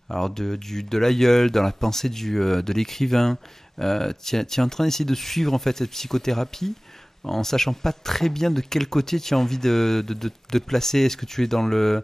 alors de du de l'aïeul, dans la pensée du euh, de l'écrivain. Euh, tu es tu en train d'essayer de suivre en fait cette psychothérapie en sachant pas très bien de quel côté tu as envie de, de, de, placer. Est-ce que tu es dans le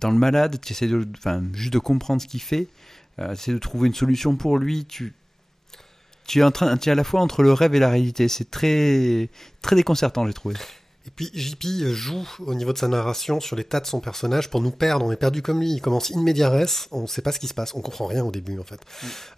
dans le malade, tu essaies de, enfin, juste de comprendre ce qu'il fait, euh, essaies de trouver une solution pour lui. Tu, tu es en train, tu es à la fois entre le rêve et la réalité. C'est très, très déconcertant, j'ai trouvé. Et puis JP joue au niveau de sa narration sur l'état de son personnage pour nous perdre. On est perdu comme lui. Il commence in media res. On ne sait pas ce qui se passe. On comprend rien au début en fait.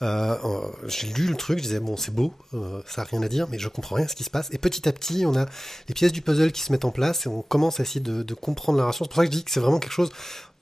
Euh, euh, J'ai lu le truc. Je disais bon c'est beau, euh, ça a rien à dire, mais je comprends rien à ce qui se passe. Et petit à petit, on a les pièces du puzzle qui se mettent en place et on commence à essayer de, de comprendre la narration. C'est pour ça que je dis que c'est vraiment quelque chose.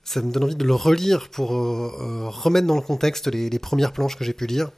Ça me donne envie de le relire pour euh, euh, remettre dans le contexte les, les premières planches que j'ai pu lire.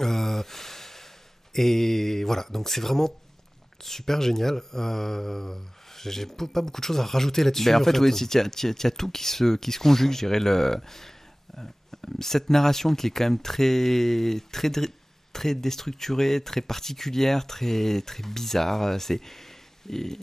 Euh, et voilà. Donc c'est vraiment super génial. Euh, j'ai pas beaucoup de choses à rajouter là-dessus. Ben, en fait, oui, tu as, tout qui se, qui se conjugue, je dirais. Le, euh, cette narration qui est quand même très, très, très déstructurée, très particulière, très, très bizarre. euh, C'est, et,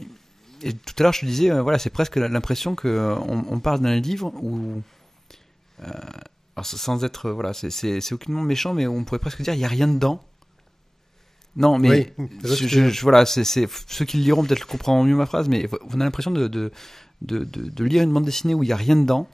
et tout à l'heure, je te disais, euh, voilà, c'est presque l'impression qu'on on parle d'un livre où. euh, alors, sans être. Voilà, c'est aucunement méchant, mais on pourrait presque dire il n'y a rien dedans. Non, mais Oui, je voilà, c'est ceux qui le liront peut-être comprendront mieux ma phrase, mais on a l'impression de, de, de, de, de lire une bande dessinée où il y a rien dedans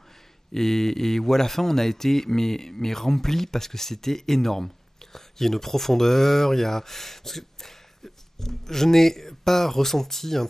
et, et où à la fin on a été mais, mais rempli parce que c'était énorme. Il y a une profondeur, il y a. Je n'ai pas ressenti un-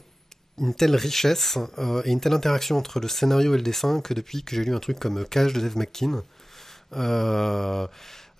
une telle richesse euh, et une telle interaction entre le scénario et le dessin que depuis que j'ai lu un truc comme Cage de Dave McKean. Euh,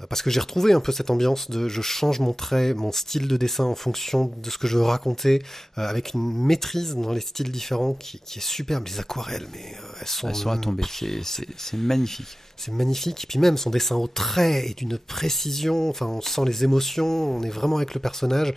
parce que j'ai retrouvé un peu cette ambiance de je change mon trait, mon style de dessin en fonction de ce que je veux raconter, euh, avec une maîtrise dans les styles différents qui, qui est superbe. Les aquarelles, mais euh, elles sont, Elles sont à tomber, c'est- c'est c'est magnifique. c'est magnifique. Et puis même son dessin au trait est d'une précision. Enfin, on sent les émotions. On est vraiment avec le personnage.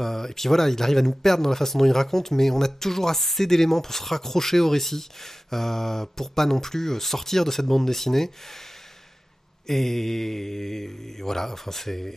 Euh, et puis voilà, il arrive à nous perdre dans la façon dont il raconte, mais on a toujours assez d'éléments pour se raccrocher au récit, euh, pour pas non plus sortir de cette bande dessinée. Et voilà. Enfin, c'est.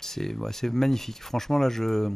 C'est ouais, magnifique. Franchement, là, je.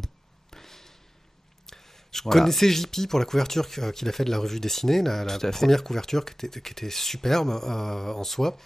Je Voilà. connaissais JP pour la couverture que- qu'il a fait de la revue dessinée, la, fait. première couverture qui était, qui était superbe euh, en soi,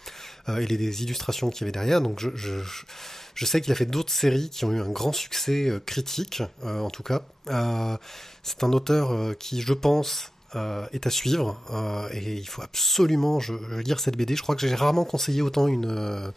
euh, et les, les illustrations qu'il y avait derrière. Donc je, je, je- je sais qu'il a fait d'autres séries qui ont eu un grand succès euh, critique, euh, en tout cas. Euh, C'est un auteur euh, qui, je pense, euh, est à suivre, euh, et il faut absolument je, je lire cette BD. Je crois que j'ai rarement conseillé autant une, euh,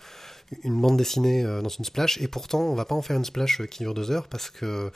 une bande dessinée dans une splash, et pourtant on va pas en faire une splash qui dure deux heures parce que...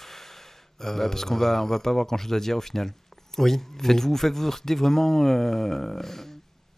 bah, parce qu'on va, on va pas avoir grand chose à dire au final. Oui, oui. Faites-vous faites -vous idée vraiment.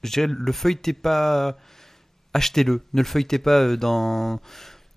je dirais, le feuilletez pas. Achetez-le. Ne le feuilletez pas dans.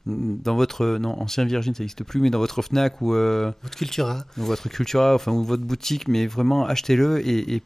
Dans votre. Non, ancien Virgin, ça n'existe plus, mais dans votre Fnac ou. euh, Votre Cultura. ou votre Cultura, enfin, ou votre boutique, mais vraiment achetez-le et, et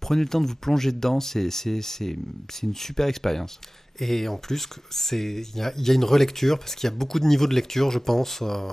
prenez le temps de vous plonger dedans. C'est c'est- c'est- c'est une super expérience. Et en plus, c'est il y y a une relecture parce qu'il y a beaucoup de niveaux de lecture, je pense, euh,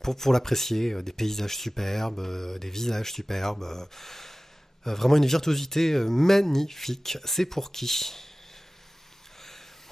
pour pour l'apprécier. Euh, Des paysages superbes, euh, des visages superbes, vraiment une virtuosité magnifique. C'est pour qui?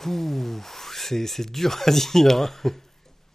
Ouh, c'est dur à dire. hein.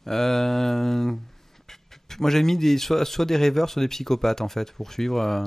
Euh, moi, j'ai mis des, soit, soit des rêveurs, soit des psychopathes, en fait, pour suivre. euh.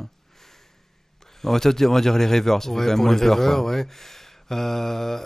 On, va dire, on va dire les rêveurs, ça fait Ouais, quand même pour moins les peur. rêveurs, quoi. ouais. Euh,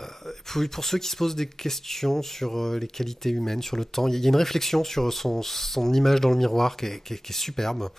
pour, pour ceux qui se posent des questions sur euh, les qualités humaines, sur le temps, il y a une réflexion sur son, son image dans le miroir qui est, qui est- qui est superbe.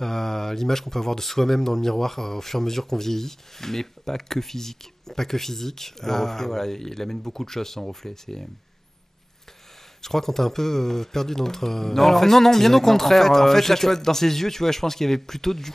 Euh, L'image qu'on peut avoir de soi-même dans le miroir euh, au fur et à mesure qu'on vieillit, Mais pas que physique. pas que physique. Le Euh, reflet, voilà, il amène beaucoup de choses, son reflet. C'est... Je crois qu'on t'a un peu perdu dans notre. Non, Alors, en fait, non, non, bien au contraire, En fait, en fait, là, tu j'étais- vois, dans ses yeux, tu vois, je pense qu'il y avait plutôt du.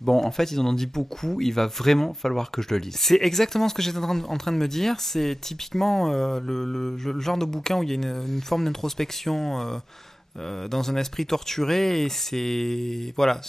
Bon, en fait, ils en ont dit beaucoup. Il va vraiment falloir que je le lise. C'est exactement ce que j'étais en train de, en train de me dire. C'est typiquement euh, le, le- le genre de bouquin où il y a une, une forme d'introspection euh, dans un esprit torturé et c'est voilà,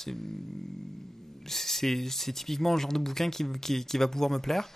c'est typiquement le genre de bouquin qui, qui, qui va pouvoir me plaire.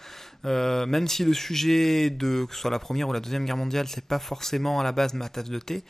Euh, même si le sujet de que ce soit la première ou la deuxième guerre mondiale, c'est pas forcément à la base ma tasse de thé.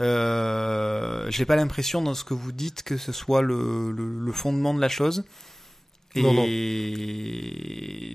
Euh, j'ai pas l'impression dans ce que vous dites que ce soit le, le, le fondement de la chose. Et Non,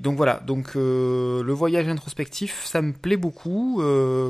donc voilà, donc euh, le voyage introspectif, ça me plaît beaucoup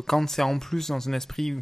quand c'est en plus dans un esprit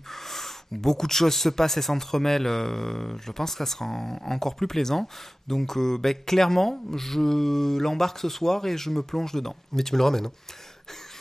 beaucoup de choses se passent et s'entremêlent. euh, je pense que ça sera en- encore plus plaisant. Donc euh, ben, clairement, je l'embarque ce soir et je me plonge dedans. Mais tu me le ramènes. hein.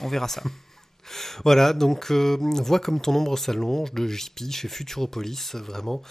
On verra ça. Voilà, donc euh, vois comme ton ombre s'allonge de JP chez Futuropolis, vraiment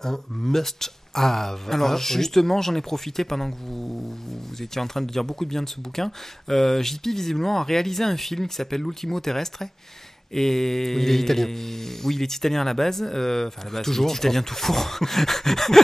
un must-have. Alors Ah, oui. justement, j'en ai profité pendant que vous, vous étiez en train de dire beaucoup de bien de ce bouquin. JP visiblement a réalisé un film qui s'appelle L'Ultimo Terrestre. Et Oui, il est italien. Oui, il est italien à la base. euh, enfin, à la base, Toujours, il est italien tout court.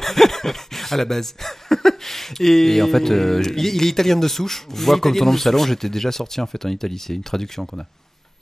à la base. et, Et en fait, euh, il, est, il est italien de souche. Vois comme ton nom de salon, j'étais déjà sorti en fait en Italie. C'est une traduction qu'on a.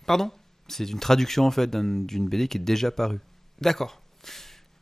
Pardon? C'est une traduction en fait d'un- d'une BD qui est déjà parue, D'accord.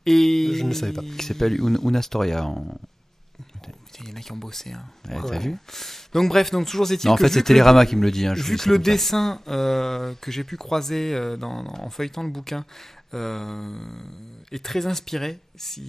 Et Je ne le savais pas. qui s'appelle Un- Una Storia. En... Putain, Il y en a qui ont bossé. hein. Ouais, Ouais. T'as vu Donc bref, donc toujours est-il en que fait, c'est que Télérama qui me le dit. hein, je Vu que le dessin euh, que j'ai pu croiser euh, dans, dans- en feuilletant le bouquin euh, est très inspiré, si-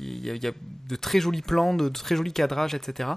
il y, a, il y a de très jolis plans, de, de très jolis cadrages, etc.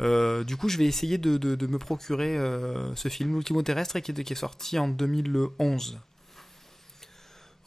Euh, du coup, je vais essayer de, de- de me procurer euh, ce film, L'Ultimo Terrestre, qui est, qui est sorti en 2011.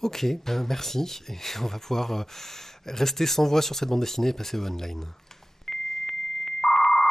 Ok, ben, merci. Et on va pouvoir euh, rester sans voix sur cette bande dessinée et passer au online.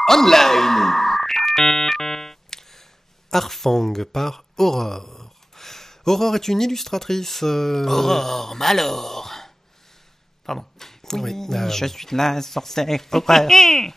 Online Arfang par Aurore. Aurore est une illustratrice. euh, Aurore, Malor. Pardon. Oui, euh, Je suis la sorcière.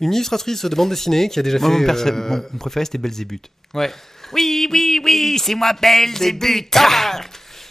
une illustratrice de bande dessinée qui a déjà Moi, mon, fait. perso- euh, mon- mon préféré c'était Belzébuth. Ouais. Oui, oui, oui, c'est moi Belzébuth.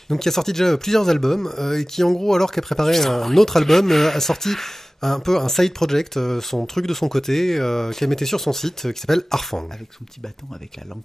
donc qui a sorti déjà plusieurs albums euh, et qui en gros alors qu'elle préparait un autre album euh, a sorti un peu un side project, euh, son truc de son côté euh, qu'elle mettait sur son site euh, qui s'appelle Arfang. Avec son petit bâton, avec la langue.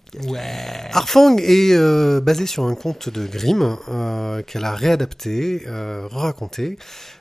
Arfang est euh, basé sur un conte de Grimm euh, qu'elle a réadapté, euh, raconté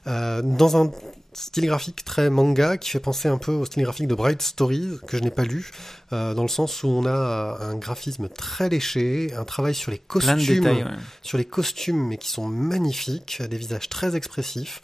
euh, dans un style graphique très manga qui fait penser un peu au style graphique de Bright Stories que je n'ai pas lu, euh, dans le sens où on a un graphisme très léché, un travail sur les Plein de costumes, détails. ouais. sur les costumes mais qui sont magnifiques, des visages très expressifs.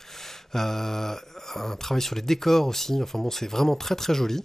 Euh, un travail sur les décors aussi, enfin bon, c'est vraiment très très joli.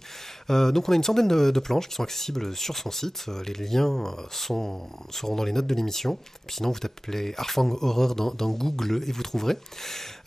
Euh, donc on a une centaine de, planches qui sont accessibles sur son site. Euh, Les liens euh, sont, seront dans les notes de l'émission. Sinon, vous tapez Arfang Horror dans, Google et vous trouverez.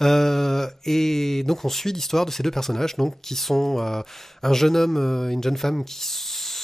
Euh, et donc on suit l'histoire de ces deux personnages, donc qui sont euh, un jeune homme euh, et une jeune femme qui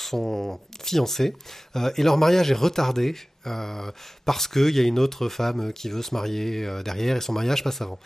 sont fiancés euh, et leur mariage est retardé euh, parce qu'il y a une autre femme qui veut se marier euh, derrière et son mariage passe avant.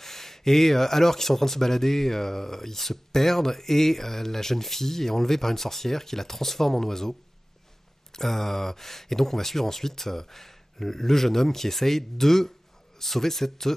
Et euh, alors qu'ils sont en train de se balader, ils se perdent et la jeune fille est enlevée par une sorcière qui la transforme en oiseau. Et donc on va suivre ensuite le jeune homme qui essaye de sauver cette,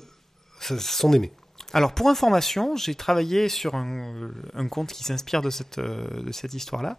son aimé. Alors pour information, j'ai travaillé sur un, un conte qui s'inspire de cette, de cette histoire-là,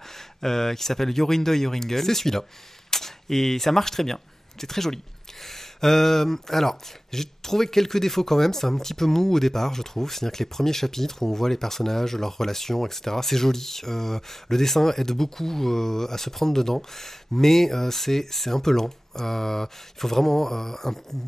qui s'appelle Yorindo Yoringle, C'est celui-là. et ça marche très bien. C'est très joli. Euh, alors, j'ai trouvé quelques défauts quand même. C'est un petit peu mou au départ, je trouve. C'est-à-dire que les premiers chapitres où on voit les personnages, leurs relations, etc., c'est joli. Euh, le dessin aide beaucoup euh, à se prendre dedans, mais c'est un peu lent. Il faut vraiment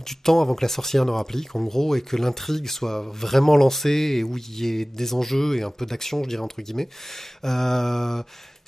du temps avant que la sorcière ne rapplique, en gros, et que l'intrigue soit vraiment lancée et où il y ait des enjeux et un peu d'action, je dirais entre guillemets.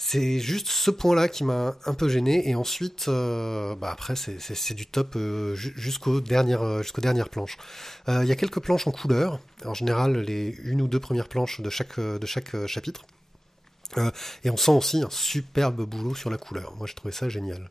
C'est juste ce point-là qui m'a un peu gêné. Et ensuite, euh, bah après, c'est- du top euh, ju- jusqu'aux dernières, euh, dernières planches. Euh, Il y a quelques planches en couleur. En général, les une ou deux premières planches de chaque, de chaque chapitre. Et on sent aussi un superbe boulot sur la couleur. Moi, j'ai trouvé ça génial.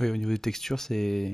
Oui, au niveau des textures, c'est.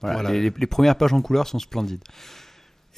Voilà, Voilà. Les, les- les premières pages en couleur sont splendides.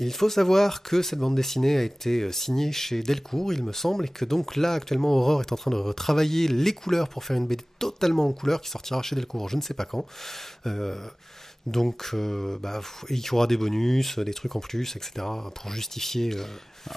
Il faut savoir que cette bande dessinée a été euh, signée chez Delcourt, il me semble, et que donc là, actuellement, Aurore est en train de retravailler les couleurs pour faire une BD totalement en couleur qui sortira chez Delcourt, je ne sais pas quand. Euh, donc, euh, bah, il y aura des bonus, des trucs en plus, etc., pour justifier.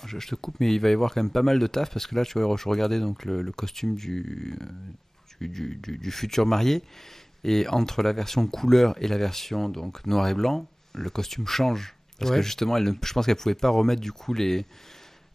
je, te coupe, mais il va y avoir quand même pas mal de taf parce que là, tu vois, je regardais donc le, costume du- du futur marié et entre la version couleur et la version donc noir et blanc, le costume change parce Ouais. que justement, elle, ne- je pense qu'elle pouvait pas remettre du coup les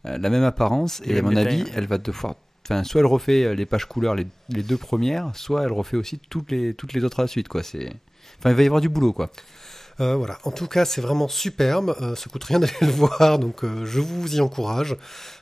euh, la même apparence et à mon détails, avis, elle va devoir Enfin, soit elle refait euh, les pages couleurs, les, les deux premières, soit elle refait aussi toutes les, toutes les autres à la suite, quoi. C'est, enfin, il va y avoir du boulot, quoi. Euh, voilà. En tout cas, c'est vraiment superbe. Euh, ça coûte rien d'aller le voir, donc euh, je vous y encourage.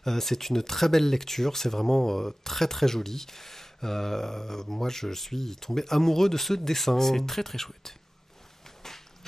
Euh, c'est une très belle lecture. C'est vraiment euh, très très joli. Euh, moi, je suis tombé amoureux de ce dessin. C'est très très chouette.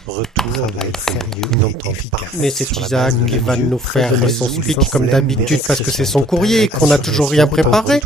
Retour sérieux et efficace. Mais Mais c'est Isaac qui va nous faire son speech comme d'habitude parce que c'est son courrier qu'on a toujours rien préparé.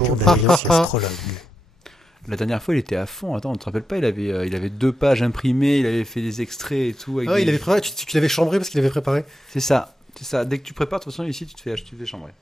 La dernière fois, il était à fond. Attends, on te rappelle pas, il avait, euh, il avait deux pages imprimées, il avait fait des extraits et tout. avec Ah, des- il avait préparé. Tu, tu l'avais chambré parce qu'il avait préparé. C'est ça, c'est ça. Dès que tu prépares, de toute façon, ici, tu te fais, tu te fais chambrer.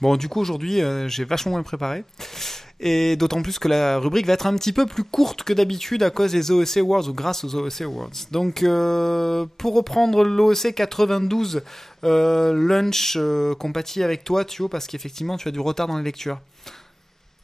Bon, du coup, aujourd'hui, euh, j'ai vachement moins préparé. Et d'autant plus que la rubrique va être un petit peu plus courte que d'habitude à cause des OEC Awards ou grâce aux OEC Awards. Donc, euh, pour reprendre l'OEC 92, euh, Lunch euh, compatit avec toi, Thio, parce qu'effectivement, tu as du retard dans les lectures.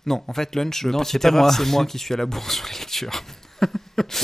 Non, en fait, Lunch, Non, c'est moi. c'est moi qui suis à la bourre sur les lectures.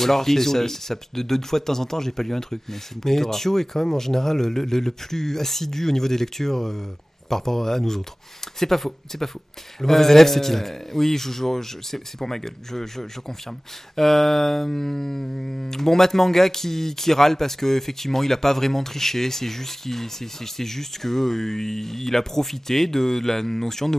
Ou alors, c'est- Désolé. ça, ça- de deux fois de temps en temps, j'ai pas lu un truc, mais Mais. Thio est quand même en général le, le- le plus assidu au niveau des lectures euh, par rapport à nous autres. C'est pas faux, c'est pas faux. Le mauvais Euh, élève, c'est Isaac. Oui, je, je- je- c'est pour ma gueule, je, confirme. Euh, bon, Matt Manga qui, qui râle parce que effectivement, il a pas vraiment triché. C'est juste qu'il, c'est, juste que euh, il a profité de la notion de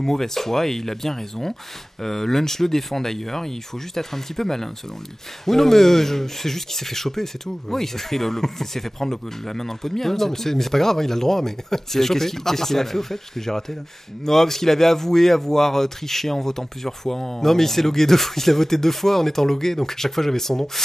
mauvaise foi et il a bien raison. Euh, Lunch le défend d'ailleurs. Il faut juste être un petit peu malin selon lui. Oui, non, euh, mais euh, c'est juste qu'il s'est fait choper, c'est tout. Oui, il s'est s'est fait prendre le- la main dans le pot de miel. Non, non, mais c'est pas grave, hein, il a le droit, mais fait Qu'est-ce qu'il qu'il a fait au fait? Ce que j'ai raté là Non, parce qu'il avait avoué avoir euh, triché en votant plusieurs fois. en- Non, mais il s'est logué deux fois. Il a voté deux fois en étant logué, donc à chaque fois j'avais son nom.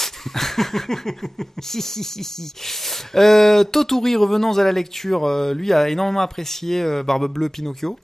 Euh, Toturi, revenons à la lecture. euh, lui a énormément apprécié euh, Barbe Bleue Pinocchio.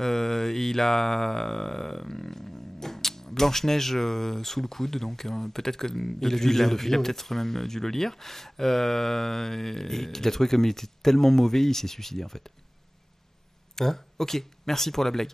Euh, il a euh, Blanche-Neige euh, sous le coude, donc euh, peut-être que Il a dû depuis, le il a, lire depuis, il a oui. peut-être même dû le lire. Euh, Et qu'il a trouvé comme il était tellement mauvais, il s'est suicidé en fait. Ok, merci pour la blague.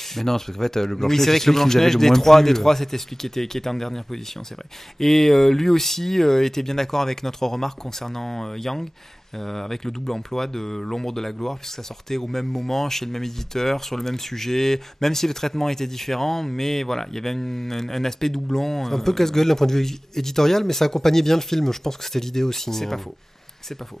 Mais non, c'est parce qu'en fait, euh, le blanc oui, c'est vrai que le Blanche-Neige des trois, des trois, c'était celui qui était, qui était en dernière position, c'est vrai. Et euh, lui aussi euh, était bien d'accord avec notre remarque concernant euh, Yang, euh, avec le double emploi de L'ombre de la gloire, puisque ça sortait au même moment, chez le même éditeur, sur le même sujet, même si le traitement était différent, mais voilà, il y avait une- un, un aspect doublon. Un euh, peu casse-gueule d'un point de vue éditorial, mais ça accompagnait bien le film. Je pense que c'était l'idée aussi. C'est Euh, pas faux. C'est pas faux.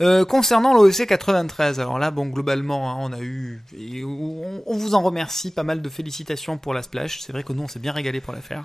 Euh, concernant l'OEC 93, alors là, bon, globalement, hein, on a eu, et on, on vous en remercie, pas mal de félicitations pour la splash. C'est vrai que nous, on s'est bien régalé pour la faire.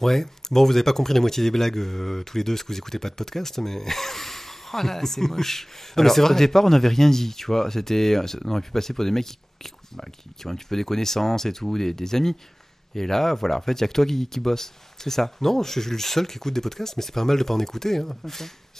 Ouais. Bon, vous avez pas compris la moitié des blagues euh, tous les deux, parce que vous écoutez pas de podcast, mais. Oh là, c'est moche. Non, mais Alors, c'est au vrai. départ, on n'avait rien dit, tu vois. C'était, on aurait pu passer pour des mecs qui, qui, bah, qui- qui ont un petit peu des connaissances et tout, des, des amis. Et là, voilà, en fait, il y a que toi qui, qui bosse. C'est ça. Non, je suis le seul qui écoute des podcasts, mais c'est pas mal de pas en écouter. Hein.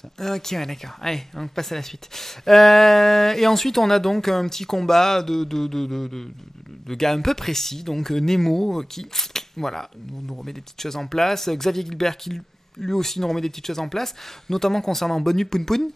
Ok, ouais, d'accord. Allez, on passe à la suite. Euh, et ensuite, on a donc un petit combat de, de, de, de, gars un peu précis. Donc, euh, Nemo euh, qui, voilà, nous remet des petites choses en place. Xavier Gilbert qui lui aussi nous remet des petites choses en place, notamment concernant Bonu Poun Poun,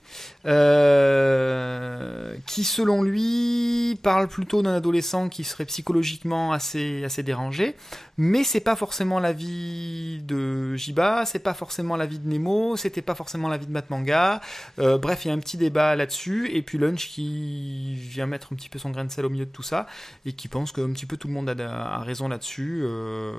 euh, qui selon lui parle plutôt d'un adolescent qui serait psychologiquement assez, assez dérangé, mais c'est pas forcément l'avis de Jiba, c'est pas forcément l'avis de Nemo, c'était pas forcément l'avis de Matmanga. Euh, bref, il y a un petit débat là-dessus, et puis Lunch qui vient mettre un petit peu son grain de sel au milieu de tout ça, et qui pense qu'un petit peu tout le monde a, a raison là-dessus. Euh,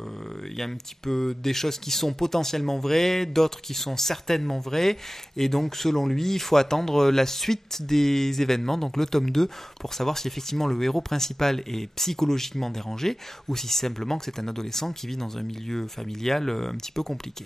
Il y a un petit peu des choses qui sont potentiellement vraies, d'autres qui sont certainement vraies, et donc selon lui, il faut attendre la suite des événements, donc le tome 2, pour savoir si effectivement le héros principal est psychologiquement dérangé, ou si simplement que c'est un adolescent qui vit dans un milieu familial euh, un petit peu compliqué.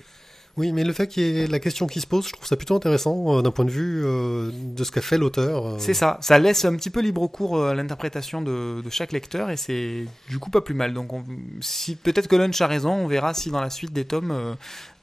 Oui, mais le fait qu'il y ait la question qui se pose, je trouve ça plutôt intéressant euh, d'un point de vue euh, de ce qu'a fait l'auteur. euh. C'est ça, ça laisse un petit peu libre cours à l'interprétation de, de chaque lecteur et c'est du coup pas plus mal. Donc on- si peut-être que Lunch a raison, on verra si dans la suite des tomes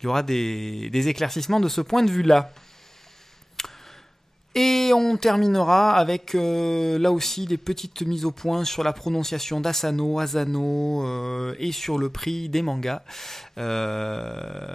il y aura des, éclaircissements de ce point de vue-là. Et on terminera avec euh, là aussi des petites mises au point sur la prononciation d'Asano, Asano euh, et sur le prix des mangas. Euh,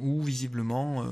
où visiblement euh,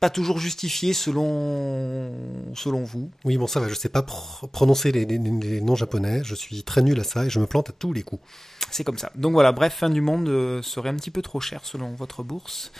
pas toujours justifié selon selon vous. Oui, bon, ça va, je sais pas pr- prononcer les noms japonais, je suis très nul à ça et je me plante à tous les coups. C'est comme ça. Donc voilà, bref, fin du monde euh, serait un petit peu trop cher selon votre bourse.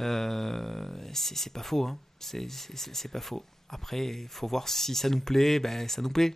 Euh, c'est pas faux, hein. C'est- pas faux. Après, il faut voir si ça nous plaît, ben ça nous plaît.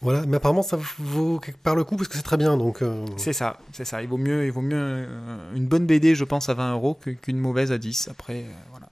Voilà, mais apparemment ça vaut quelque part le coup parce que c'est très bien, donc. euh, c'est ça, c'est ça. Il vaut mieux, il vaut mieux une bonne BD, je pense, à 20 euros qu'une mauvaise à 10. Après, euh, voilà,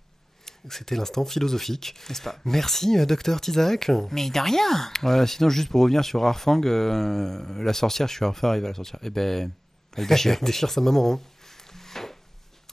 C'était l'instant philosophique. n'est-ce pas? Merci, euh, docteur Tizak. Mais de rien. Voilà, sinon, juste pour revenir sur Harfang, euh, la sorcière, je suis enfin arrivé à la sorcière. Eh ben, elle déchire. Déchire sa maman. hein.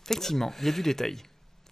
Effectivement, il y a du détail.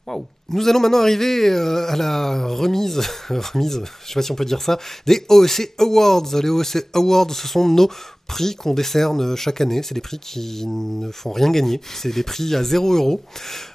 Waouh. Nous allons maintenant arriver euh, à la remise, remise, je sais pas si on peut dire ça, des OEC Awards. Les OEC Awards, ce sont nos prix qu'on décerne chaque année. C'est des prix qui ne font rien gagner. C'est des prix à 0 euros.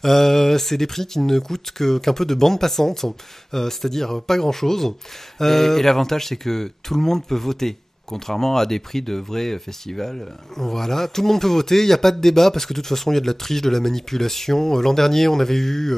Euh, c'est des prix qui ne coûtent qu'un peu de bande passante, euh, c'est-à-dire pas grand-chose. Et, Euh, et l'avantage, c'est que tout le monde peut voter. Contrairement à des prix de vrais festivals. Voilà, tout le monde peut voter, il n'y a pas de débat parce que de toute façon il y a de la triche, de la manipulation. L'an dernier on avait eu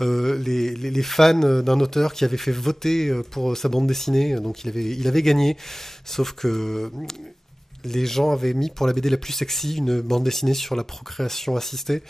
euh, les, les, les fans d'un auteur qui avait fait voter pour sa bande dessinée, donc il avait, il avait gagné. Sauf que les gens avaient mis pour la BD la plus sexy une bande dessinée sur la procréation assistée.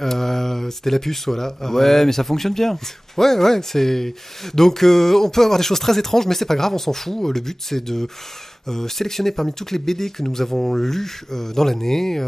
Euh, C'était la puce, voilà. Euh, Ouais, mais ça fonctionne bien. Ouais, ouais, c'est. Donc, euh, on peut avoir des choses très étranges, mais c'est pas grave, on s'en fout. Le but, c'est de sélectionner parmi toutes les BD que nous avons lues dans l'année.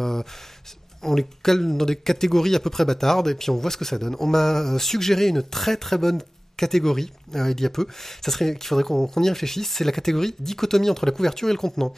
on les colle dans des catégories à peu près bâtardes, et puis on voit ce que ça donne. On m'a suggéré une très très bonne catégorie il y a peu. Ça serait qu'il faudrait qu'on qu'on y réfléchisse. C'est la catégorie dichotomie entre la couverture et le contenant.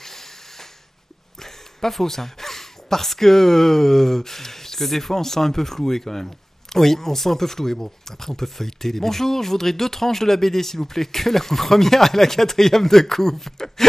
Pas faux ça. Parce que euh, Parce que des fois, on se sent un peu floué quand même. Oui, on sent un peu floué. Bon, après on peut feuilleter les BD. Bonjour, je voudrais deux tranches de la BD, s'il vous plaît. Que la première et la quatrième de coupe.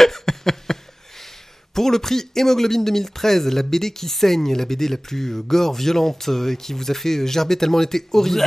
Pour le prix Hémoglobine 2013, la BD qui saigne, la BD la plus euh, gore, violente, euh, et qui vous a fait gerber tellement elle était horrible.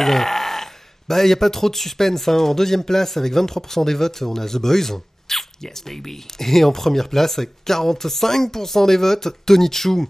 Bah, il n'y a pas trop de suspense. Hein. En deuxième place, avec 23% des votes, on a The Boys. Yes, baby. Et en première place, avec 45% des votes, Tony Chu.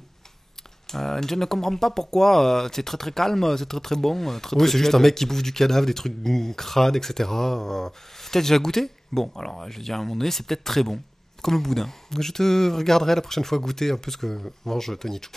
Euh, je ne comprends pas pourquoi. euh, c'est très très calme, c'est très très bon. euh, très, Oui, très c'est juste un mec qui bouffe du cadavre, des trucs mm, crades, etc. Euh, Peut-être déjà goûté? Bon, alors je veux dire, à un moment donné, c'est peut-être très bon. Comme le boudin. Je te regarderai la prochaine fois goûter un peu ce que mange Tony Chu.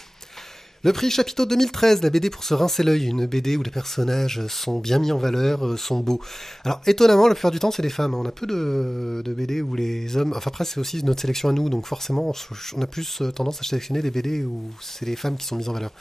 Le prix Chapiteau 2013, la BD pour se rincer l'œil, une BD où les personnages sont bien mis en valeur, euh, sont beaux. Alors étonnamment, la plupart du temps, c'est des femmes. hein. On a peu de, de BD où les hommes. Enfin après, c'est aussi notre sélection à nous, donc forcément, on, a plus euh, tendance à sélectionner des BD où c'est les femmes qui sont mises en valeur.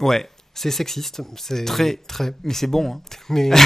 Ouais, C'est sexiste, c'est Très. très. mais c'est bon. Hein. Mais, mais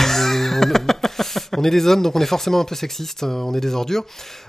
on, on est des hommes, donc on est forcément un peu sexiste, euh, on est des ordures.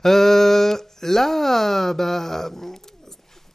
Euh, là, bah,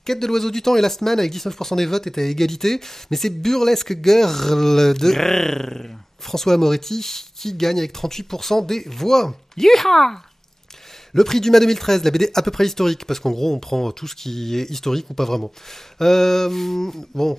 Quête de l'oiseau du temps et Last Man avec 19% des votes étaient à égalité, mais c'est Burlesque Girl de François Moretti qui gagne avec 38% des voix. Le prix Dumas 2013, la BD à peu près historique, parce qu'en gros on prend tout ce qui est historique ou pas vraiment. Euh, bon,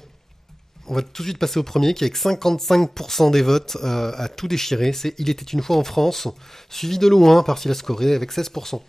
on va tout de suite passer au premier qui avec 55% des votes euh, a tout déchiré. C'est Il était une fois en France, suivi de loin par Silas Corée avec 16%.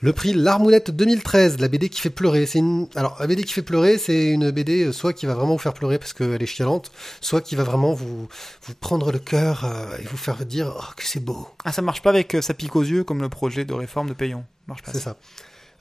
Le prix L'Armoulette 2013, la BD qui fait pleurer. C'est une... Alors, la BD qui fait pleurer, c'est une BD euh, soit qui va vraiment vous faire pleurer parce qu'elle est chialante, soit qui va vraiment vous, vous prendre le cœur euh, et vous faire dire oh, que c'est beau. Ah, ça marche pas avec euh, ça pique aux yeux comme le projet de réforme de Payon. Marche pas. C'est ça.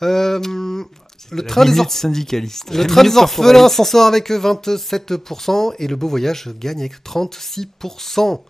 Euh, le train des or- syndicaliste. Le train des orphelins s'en sort avec 27% et le beau voyage gagne avec 36%.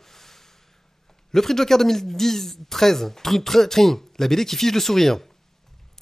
Le prix Joker 2010, 13, tr- tr- tr- la BD qui fiche le sourire.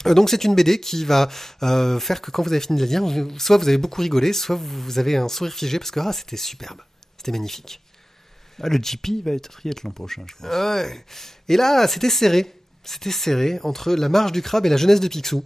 Euh, donc c'est une BD qui va euh, faire que quand vous avez fini de la lire, vous- soit vous avez beaucoup rigolé, soit vous, avez un sourire figé parce que ah, c'était superbe, c'était magnifique. Ah, le GP va être triathlon prochain, je crois. Ouais. Et là, c'était serré. C'était serré entre la marge du crabe et la jeunesse de Picsou.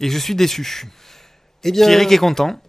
Et je suis déçu. Eh bien, Pierrick est content.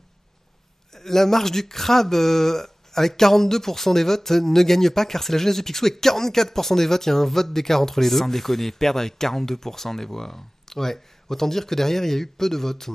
la marge du crabe euh, avec 42% des votes euh, ne gagne pas car c'est la jeunesse de Picsou avec 44% des votes. Il y a un vote d'écart entre les deux. Sans déconner, perdre avec 42% des voix. Ouais. Autant dire que derrière il y a eu peu de votes.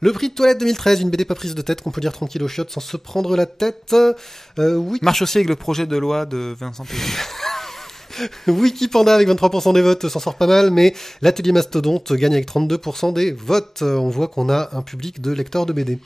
Le prix de toilette 2013, une BD pas prise de tête qu'on peut lire tranquille aux chiottes sans se prendre la tête. Euh. Marche aussi avec le projet de loi de Vincent Payon. Wikipanda avec 23% des votes s'en sort pas mal, mais l'atelier Mastodonte gagne avec 32% des votes. Euh, On voit qu'on a un public de lecteurs de BD.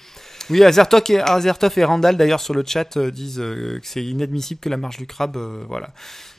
Oui, Azertov et, Azertov et Randall d'ailleurs sur le chat euh, disent euh, que c'est inadmissible que la marche du crabe, euh, voilà,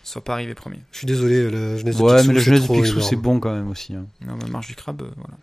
soit pas arrivée premier. Je suis désolé, la jeunesse de Ouais, Picsou, mais le c'est jeunesse Picsou, énorme. c'est bon quand même aussi. hein. Non, mais marche du crabe, euh, voilà.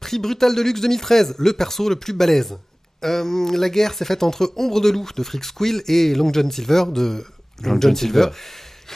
Prix Brutal de Luxe 2013, le perso le plus balèze. Euh, la guerre s'est faite entre Ombre de Loup de Freak Squill et Long John Silver de Long John Silver.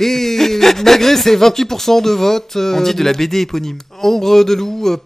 Et malgré ses 28% de vote, euh, On dit de la BD éponyme. Ombre de Loup euh,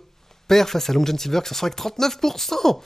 perd face à Long John Silver qui s'en sort avec 39%.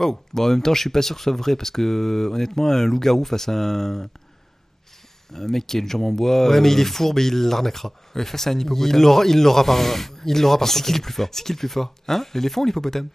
Wow. Bon, en même temps, je suis pas sûr que ce soit vrai parce que honnêtement, un loup-garou face à un... un mec qui a une jambe en bois. Ouais, mais euh, il est fourbe et il l'arnaquera. Ouais, face à un Il hippopotame. l'aura, il l'aura par, il l'aura par C'est qui le plus fort C'est qui le plus fort? Hein? L'éléphant ou l'hippopotame?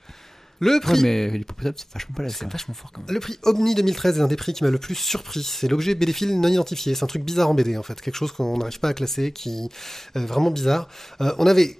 Le Ouais, prix mais l'hippopotame, c'est vachement pas la C'est vachement fort quand même. Le prix Omni 2013 est un des prix qui m'a le plus surpris. C'est l'objet BD-Fil non identifié. C'est un truc bizarre en BD, en fait. Quelque chose qu'on n'arrive pas à classer, qui est vraiment bizarre. Euh, on avait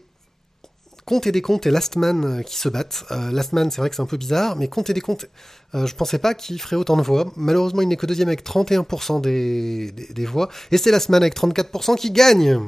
Compte et des comptes et Last Man euh, qui se battent. Euh, Last Man, c'est vrai que c'est un peu bizarre, mais Compte et des comptes, euh, je pensais pas qu'il ferait autant de voix. Malheureusement, il n'est que deuxième avec 31% des, des, des voix. Et c'est Last Man avec 34% qui gagne.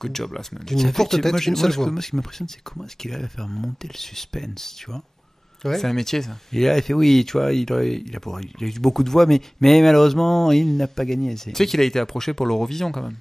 Good job, la semaine. D'une courte tête, moi, une moi, seule ce voix. que- moi, ce qui m'impressionne, c'est comment est-ce qu'il arrive à faire monter le suspense, tu vois. Ouais. C'est un métier, ça. Et là, il fait oui, tu vois, il a, il a, pour- il a eu beaucoup de voix, mais, mais malheureusement, il n'a pas gagné. Tu sais qu'il a été approché pour l'Eurovision quand même.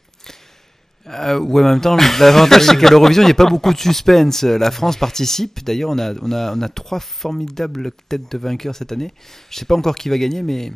Euh, ouais, en même temps, l'avantage c'est qu'à l'Eurovision, il n'y a pas beaucoup de suspense. La France participe. D'ailleurs, on a, on a, on a trois formidables têtes de vainqueurs cette année. Je sais pas encore qui va gagner, mais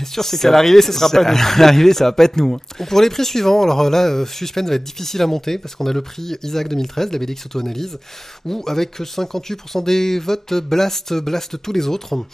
Est sûr, c'est qu'à l'arrivée, ce sera pas nous. À l'arrivée, ça va pas être nous. hein. Pour les prix suivants, alors euh, là, euh, Suspense va être difficile à monter parce qu'on a le prix Isaac 2013, la BD qui s'auto-analyse, où avec 58% des votes, Blast blast tous les autres.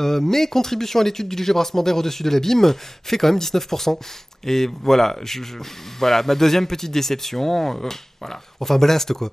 Euh, mais contribution à l'étude du léger brassement d'air au-dessus de l'abîme fait quand même 19%. Et voilà, je, je- voilà, ma deuxième petite déception. euh, voilà. Enfin, Blast quoi.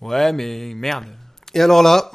Ouais, mais merde. Et alors là,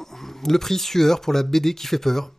le prix Sueur pour la BD qui fait peur.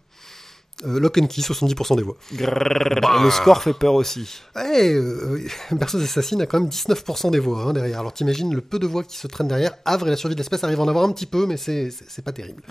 Euh, Lock and Key, 70% des voix. Le score fait peur aussi. Ouais, euh, Berceuse Assassine a quand même 19% des voix hein, derrière. Alors t'imagines le peu de voix qui se traînent derrière. Havre et la survie de l'espèce arrivent à en avoir un petit peu, mais c'est c'est c'est pas terrible.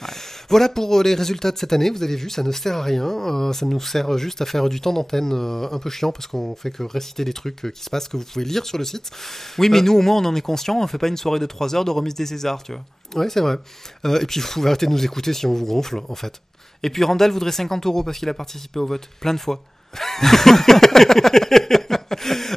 Voilà pour euh, les résultats de cette année. Vous avez vu, ça ne sert à rien. Euh, ça nous sert juste à faire du temps d'antenne euh, un peu chiant parce qu'on fait que réciter des trucs qui se passent que vous pouvez lire sur le site. Oui, mais Euh. nous, au moins, on en est conscient. On fait pas une soirée de 3 heures de remise des Césars, tu vois. Ouais, c'est vrai. Euh, et puis vous pouvez arrêter de nous écouter si on vous gonfle, en fait. Et puis Randall voudrait 50 euros parce qu'il a participé au vote. Plein de fois.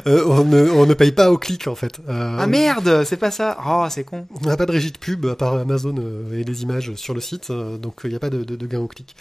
Euh, on, ne, on ne paye pas au clic, en fait. Euh, Ah merde, c'est pas ça. Oh, c'est con. On n'a pas de régie de pub à part Amazon euh, et les images sur le site, donc il n'y a pas de, de- de gain au clic.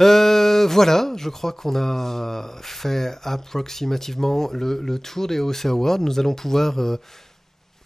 Euh, voilà, je crois qu'on a fait approximativement le, le tour des OC Awards. Nous allons pouvoir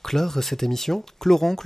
clore cette émission. Chloron.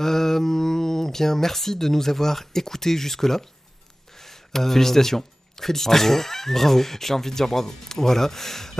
Euh, bien, merci de nous avoir écoutés jusque-là. Euh, Félicitations. Félicitations. Bravo. J'ai envie de dire bravo. Voilà.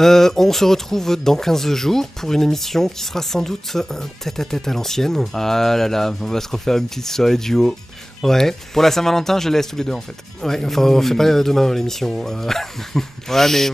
Euh, on se retrouve dans 15 jours pour une émission qui sera sans doute un tête-à-tête à l'ancienne. Ah là là, on va se refaire une petite soirée duo. Ouais, Pour la Saint-Valentin, je les laisse tous les deux en fait. ouais. Enfin, on fait pas demain l'émission. Euh, Ouais, mais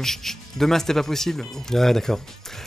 demain c'était pas possible. Ah, d'accord.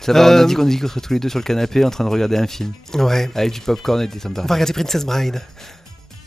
Ça va, on a dit qu'on dit qu'on serait tous les deux sur le canapé en train de regarder un film. Ouais. Avec du popcorn et des sympas. On va regarder Princess Bride.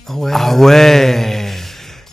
Ah ouais. Ah ouais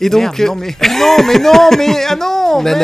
Et donc, Merde, non mais non mais non mais ah non merde,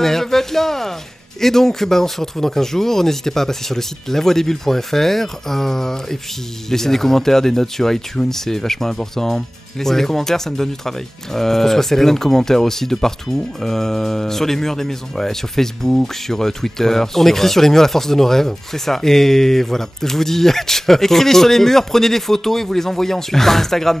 je veux être là. Et donc, bah, on se retrouve dans 15 jours. N'hésitez pas à passer sur le site lavoidesbulles.fr. Euh, et puis. Laissez euh, des commentaires, des notes sur iTunes, c'est vachement important. Laissez Ouais. des commentaires, ça me donne du travail. Euh, qu'on soit célèbre. plein de commentaires aussi de partout. Euh, Sur les murs des maisons. ouais, sur Facebook, sur euh, Twitter. On écrit sur les murs la force de nos rêves. C'est ça. Et voilà. Je vous dis ciao. Écrivez sur les murs, prenez des photos et vous les envoyez ensuite par Instagram.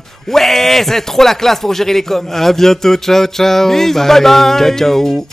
Ouais, c'est trop la classe pour gérer les coms. À bientôt. Ciao, ciao. Bisous, bye bye. Ciao, ciao